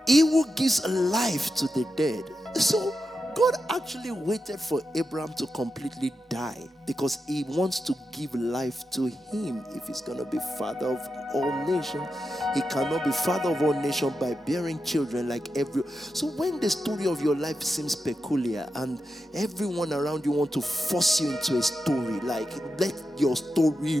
He who gives life to the dead. So God actually waited for Abraham to completely die because he wants to give life to him if he's going to be father of all nations. He cannot be father of all nations by bearing children like every. So when the story of your life seems peculiar and everyone around you want to force you into a story, like let your story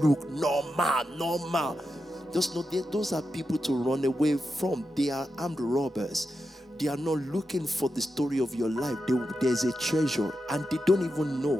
look normal, normal. Just know those are people to run away from. They are armed robbers they are not looking for the story of your life. They, there's a treasure, and they don't even know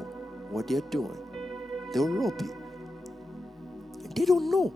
what they're doing. They'll rob you. They don't know.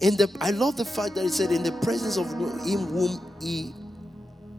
In the, I love the fact that he said, in the presence of him whom he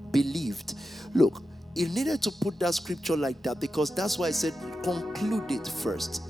believed. Look, he needed to put that scripture like that because that's why I said, conclude it first.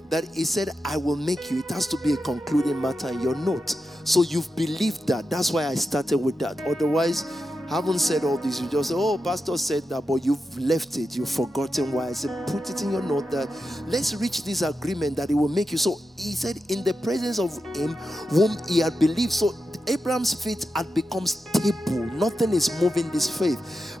That he said, I will make you. It has to be a concluding matter in your note. So you've believed that. That's why I started with that. Otherwise, haven't said all this. You just say, oh, pastor said that, but you've left it. You've forgotten why. I said, put it in your note that let's reach this agreement that it will make you. So he said, in the presence of him whom he had believed. So Abraham's faith had become stable. Nothing is moving this faith.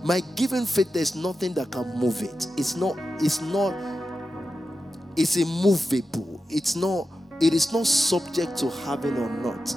My given faith, there's nothing that can move it. It's not, it's not, it's immovable. It's not, it is not subject to having or not.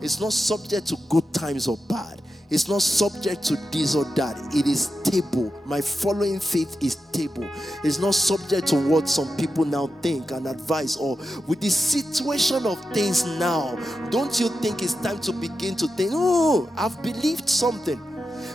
It's not subject to good times or bad. It's not subject to this or that. It is stable. My following faith is stable. It's not subject to what some people now think and advise or with the situation of things now. Don't you think it's time to begin to think, oh, I've believed something.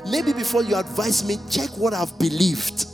Maybe before you advise me, check what I've believed.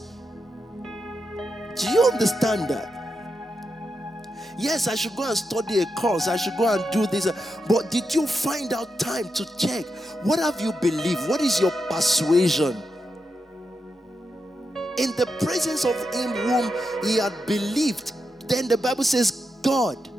Do you understand that? Yes, I should go and study a course. I should go and do this. But did you find out time to check? What have you believed? What is your persuasion? In the presence of him whom he had believed, then the Bible says, God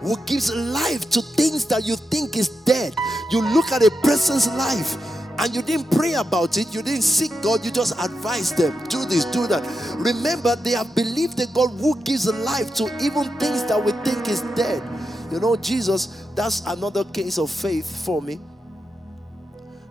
who gives life to things that you think is dead. You look at a person's life and you didn't pray about it, you didn't seek God, you just advised them do this, do that. Remember, they have believed the God who gives life to even things that we think is dead. You know, Jesus, that's another case of faith for me.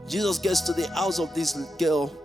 Jesus gets to the house of this girl,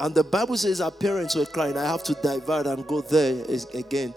and the Bible says her parents were crying. I have to divert and go there again.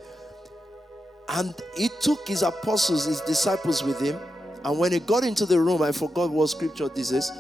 And he took his apostles, his disciples with him. And when he got into the room, I forgot what scripture this is.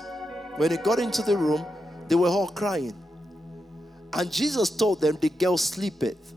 When he got into the room, they were all crying. And Jesus told them, The girl sleepeth.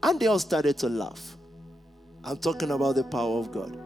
And they all started to laugh. I'm talking about the power of God.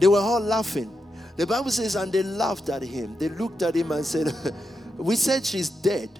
They were all laughing. The Bible says, and they laughed at him. They looked at him and said, We said she's dead.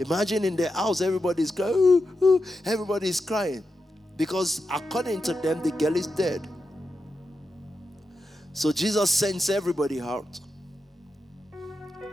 Imagine in the house, everybody's crying, ooh, ooh, everybody's crying. Because according to them, the girl is dead. So Jesus sends everybody out.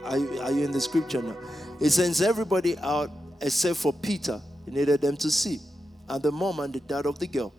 Are you, are you in the scripture now? He sends everybody out except for Peter. He needed them to see. And the mom and the dad of the girl.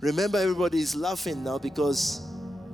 Remember, everybody is laughing now because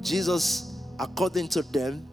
Jesus, according to them,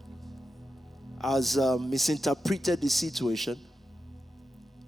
has uh, misinterpreted the situation.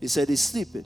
He said he's sleeping.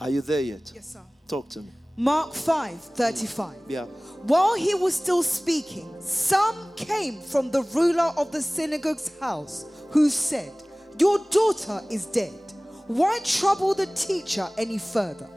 Are you there yet? Yes, sir. Talk to me. Mark 5 35. Yeah. While he was still speaking, some came from the ruler of the synagogue's house who said, Your daughter is dead. Why trouble the teacher any further?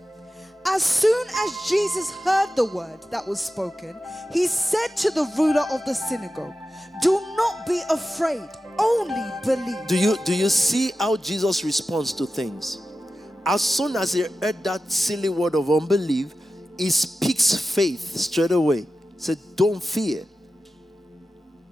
As soon as Jesus heard the word that was spoken, he said to the ruler of the synagogue, Do not be afraid, only believe. Do you do you see how Jesus responds to things? As soon as he heard that silly word of unbelief, he speaks faith straight away. Said, Don't fear.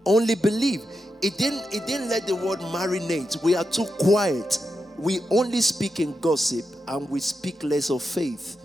Only believe. It didn't, it didn't let the word marinate. We are too quiet. We only speak in gossip and we speak less of faith.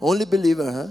Only believer, huh?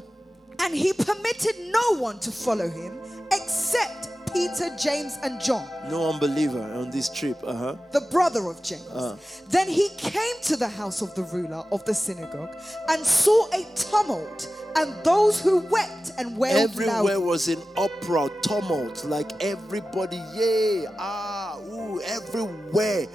And he permitted no one to follow him except Peter, James, and John. No unbeliever on this trip, uh huh. The brother of James. Uh-huh. Then he came to the house of the ruler of the synagogue and saw a tumult and those who wept and wailed Everywhere loudly. was in uproar, tumult, like everybody, yay, ah, ooh, everywhere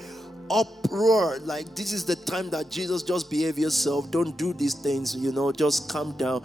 uproar like this is the time that jesus just behave yourself don't do these things you know just calm down.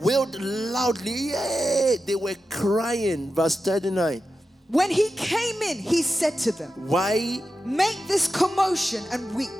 Wailed loudly yay! They were crying verse 39 when he came in he said to them why? Make this commotion and weep.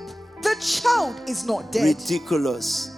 The child is not dead. Ridiculous.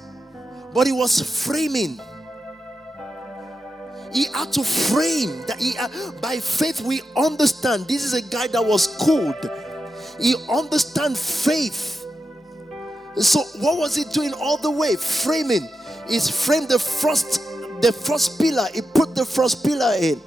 But he was framing. He had to frame that he by faith we understand this is a guy that was called he understand faith. So what was he doing all the way? Framing. He's framed the first, the first pillar. He put the first pillar in.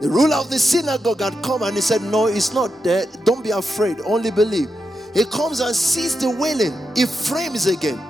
The ruler of the synagogue had come and he said, No, it's not dead. Don't be afraid. Only believe. He comes and sees the wailing. He frames again.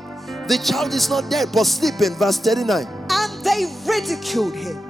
The child is not dead, but sleeping. Verse 39. And they ridiculed him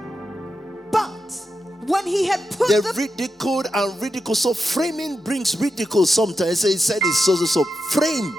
when he had put the, the ridiculed and ridicule. So framing brings ridicule sometimes. He said it's so so so. Frame.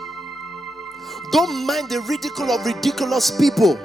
Don't mind the ridicule of ridiculous people.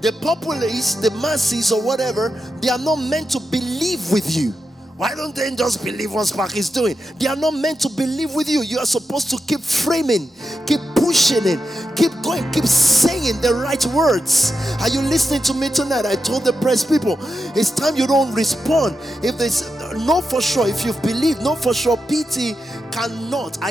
The populace, the masses, or whatever, they are not meant to believe with you. Why don't they just believe what SPAC is doing? They are not meant to believe with you. You are supposed to keep framing, keep pushing it, keep going, keep saying the right words. Are you listening to me tonight? I told the press people, it's time you don't respond. If there's no for sure, if you've believed, no for sure, pity cannot. I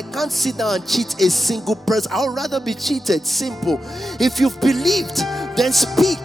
can't sit down and cheat a single person. I would rather be cheated. Simple. If you've believed, then speak.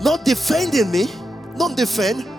Not defending me Don't defend.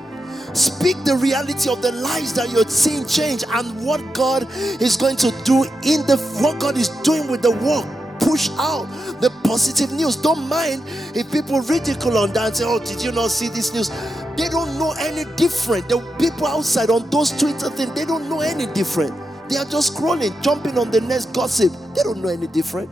Speak the reality of the lives that you're seeing change and what God is going to do in the what God is doing with the work. Push out the positive news. Don't mind if people ridicule on that and say, Oh, did you not see this news? They don't know any different. The people outside on those Twitter things, they don't know any different. They are just scrolling, jumping on the next gossip. They don't know any different.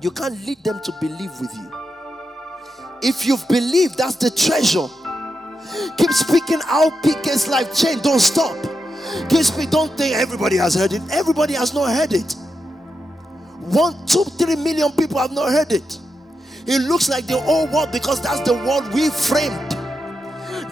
You can't lead them to believe with you. If you've believed, that's the treasure. Keep speaking how PK's life changed. Don't stop. Keep speaking. Don't think everybody has heard it. Everybody has not heard it. One, two, three million people have not heard it. It looks like the whole world because that's the world we framed.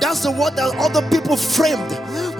That's the word that other people framed.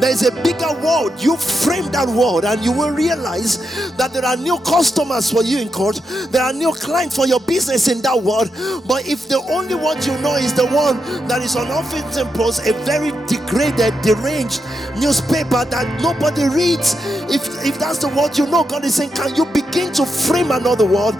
There's a bigger world. You frame that world, and you will realize that there are new customers for you in court. There are new clients for your business in that world. But if the only word you know is the one that is on Huffington Post, a very degraded, deranged newspaper that nobody reads, if if that's the word you know, God is saying, can you begin to frame another world?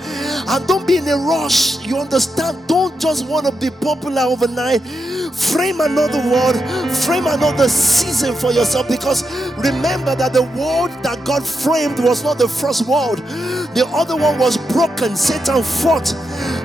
And don't be in a rush. You understand? Don't just want to be popular overnight frame another frame another season for yourself. Because remember that the world that God framed was not the first world, the other one was broken. Satan fought,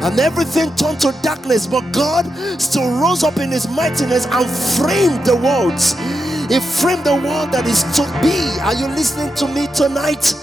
and everything turned to darkness. But God still rose up in his mightiness and framed the worlds. He framed the world that is to be. Are you listening to me tonight?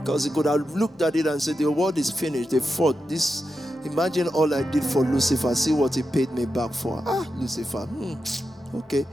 Because he could have looked at it and said, The world is finished. They fought. This Imagine all I did for Lucifer. See what he paid me back for. Ah, Lucifer. Hmm. Okay.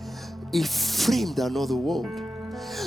He framed another world.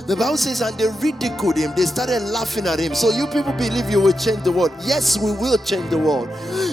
The Bible says, and they ridiculed him. They started laughing at him. So you people believe you will change the world. Yes, we will change the world.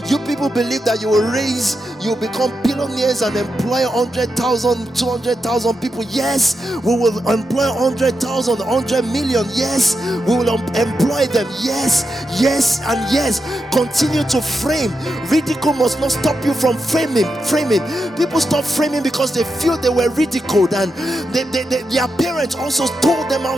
You people believe that you will raise, you will become billionaires and employ 100,000, 200,000 people. Yes, we will employ 100,000, 100 million. Yes, we will employ them. Yes, yes, and yes. Continue to frame. Ridicule must not stop you from framing. Framing. People stop framing because they feel they were ridiculed and they, they, they, their parents also told them how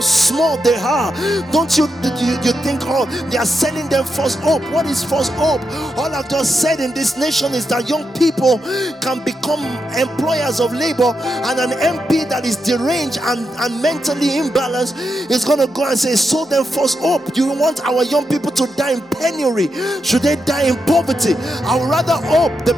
small they are. Don't you, you, you think, oh, they are selling them false hope? What is false hope? All I've just said in this nation is that young people can become employers of labor, and an MP that is deranged and, and mentally imbalanced is going to go and say, sold them false hope. You want our young people to die in penury? Should they die in poverty? I would rather hope the,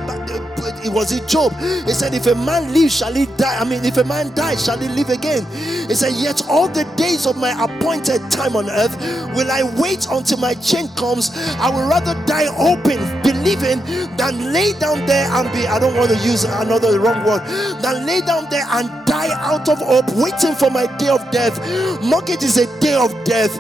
it was it Job. He said, If a man lives, shall he die? I mean, if a man dies, shall he live again? He said, Yet all the days of my appointed time on earth will I wait until my change comes. I will rather die open, believing, than lay down there and be, I don't want to use another wrong word, than lay down there and die out of hope, waiting for my day of death. Mortgage is a day of death.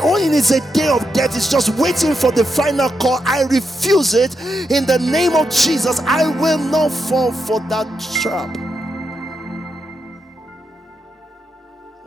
Only is a day of death. It's just waiting for the final call. I refuse it in the name of Jesus. I will not fall for that trap.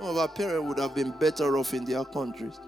Of our parents would have been better off in their countries.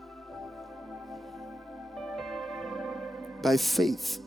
By faith.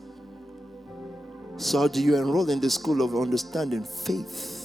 So, how do you enroll in the school of understanding? Faith.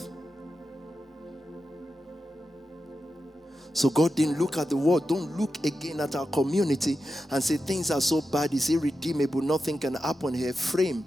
So God didn't look at the world. Don't look again at our community and say things are so bad, it's irredeemable, nothing can happen here. Frame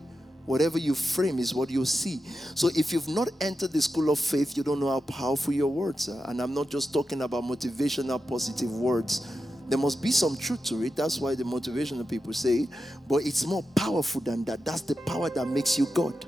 Whatever you frame is what you see. So if you've not entered the school of faith, you don't know how powerful your words are. And I'm not just talking about motivational, positive words. There must be some truth to it. That's why the motivational people say. But it's more powerful than that. That's the power that makes you God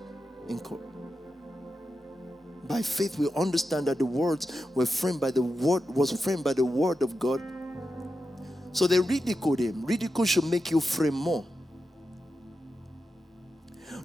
in. By faith, we understand that the words were framed by the word, was framed by the word of God. So they ridiculed him. Ridicule should make you frame more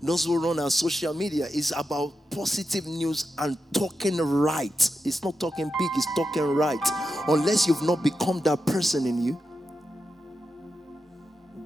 those who run our social media is about positive news and talking right. It's not talking big, it's talking right. Unless you've not become that person in you.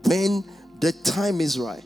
When the time is right,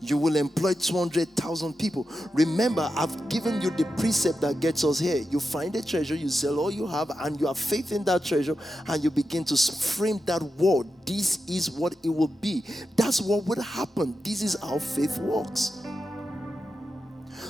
you will employ 200,000 people. Remember, I've given you the precept that gets us here. You find a treasure, you sell all you have, and you have faith in that treasure, and you begin to frame that word. This is what it will be. That's what would happen. This is how faith works.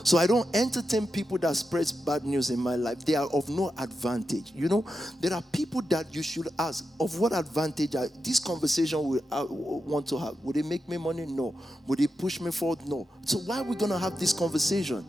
So I don't entertain people that spreads bad news in my life. They are of no advantage. You know, there are people that you should ask, of what advantage this conversation will uh, I want to have? Would it make me money? No. Would it push me forward? No. So why are we going to have this conversation?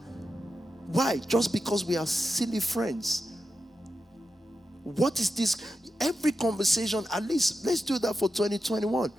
Why? Just because we are silly friends. What is this? Every conversation, at least, let's do that for 2021.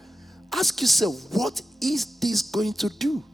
Ask yourself, what is this going to do?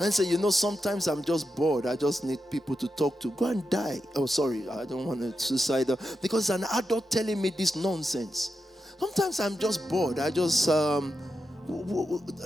And say, you know, sometimes I'm just bored. I just need people to talk to. Go and die. Oh, sorry, I don't want to suicide because an adult telling me this nonsense. Sometimes I'm just bored. I just um,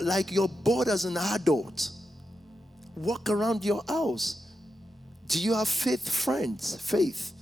like you're bored as an adult. Walk around your house. Do you have faith friends? Faith.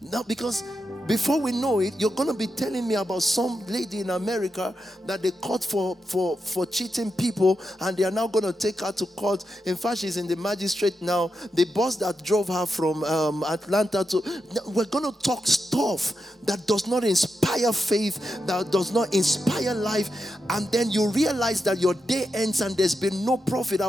Now, because before we know it, you're going to be telling me about some lady in America that they caught for, for, for cheating people and they are now going to take her to court. In fact, she's in the magistrate now. The bus that drove her from um, Atlanta to. We're going to talk stuff that does not inspire faith, that does not inspire life. And then you realize that your day ends and there's been no profit. I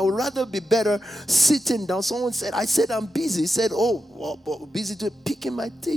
would rather be better sitting down. Someone said, I said, I'm busy. He said, Oh, well, busy to picking my teeth.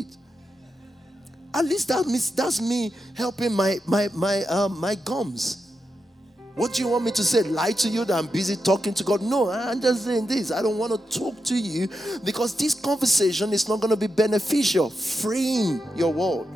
At least that means that's me helping my my my um, my gums. What do you want me to say? Lie to you that I'm busy talking to God? No, I'm just saying this. I don't want to talk to you because this conversation is not going to be beneficial. Frame your world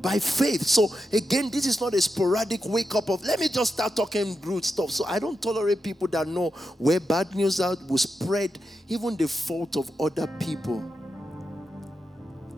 by faith. So again, this is not a sporadic wake up of let me just start talking rude stuff. So I don't tolerate people that know where bad news out will spread even the fault of other people.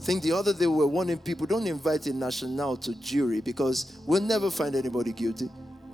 Think the other day we were warning people don't invite a national to jury because we'll never find anybody guilty.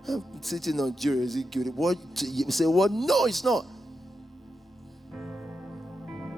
I'm sitting on jury, is he guilty? What you say, well, no, it's not.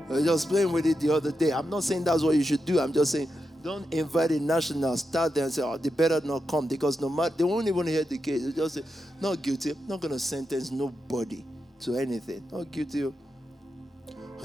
I was just playing with it the other day. I'm not saying that's what you should do. I'm just saying don't invite a national, start there and say, oh, they better not come because no matter, they won't even hear the case. They just say, not guilty. I'm not going to sentence nobody to anything. Not guilty.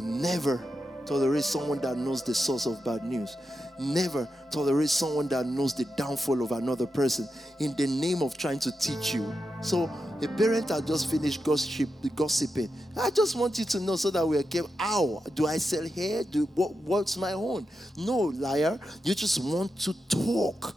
Never tolerate someone that knows the source of bad news. Never tolerate someone that knows the downfall of another person in the name of trying to teach you. So, a parent had just finished gossip, gossiping. I just want you to know so that we're careful. How do I sell hair? Do what, what's my own? No, liar. You just want to talk.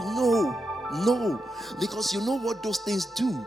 No, no, because you know what those things do.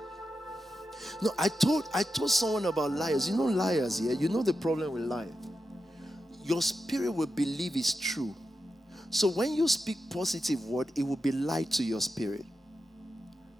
No, I told I told someone about liars. You know liars, yeah. You know the problem with lying. Your spirit will believe it's true. So when you speak positive word, it will be lie to your spirit.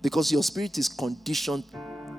Because your spirit is conditioned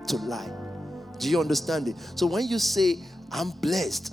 to lie. Do you understand it? So when you say, I'm blessed,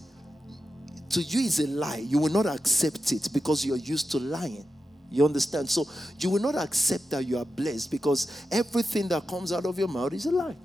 to you is a lie. You will not accept it because you're used to lying. You understand? So you will not accept that you are blessed because everything that comes out of your mouth is a lie.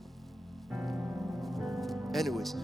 Anyways,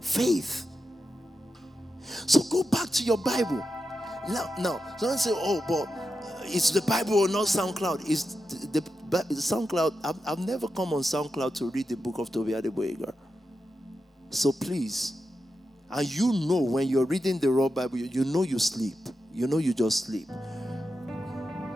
faith. So go back to your Bible. Now, now, someone say, "Oh, but uh, it's the Bible or not SoundCloud?" Is the, the, the, SoundCloud? I've, I've never come on SoundCloud to read the book of Tobi Adegboyega. So please, and you know when you're reading the raw Bible, you know you sleep. You know you just sleep.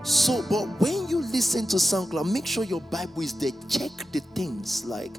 So, but when you listen to SoundCloud, make sure your Bible is there. Check the things like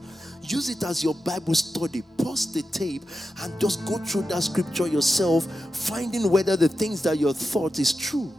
use it as your Bible study. Pause the tape and just go through that scripture yourself, finding whether the things that you thought is true.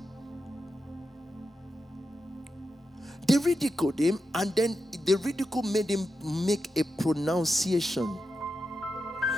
They ridiculed him, and then the ridicule made him make a pronunciation.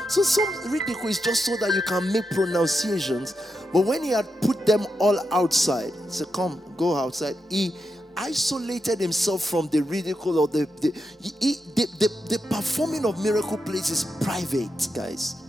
So some ridicule is just so that you can make pronunciations. But when he had put them all outside, he said, Come, go outside. He isolated himself from the ridicule or the the, he, the, the, the performing of miracle places private, guys.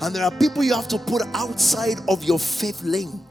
And there are people you have to put outside of your faith lane.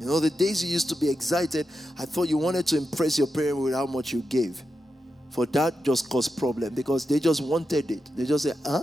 You know, the days you used to be excited, I thought you wanted to impress your parents with how much you gave. For that just caused problem because they just wanted it. They just said, huh?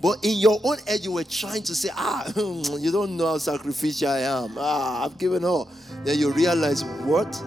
But in your own head, you were trying to say, ah, you don't know how sacrificial I am. Ah, I've given all. Then you realize, what?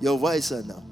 You're wiser now.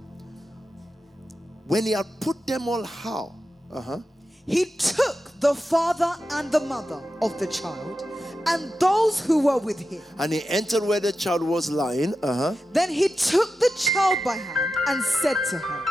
When he had put them all how? Uh-huh. He took the father and the mother of the child and those who were with him. And he entered where the child was lying. Uh-huh. Then he took the child by hand and said to her,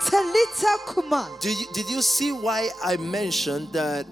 Talita. Did you, did you see why I mentioned that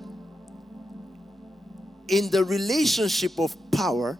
in the relationship of power,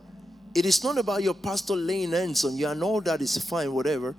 it is not about your pastor laying hands on you and all that is fine, whatever.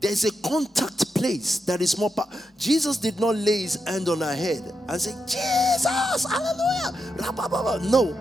There's a contact place that is more powerful. Jesus did not lay his hand on her head and say, Jesus, hallelujah. No,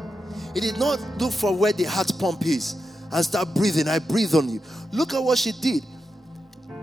he did not look for where the heart pump is and start breathing. I breathe on you. Look at what she did.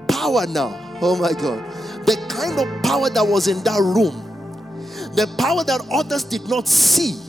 Power now. Oh my God. The kind of power that was in that room, the power that others did not see,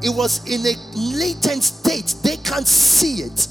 it was in a latent state. They can't see it.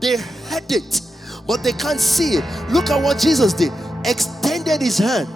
They heard it, but they can't see it. Look at what Jesus did. Extended his hand.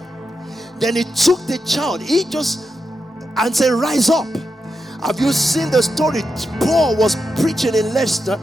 Then he took the child. He just and said, Rise up. Have you seen the story? Paul was preaching in Leicester,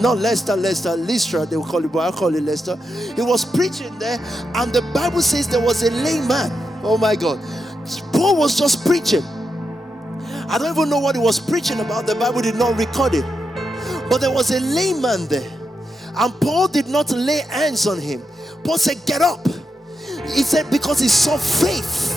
not Leicester, Leicester, Lystra, they will call it, but I call it Leicester. He was preaching there, and the Bible says there was a layman. Oh my God. Paul was just preaching. I don't even know what he was preaching about. The Bible did not record it. But there was a layman there. And Paul did not lay hands on him. Paul said, Get up. He said, Because he saw faith.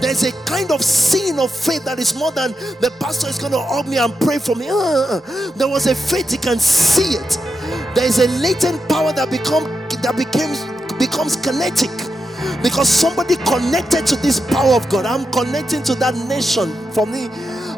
There's a kind of seeing of faith that is more than the pastor is going to hug me and pray for me. Uh, there was a faith, he can see it. There is a latent power that become that becomes becomes kinetic because somebody connected to this power of God. I'm connecting to that nation. For me,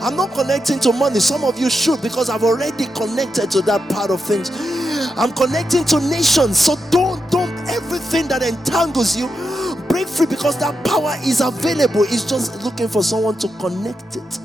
I'm not connecting to money. Some of you should because I've already connected to that part of things. I'm connecting to nations. So don't don't everything that entangles you break free because that power is available. It's just looking for someone to connect it.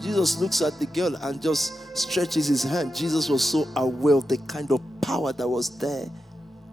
Jesus looks at the girl and just stretches his hand. Jesus was so aware of the kind of power that was there.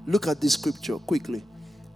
Look at this scripture quickly.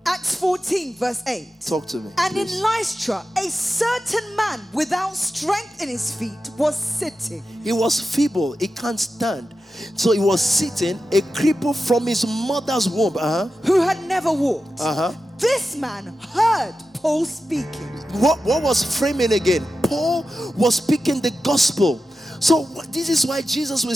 Acts 14, verse 8. Talk to me. And please. in Lystra, a certain man without strength in his feet was sitting. He was feeble, he can't stand. So he was sitting, a cripple from his mother's womb. Uh-huh. who had never walked. Uh-huh. This man heard Paul speaking. What, what was framing again? Paul was speaking the gospel. So this is why Jesus will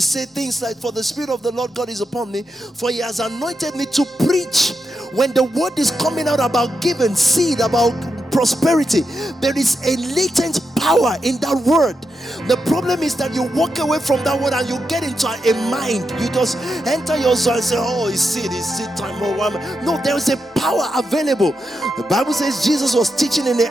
say things like, For the Spirit of the Lord God is upon me, for he has anointed me to preach. When the word is coming out about giving seed, about prosperity, there is a latent power in that word. The problem is that you walk away from that word and you get into a mind. You just enter your soul and say, Oh, it's seed, it's seed time. Oh, one. No, there is a power available. The Bible says Jesus was teaching in a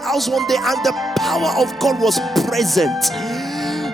house one day and the power of God was present.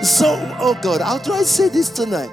So, oh God, how do I say this tonight?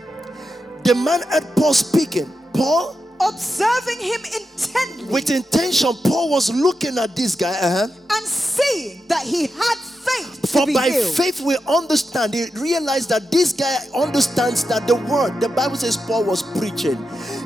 The man heard Paul speaking. Paul, Observing him intently with intention, Paul was looking at this guy. Uh-huh. and seeing that he had faith For by healed. faith we understand. He realized that this guy understands that the word, the Bible says Paul was preaching.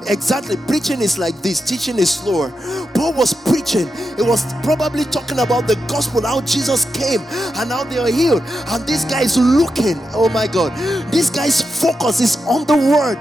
Exactly. Preaching is like this, teaching is slower. Paul was preaching. It was probably talking about the gospel, how Jesus came and how they are healed. And this guy is looking. Oh my God. This guy's focus is on the word.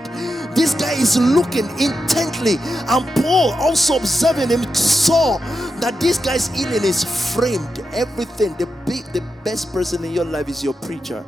This guy is looking intently, and Paul, also observing him, saw that this guy's healing is framed. Everything, the the best person in your life is your preacher.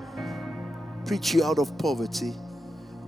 Preach you out of poverty,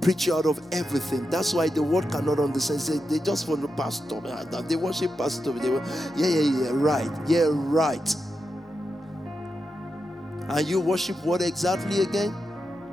preach you out of everything. That's why the world cannot understand. Say, They just follow pastor. Ah, they worship pastor. They, wo- yeah, yeah, yeah, right. Yeah, right. And you worship what exactly again?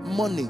Money.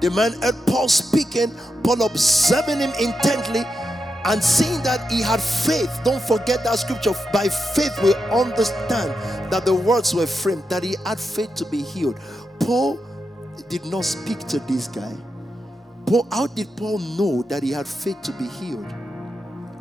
The man heard Paul speaking, Paul observing him intently and seeing that he had faith. Don't forget that scripture. By faith, we understand that the words were framed, that he had faith to be healed. Paul did not speak to this guy. Paul, how did Paul know that he had faith to be healed?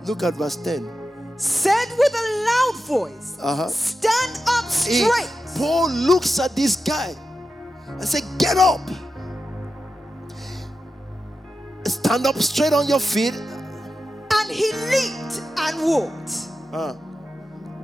Look at verse 10. said with a loud voice, Uh-huh. Stand up He- straight. Paul looks at this guy and said, Get up. Stand up straight on your feet. And he leaped and walked. Uh,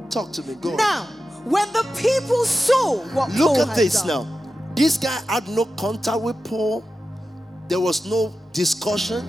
talk to me. Go. Now, when the people saw what Look Paul at this done, now. This guy had no contact with Paul. There was no discussion.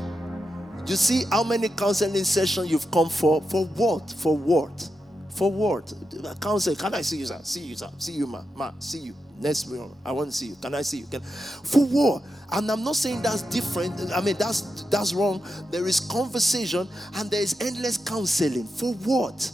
You see how many counseling sessions you've come for? For what? For what? For what? Can't can I see you, sir? See you, sir. See you, ma. Ma, see you. Next week, I want to see you. Can I see you? Can... For what? And I'm not saying that's different. I mean, that's that's wrong. There is conversation and there is endless counseling. For what?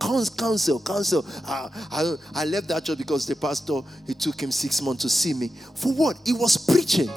Counsel, counsel. Uh, I, I left that church because the pastor, he took him six months to see me. For what? He was preaching.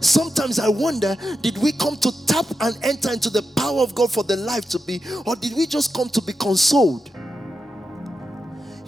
Sometimes I wonder did we come to tap and enter into the power of God for the life to be, or did we just come to be consoled?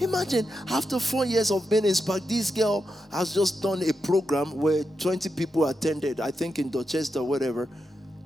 Imagine after four years of being in SPAC, this girl has just done a program where 20 people attended, I think in Dorchester, whatever.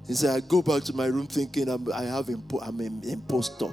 He said, I go back to my room thinking I'm, I have impo- I'm an impostor.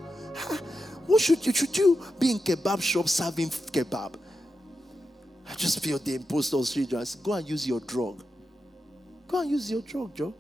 What should you? Should you be in kebab shop serving kebab? I just feel the impostor syndrome. Go and use your drug. Go and use your drug, Joe.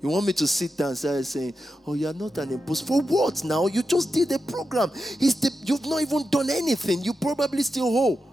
You want me to sit down and start saying, Oh, you're not an imposter. For what now? You just did the program. The, you've not even done anything. You probably still whole.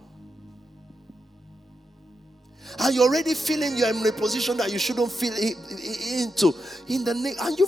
And you're already feeling you're in a position that you shouldn't feel into. In the name, and you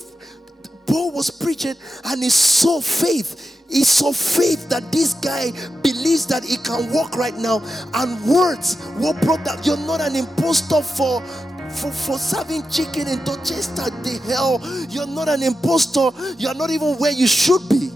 Paul was preaching, and he saw faith. He saw faith that this guy believes that he can walk right now. And words, what brought that? You're not an impostor for for, for serving chicken in Dorchester, the hell, you're not an impostor. You're not even where you should be.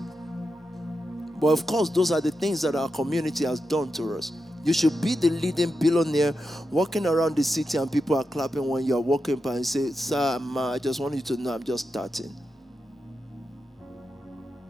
But of course, those are the things that our community has done to us. You should be the leading billionaire walking around the city and people are clapping when you're walking by and say, Sir, ma, I just want you to know I'm just starting.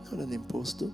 Not an impostor.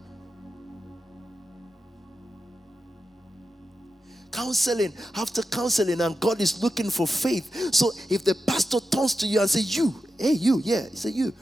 Counseling after counseling, and God is looking for faith. So if the pastor turns to you and say, "You, hey, you, yeah," he say, "You,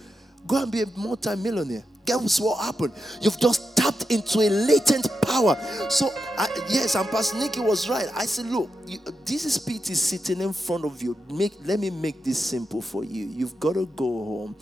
go and be a multi-millionaire." Guess what happened? You've just tapped into a latent power. So, I, yes, and Pastor Nicky was right. I said, Look, you, this is sitting in front of you. Make, let me make this simple for you. You've got to go home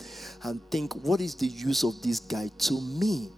and think, What is the use of this guy to me?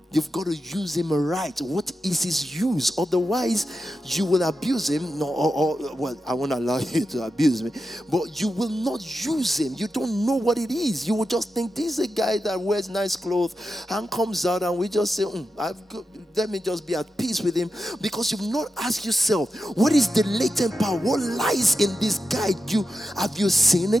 You've got to use him right. What is his use? Otherwise, you will abuse him. No, or, or, well, I won't allow you to abuse me, but you will not use him. You don't know what it is. You will just think this is a guy that wears nice clothes and comes out, and we just say, mm, got, let me just be at peace with him because you've not asked yourself, what is the latent power? What lies in this guy? You have you seen a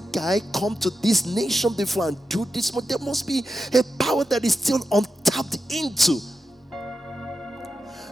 guy come to this nation before and do this? There must be a power that is still untapped into.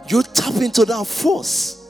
You tap into that force.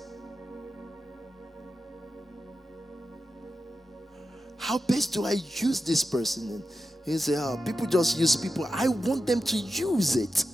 How best do I use this person? He say, oh, people just use people. I want them to use it.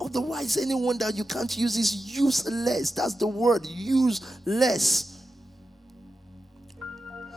Otherwise, anyone that you can't use is useless. That's the word, useless.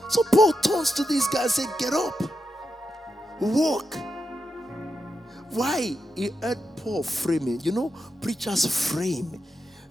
So Paul turns to this guy and says, Get up, walk. Why? He heard Paul framing. You know, preachers frame.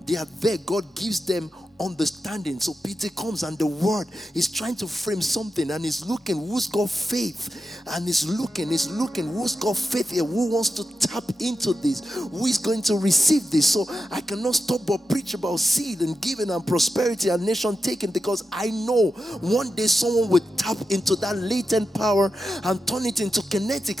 They are there. God gives them understanding. So Peter comes and the word is trying to frame something and he's looking who's got faith and he's looking, he's looking who's got faith here, who wants to tap into this, who is going to receive this. So I cannot stop but preach about seed and giving and prosperity and nation taking because I know one day someone will tap into that latent power and turn it into kinetic.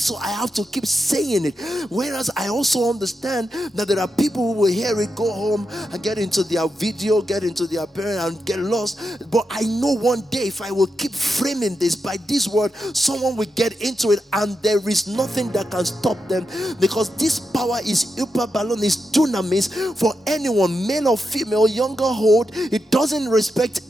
So I have to keep saying it. Whereas I also understand that there are people who will hear it, go home and get into their video, get into their parents and get lost. But I know one day if I will keep framing this by this word, someone will get into it and there is nothing that can stop them because this power is huperballon, is dunamis for anyone, male or female, younger or old. It doesn't respect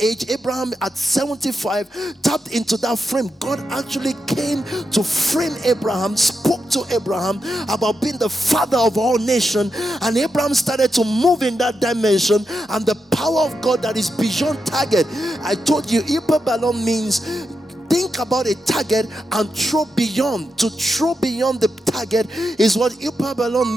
age. Abraham at 75 tapped into that frame. God actually came to frame Abraham, spoke to Abraham about being the father of all nations, and Abraham started to move in that dimension, and the power of God that is beyond target. I told you, huperballon means think about a target and throw beyond. To throw beyond the target is what huperballon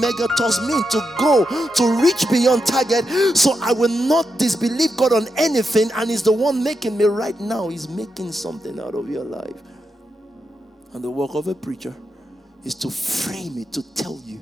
megethos mean to go to reach beyond target. So I will not disbelieve God on anything, and He's the one making me right now. He's making something out of your life. And the work of a preacher is to frame it, to tell you.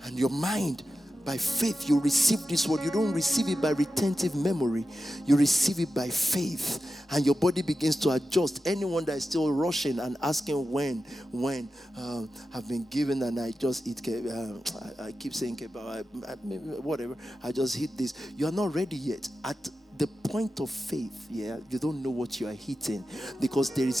And your mind By faith, you receive this word. You don't receive it by retentive memory, you receive it by faith. And your body begins to adjust. Anyone that is still rushing and asking when, when, um, have been given and I just eat, um, I, I, keep saying kebab, whatever, I just hit this. You are not ready yet. At the point of faith, yeah, you don't know what you are hitting because there is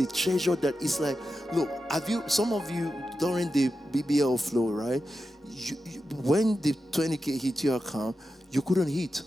a treasure that is like, look, have you, some of you during the BBL flow, right? You, you, when the 20k hit your account, you couldn't hit.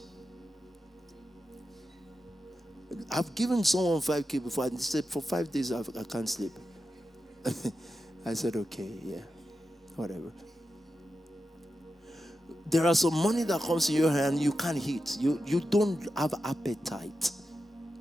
I've given someone 5k before and said, for five days I can not sleep. I said, okay, yeah, whatever there are some money that comes in your hand you can't eat. You you don't have appetite.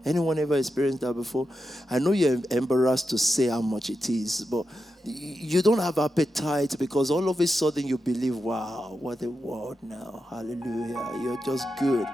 Anyone ever experienced that before? I know you're embarrassed to say how much it is, but you don't have appetite because all of a sudden you believe, wow, what a world now. Hallelujah. You're just good.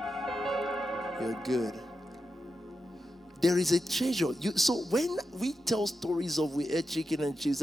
You're good. There is a treasure. You, so when we tell stories of we ate chicken and cheese,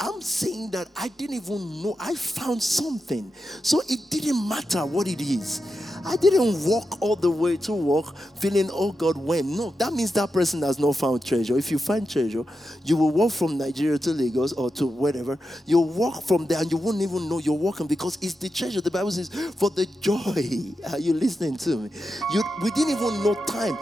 I'm saying that I didn't even know. I found something. So it didn't matter what it is. I didn't walk all the way to work feeling, oh God, when? No, that means that person has not found treasure. If you find treasure, you will walk from Nigeria to Lagos or to whatever. You'll walk from there and you won't even know you're walking because it's the treasure. The Bible says, for the joy. Are you listening to me? You, we didn't even know time.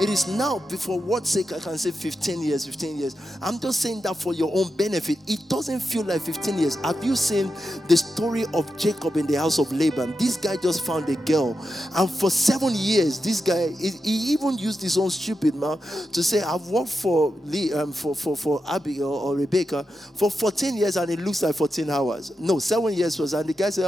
It is now, before what sake I can say 15 years, 15 years. I'm just saying that for your own benefit. It doesn't feel like 15 years. Have you seen the story of Jacob in the house of Laban? This guy just found a girl and for seven years, this guy, he even used his own stupid mouth to say, I've worked for, Lee, um, for, for, for Abigail or Rebecca for 14 years and it looks like 14 hours. No, seven years was. And the guy said,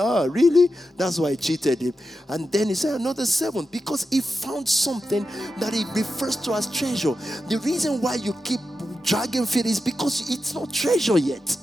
Oh, really? That's why I cheated him. And then he said, Another seven because he found something that he refers to as treasure. The reason why you keep dragging feet is because it's not treasure yet.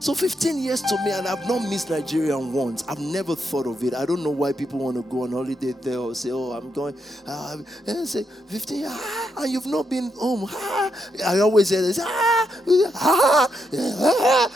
So 15 years to me, and I've not missed Nigeria once. I've never thought of it. I don't know why people want to go on holiday there or say, oh, I'm going. Uh, and say, 15 ah, and you've not been home. Ah. I always say this, ah, ah, ah.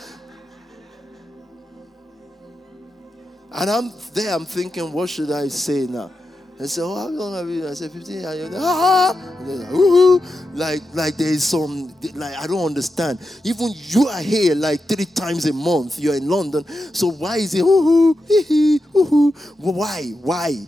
And I'm there, I'm thinking, what should I say now? I said, Oh, how long have you? I said, 15 years. Ah! Like, like, like there is some, like, I don't understand. Even you are here like three times a month. You're in London. So why is it, ooh, hee, ooh, why? Why?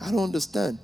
I don't understand.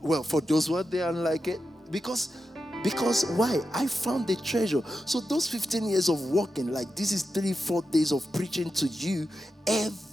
Well, for those who are there and like it, because because why? I found the treasure. So those 15 years of walking, like this is three, four days of preaching to you every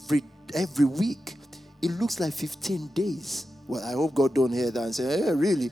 every week. It looks like 15 days. Well, I hope God don't hear that and say, hey, really?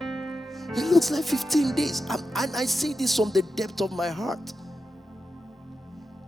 It looks like 15 days. and I say this from the depth of my heart.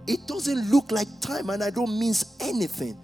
It doesn't look like time, and I don't mean anything.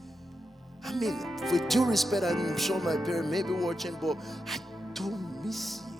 I mean, with due respect, I'm sure my parents may be watching, but I don't miss you.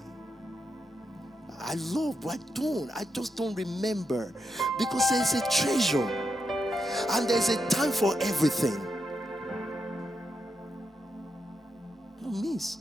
I love, but I don't. I just don't remember because there's a treasure and there's a time for everything. Miss.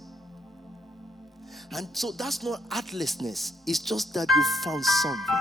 And so that's not heartlessness, it's just that you found something.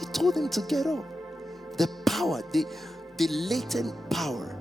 He told him to get up. The power, the, the latent power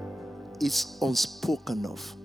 is unspoken of.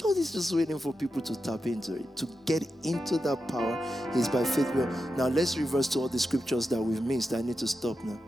God is just waiting for people to tap into it. To get into that power is by faith. Now let's reverse to all the scriptures that we've missed. I need to stop now.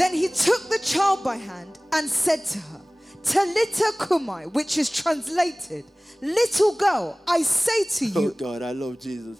Then he took the child by hand and said to her, Talita cumi, which is translated, Little girl, I say to you. Oh God, I love Jesus.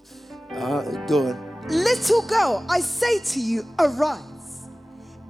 Uh, go on. Little girl, I say to you, arise.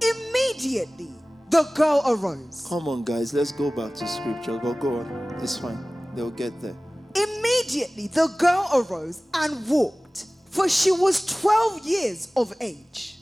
Immediately the girl arose. Come on, guys, let's go back to scripture. Go, go on. It's fine. They'll get there. Immediately the girl arose and walked, for she was 12 years of age.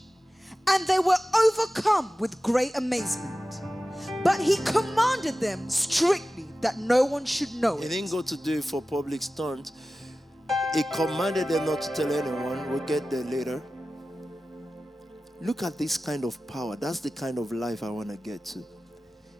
And they were overcome with great amazement. But he commanded them strictly that no one should know. He didn't go to do it for public stunt. He commanded them not to tell anyone. We'll get there later. Look at this kind of power. That's the kind of life I want to get to.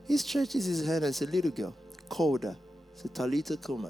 He stretches his hand and says, Little girl, call her. Say, Talita cumi.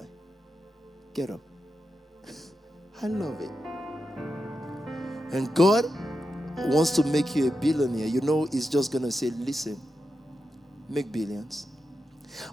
Get up. I love it. And God wants to make you a billionaire. You know, He's just going to say, listen, make billions.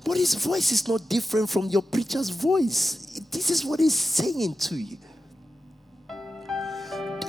But His voice is not different from your preacher's voice. This is what He's saying to you.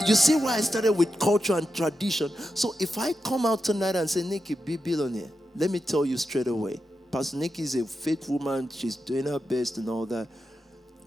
You see why I started with culture and tradition. So if I come out tonight and say, Nikki, be billionaire, let me tell you straight away. Pastor Nikki is a faithful woman. She's doing her best and all that.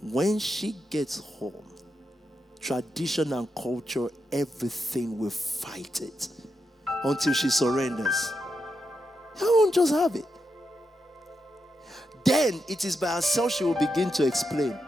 When she gets home, tradition and culture, everything will fight it until she surrenders. I won't just have it. Then it is by herself she will begin to explain.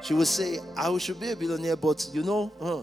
She will say, I should be a billionaire, but you know, huh,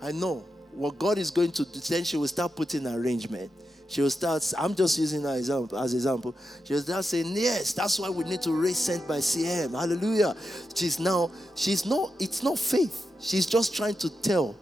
I know what God is going to do. Then she will start putting arrangement. She will start, I'm just using her example, as example. She will start saying, Yes, that's why we need to raise by CM. Hallelujah. She's now, she's not, it's not faith. She's just trying to tell.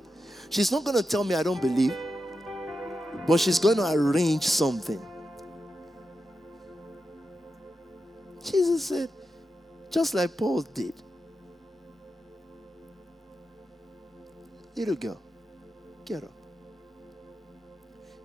She's not going to tell me I don't believe, but she's going to arrange something. Jesus said, just like Paul did. Little girl. Get up.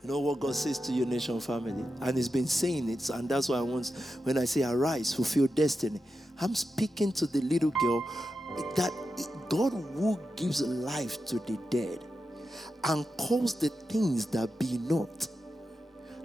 Know what God says to your NXTION family? And He's been saying it, and that's why I want, when I say arise, fulfill destiny, I'm speaking to the little girl that God who gives life to the dead and calls the things that be not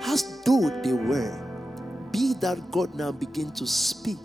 as though they were. Be that God now begin to speak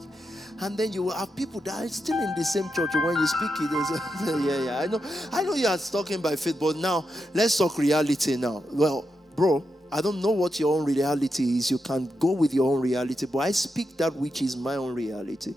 and then you will have people that are still in the same church. When you speak it, they say, yeah, yeah, I know, I know you are talking by faith, but now let's talk reality now. Well, bro, I don't know what your own reality is. You can go with your own reality, but I speak that which is my own reality.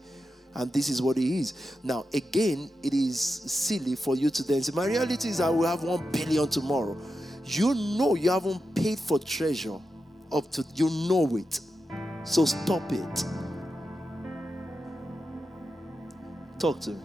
And this is what it is. Now, again, it is silly for you to then say, My reality is I will have one billion tomorrow. You know you haven't paid for treasure up to you know it. So stop it. Talk to me.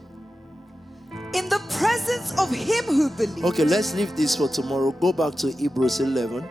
In the presence of him who believes. Okay, let's leave this for tomorrow. Go back to Hebrews 11,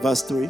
verse 3.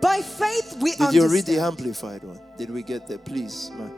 By faith we Did understand. you read the amplified one? Did we get there? Please, man.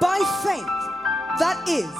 By faith, that is,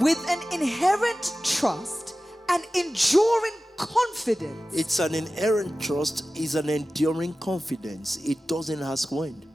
with an inherent trust and enduring confidence. It's an inherent trust, is an enduring confidence. It doesn't ask when.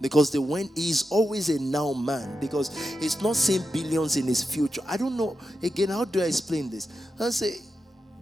Because the when is always a now man, because it's not seeing billions in his future. I don't know. Again, how do I explain this? I say,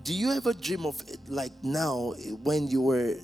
do you ever dream of it like now when you were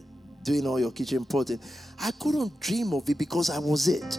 doing all your kitchen potting? I couldn't dream of it because I was it.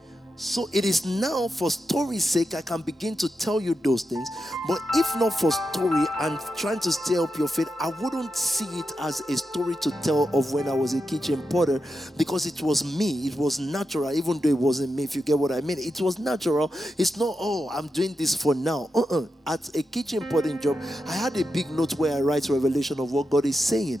So it is now for story's sake I can begin to tell you those things. But if not for story and trying to stir up your faith, I wouldn't see it as a story to tell of when I was a kitchen potter because it was me. It was natural, even though it wasn't me, if you get what I mean. It was natural. It's not, oh, I'm doing this for now. Uh-uh. At a kitchen potting job, I had a big note where I write revelation of what God is saying.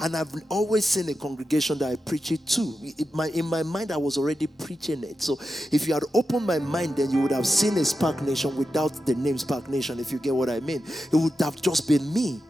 And I've always seen a congregation that I preach it to. My, in my mind, I was already preaching it. So if you had opened my mind, then you would have seen a SPAC Nation without the name SPAC Nation, if you get what I mean. It would have just been me.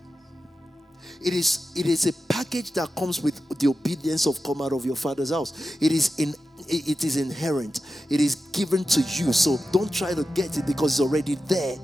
It is, it is a package that comes with the obedience of come out of your father's house. It is in it is inherent. It is given to you. So don't try to get it because it's already there.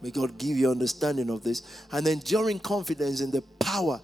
May God give you understanding of this. And enduring confidence in the power,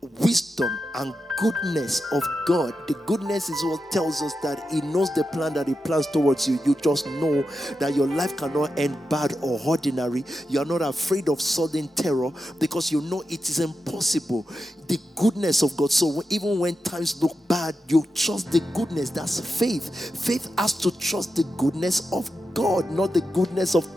wisdom, and goodness of God. The goodness is what tells us that He knows the plan that He plans towards you. You just know that your life cannot end bad or ordinary. You are not afraid of sudden terror because you know it is impossible. The goodness of God. So even when times look bad, you trust the goodness. That's faith. Faith has to trust the goodness of God, not the goodness of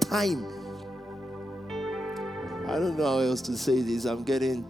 time. I don't know how else to say this. I'm getting.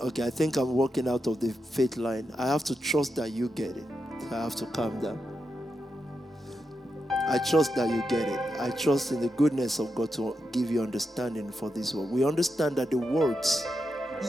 Okay, I think I'm walking out of the faith line. I have to trust that you get it. I have to calm down. I trust that you get it. I trust in the goodness of God to give you understanding for this word. We understand that the words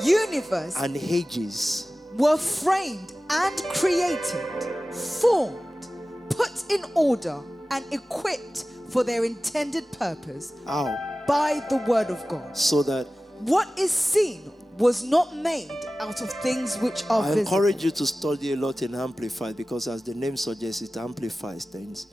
Universe and ages were framed and created, formed, put in order, and equipped for their intended purpose by the word of God. so that What is seen was not made out of things which are I visible. encourage you to study a lot in Amplified because, as the name suggests, it amplifies things.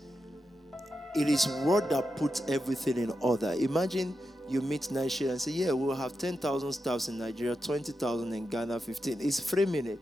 It is word that puts everything in order. Imagine you meet Nigeria and say, Yeah, we'll have 10,000 staffs in Nigeria, 20,000 in Ghana, 15. It's framing it.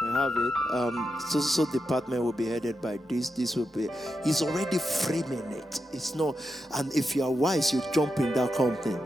You have it. Um, so, so department will be headed by this. This will be. He's already framing it. It's not. And if you are wise, you jump in that company.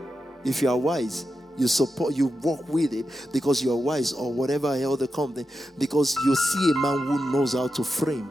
If you are wise, you support. You work with it because you are wise, or whatever the company. Because you see a man who knows how to frame.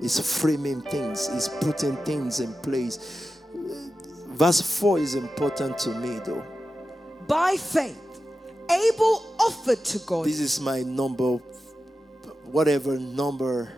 He's framing things. He's putting things in place. Verse four is important to me, though. By faith, Abel offered to God. This is my number, whatever number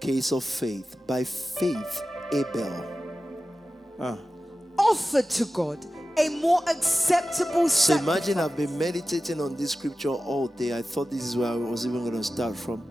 case of faith. By faith, Abel. Ah. offered to God a more acceptable So sacrifice. imagine I've been meditating on this scripture all day. I thought this is where I was even going to start from.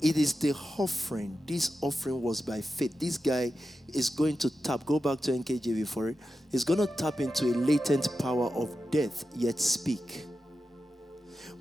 It is the offering. This offering was by faith. This guy is going to tap, go back to NKJV for it. He's going to tap into a latent power of death, yet speak.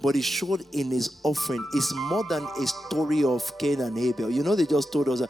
But he showed in his offering is more than a story of Cain and Abel. You know, they just told us that,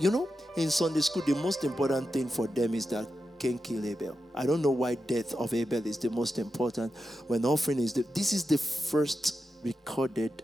you know, in Sunday school, the most important thing for them is that Cain killed Abel. I don't know why death of Abel is the most important when offering is the, this is the first recorded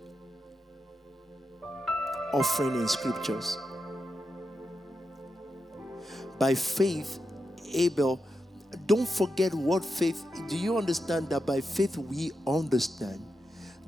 offering in scriptures. By faith, Abel, don't forget what faith, do you understand that by faith we understand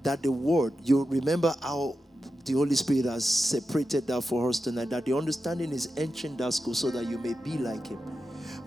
that the word, you remember how the Holy Spirit has separated that for us tonight, that the understanding is entering that school so that you may be like him.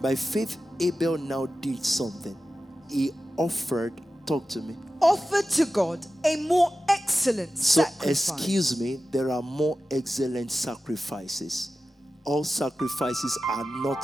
By faith, Abel now did something. He offered, talk to me. offered to God a more excellent So, sacrifice. excuse me, there are more excellent sacrifices. All sacrifices are not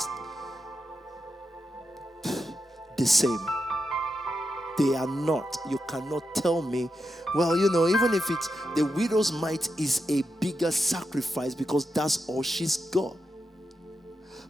the same. They are not. You cannot tell me, well, you know, even if it's the widow's mite is a bigger sacrifice because that's all she's got.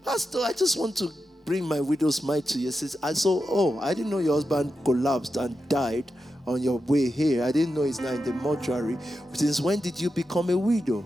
Pastor, I just want to bring my widow's mite to you. Says, I saw, oh, I didn't know your husband collapsed and died on your way here. I didn't know he's now in the mortuary. Since when did you become a widow?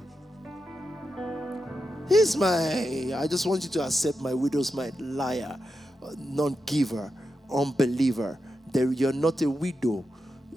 Here's my, I just want you to accept my widow's mite. Liar, non giver, unbeliever. There, you're not a widow.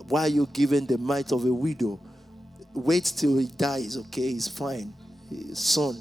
Why are you giving the mite of a widow? Wait till he dies, okay? He's fine. Son,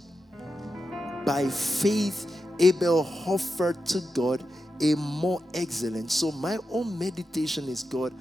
by faith, Abel offered to God a more excellent. So my own meditation is God.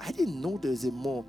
I didn't know there's a more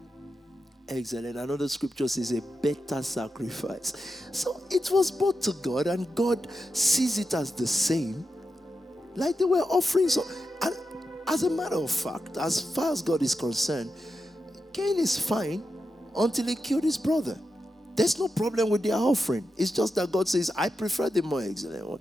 excellent. Another scripture says a better sacrifice. So it was brought to God, and God sees it as the same. Like they were offering. So, and as a matter of fact, as far as God is concerned, Cain is fine until he killed his brother. There's no problem with their offering. It's just that God says, I prefer the more excellent one.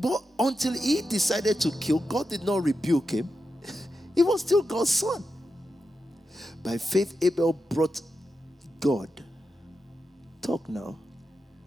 But until he decided to kill, God did not rebuke him. he was still God's son. By faith, Abel brought God. Talk now,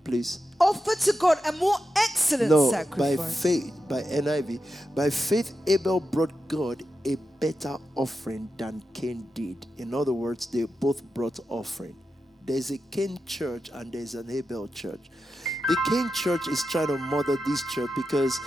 please. Offer to God a more excellent No, sacrifice. by faith, by NIV, by faith, Abel brought God a better offering than Cain did. In other words, they both brought offering. There's a Cain church and there's an Abel church. The King church is trying to mother this church because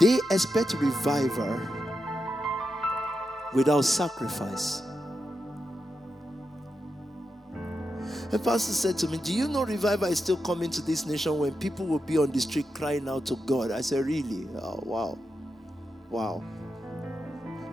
they expect revival without sacrifice. A pastor said to me, Do you know revival is still coming to this nation when people will be on the street crying out to God? I said, Really? Oh, wow. Wow.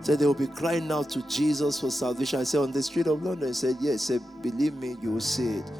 Said they will be crying out to Jesus for salvation. I said, On the street of London. He said, Yes. He said, Believe me, you will see it.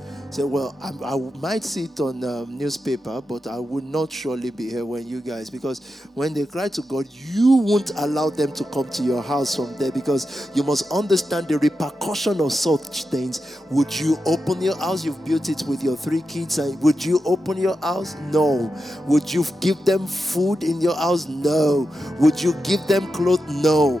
Say, well, I, I might see it on um, newspaper, but I would not surely be here when you guys, because when they cry to God, you won't allow them to come to your house from there, because you must understand the repercussion of such things. Would you open your house? You've built it with your three kids, and would you open your house? No. Would you give them food in your house? No. Would you give them clothes? No.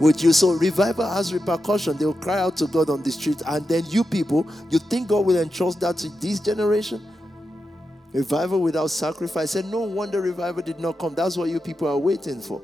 Would you? So revival has repercussion. They will cry out to God on the street, and then you people, you think God will entrust that to this generation? Revival without sacrifice. And no wonder revival did not come. That's what you people are waiting for.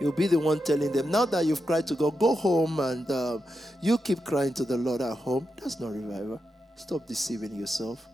You'll be the one telling them, now that you've cried to God, go home and um, you keep crying to the Lord at home. That's not revival. Stop deceiving yourself.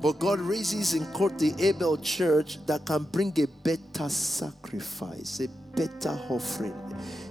But God raises in court the Abel church that can bring a better sacrifice, a better offering.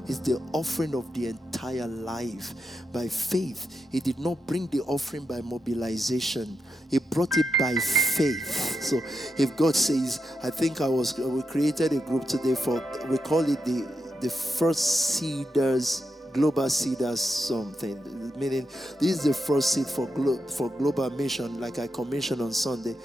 It's the offering of the entire life by faith. He did not bring the offering by mobilization, He brought it by faith. So if God says, I think I was, we created a group today for, we call it the, the first seeders global seeders something meaning this is the first seed for glo- for global mission like i commissioned on sunday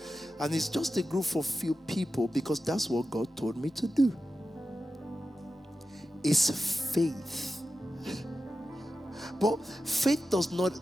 and it's just a group for few people because that's what god told me to do it's faith but faith does not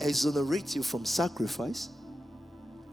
exonerate you from sacrifice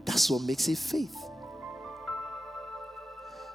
that's what makes it faith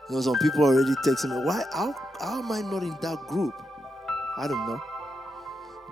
you know some people already texting me why how, how am i not in that group i don't know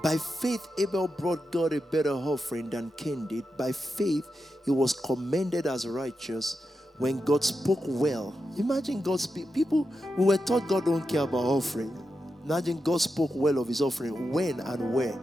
by faith, Abel brought God a better offering than Cain did. By faith, he was commended as righteous when God spoke well. Imagine God's. People who were taught God don't care about offering. Imagine God spoke well of his offering. When and where?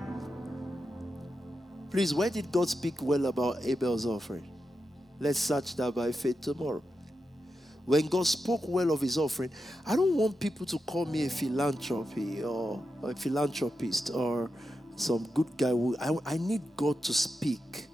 Please, where did God speak well about Abel's offering? Let's search that by faith tomorrow. When God spoke well of his offering, I don't want people to call me a philanthropy or a philanthropist or some good guy I, I need God to speak.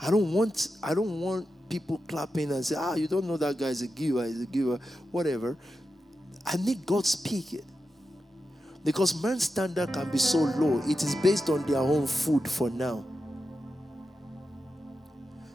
I don't want I don't want people clapping and say, ah, you don't know that guy is a giver, is a giver, whatever. I need God speaking. Because man's standard can be so low, it is based on their own food for now.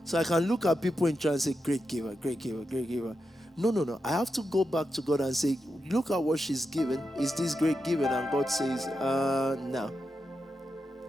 So I can look at people in church and say, Great giver, great giver, great giver. No, no, no. I have to go back to God and say, Look at what she's given. Is this great given? And God says, uh, No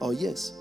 or yes.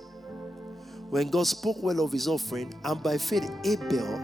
When God spoke well of his offering, and by faith, Abel,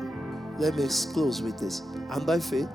let me close with this. And by faith,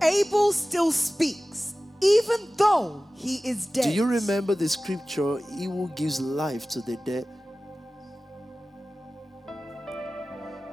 Abel still speaks, even though he is dead. Do you remember the scripture? He who gives life to the dead.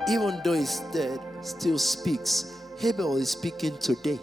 Even though he's dead, still speaks. Abel is speaking today,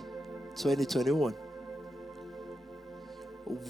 2021.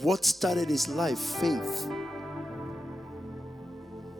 What started his life? Faith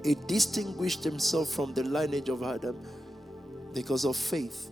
he distinguished himself from the lineage of Adam because of faith.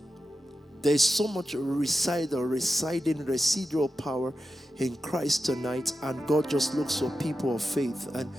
There's so much or residing residual power in Christ tonight, and God just looks for people of faith. And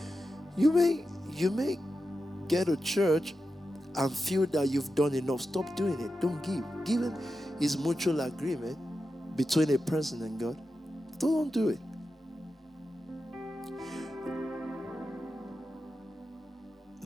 you may you may get a church and feel that you've done enough. Stop doing it. Don't give. Giving is mutual agreement between a person and God. Don't do it.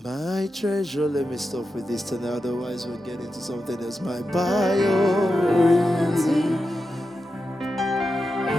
My treasure, let me stop with this tonight, otherwise we'll get into something else. My priority.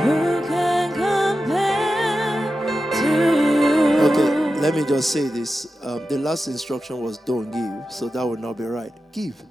Who can compare to Okay, let me just say this. Um, the last instruction was don't give, so that would not be right. Give.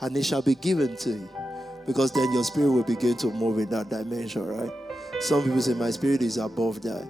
And it shall be given to you. Because then your spirit will begin to move in that dimension, right? Some people say, My spirit is above that.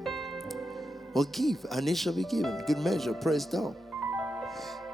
Or give, and it shall be given. Good measure, press down.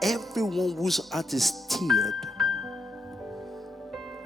Everyone whose heart is stirred.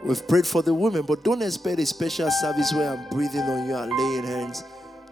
We've prayed for the women, but don't expect a special service where I'm breathing on you and laying hands.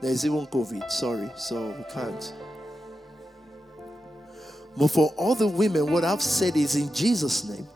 There's even COVID, sorry, so we can't. But for all the women, what I've said is in Jesus' name,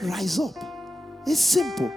rise up. It's simple.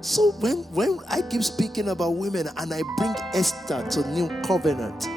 So when, when I keep speaking about women and I bring Esther to New Covenant,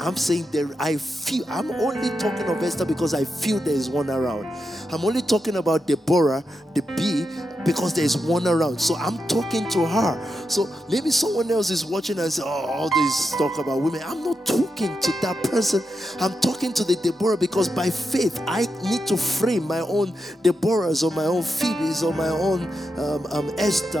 I'm saying there, I feel, I'm only talking of Esther because I feel there is one around. I'm only talking about Deborah, the B, because there is one around. So I'm talking to her. So maybe someone else is watching and say, oh, all this talk about women. I'm not talking to that person. I'm talking to the Deborah because by faith, I need to frame my own Deborahs or my own Phoebes or my own um, um, Esther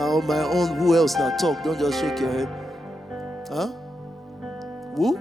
or my own, who else now talk? Don't just shake your head. Huh? Who?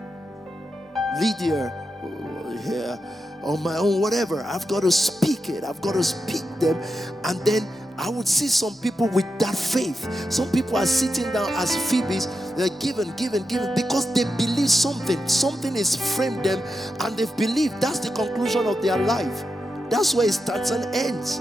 Lydia here on my own, whatever. I've got to speak it. I've got to speak them. And then I would see some people with that faith. Some people are sitting down as Phoebes. They're given, given, given because they believe something. Something is framed them and they've believed. That's the conclusion of their life. That's where it starts and ends.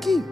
Give.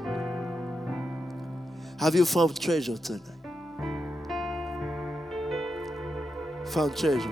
Have you found treasure tonight? Found treasure.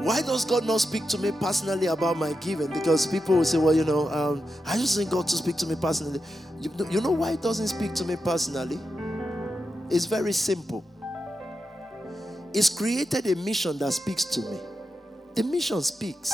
Why does God not speak to me personally about my giving? Because people will say, well, you know, um, I just need God to speak to me personally. You, you know why He doesn't speak to me personally? It's very simple. He's created a mission that speaks to me. The mission speaks.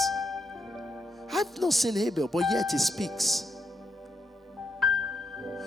I've not seen Abel, but yet he speaks.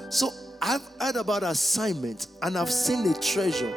So I've heard about assignment and I've seen a treasure.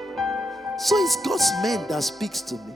So it's God's man that speaks to me.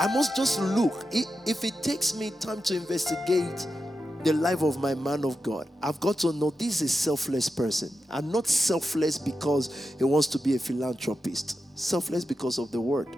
I must just look. If it takes me time to investigate the life of my man of God, I've got to know this is a selfless person. I'm not selfless because he wants to be a philanthropist, selfless because of the word.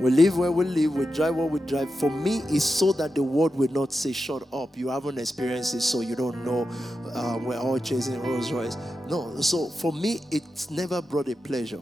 We live where we live, we drive where we drive. For me, it's so that the world will not say, Shut up, you haven't experienced it, so you don't know uh, we're all chasing Rolls Royce. No, so for me, it's never brought a pleasure.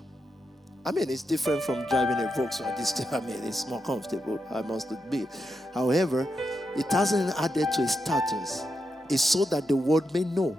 I mean, it's different from driving a Volkswagen. This, I mean, it's more comfortable, I must admit. However, it hasn't added to a status. It's so that the world may know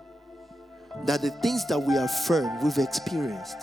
that the things that we affirm, we've experienced.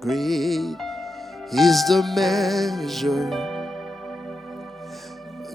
Great is the measure.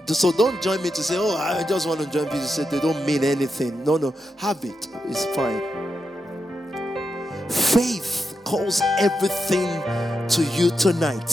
So don't join me to say, oh, I just want to join people to say they don't mean anything. No, no, have it. It's fine. Faith calls everything to you tonight.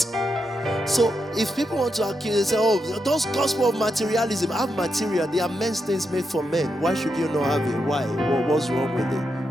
So if people want to accuse, they say, oh, those gospel of materialism have material. They are men's things made for men. Why should you not have it? Why? what's wrong with it?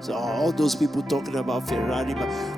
So all those people talking about Ferrari,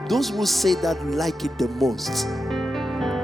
those who say that like it the most,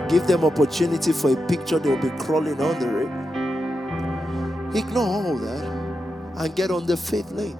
give them opportunity for a picture, they'll be crawling under it. Ignore all that and get on the faith lane.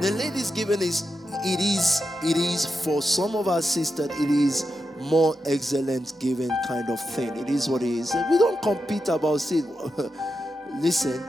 The lady's given is it is it is for some of our sisters it is more excellent giving kind of thing. It is what it is. We don't compete about it. Listen,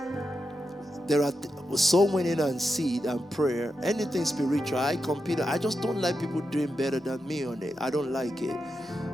there are soul winning and seed and prayer, anything spiritual, I compete. I just don't like people doing better than me on it. I don't like it.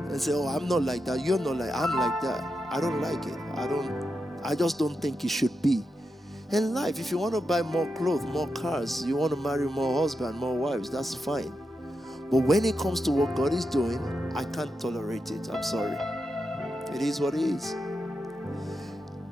And say, oh, I'm not like that. You're not like I'm like that. I don't like it. I don't. I just don't think it should be. In life, if you want to buy more clothes, more cars, you want to marry more husbands, more wives, that's fine. But when it comes to what God is doing, I can't tolerate it. I'm sorry. It is what it is.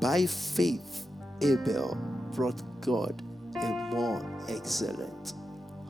By faith, Abel brought God a more excellent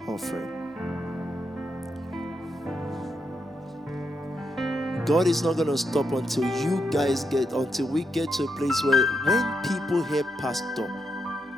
offering. God is not going to stop until you guys get, until we get to a place where when people hear pastor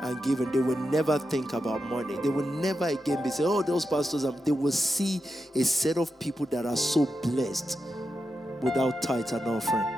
and giving, they will never think about money. They will never again be saying, oh, those pastors, they will see a set of people that are so blessed without tithe and offering.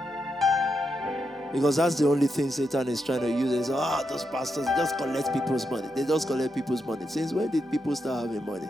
Because that's the only thing Satan is trying to use. Is ah, oh, those pastors just collect people's money. They just collect people's money. Since when did people start having money?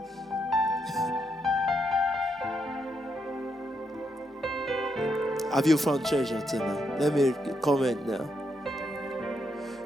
Have you found treasure tonight? Let me comment now.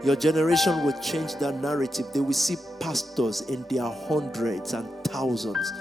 Your generation will change that narrative. They will see pastors in their hundreds and thousands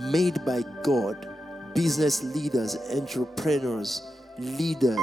made by God, business leaders, entrepreneurs, leaders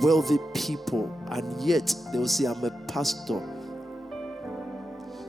wealthy people, and yet they will say, I'm a pastor.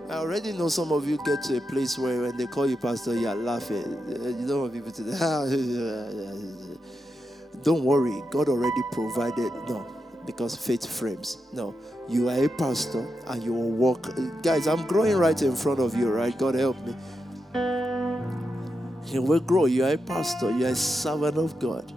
I already know some of you get to a place where when they call you pastor, you're laughing. Uh, you don't want people to. don't worry, God already provided. No, because faith frames. No, you are a pastor and you will walk. Guys, I'm growing right in front of you, right? God help me. You will grow. You are a pastor, you are a servant of God.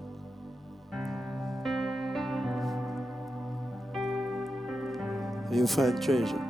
You find treasure.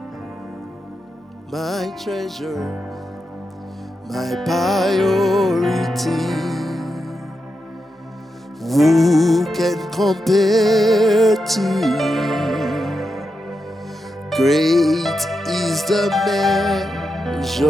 My treasure, my priority. Who can compare to you? Great is the measure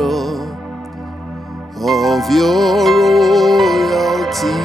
of your royalty,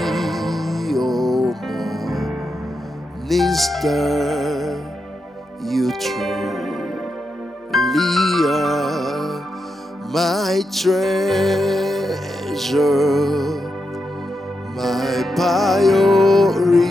minister, you true my treasure, my priority.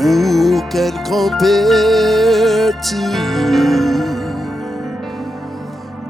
Who can compare to you?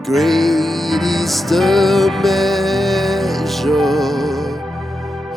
Great is the measure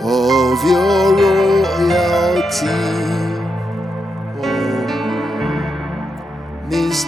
of your royalty,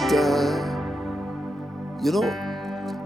Mister. You know,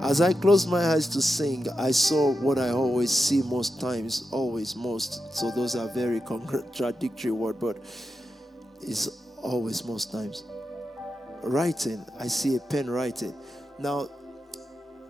as I closed my eyes to sing, I saw what I always see most times, always most. So those are very contradictory words, but it's always most times. Writing, I see a pen writing. Now,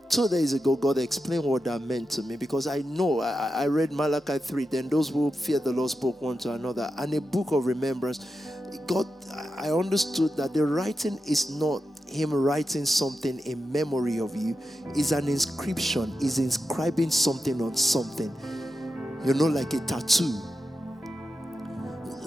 two days ago, God explained what that meant to me because I know I, I read Malachi 3. Then those who fear the Lord spoke one to another, and a book of remembrance. God, I understood that the writing is not him writing something in memory of you is an inscription, is inscribing something on something. You know, like a tattoo.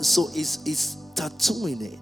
So it's, it's tattooing it,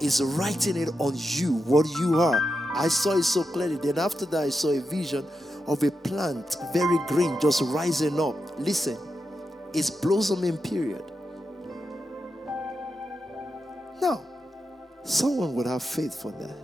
it's writing it on you, what you are. I saw it so clearly. Then after that, I saw a vision of a plant, very green, just rising up. Listen, it's blossoming period. Now, someone would have faith for that.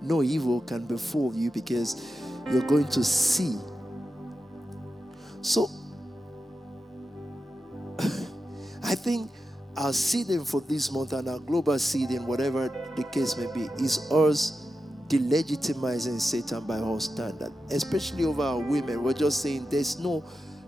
No evil can befall you because you're going to see. So, I think our seeding for this month and our global seeding, whatever the case may be, is us delegitimizing Satan by our standard, especially over our women. We're just saying there's no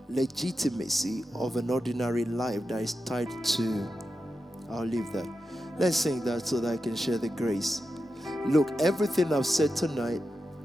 legitimacy of an ordinary life that is tied to. I'll leave that. Let's sing that so that I can share the grace. Look, everything I've said tonight,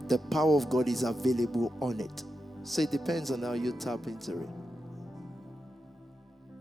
the power of God is available on it. So it depends on how you tap into it.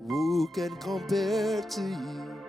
Who can compare to you?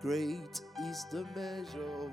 Great is the measure.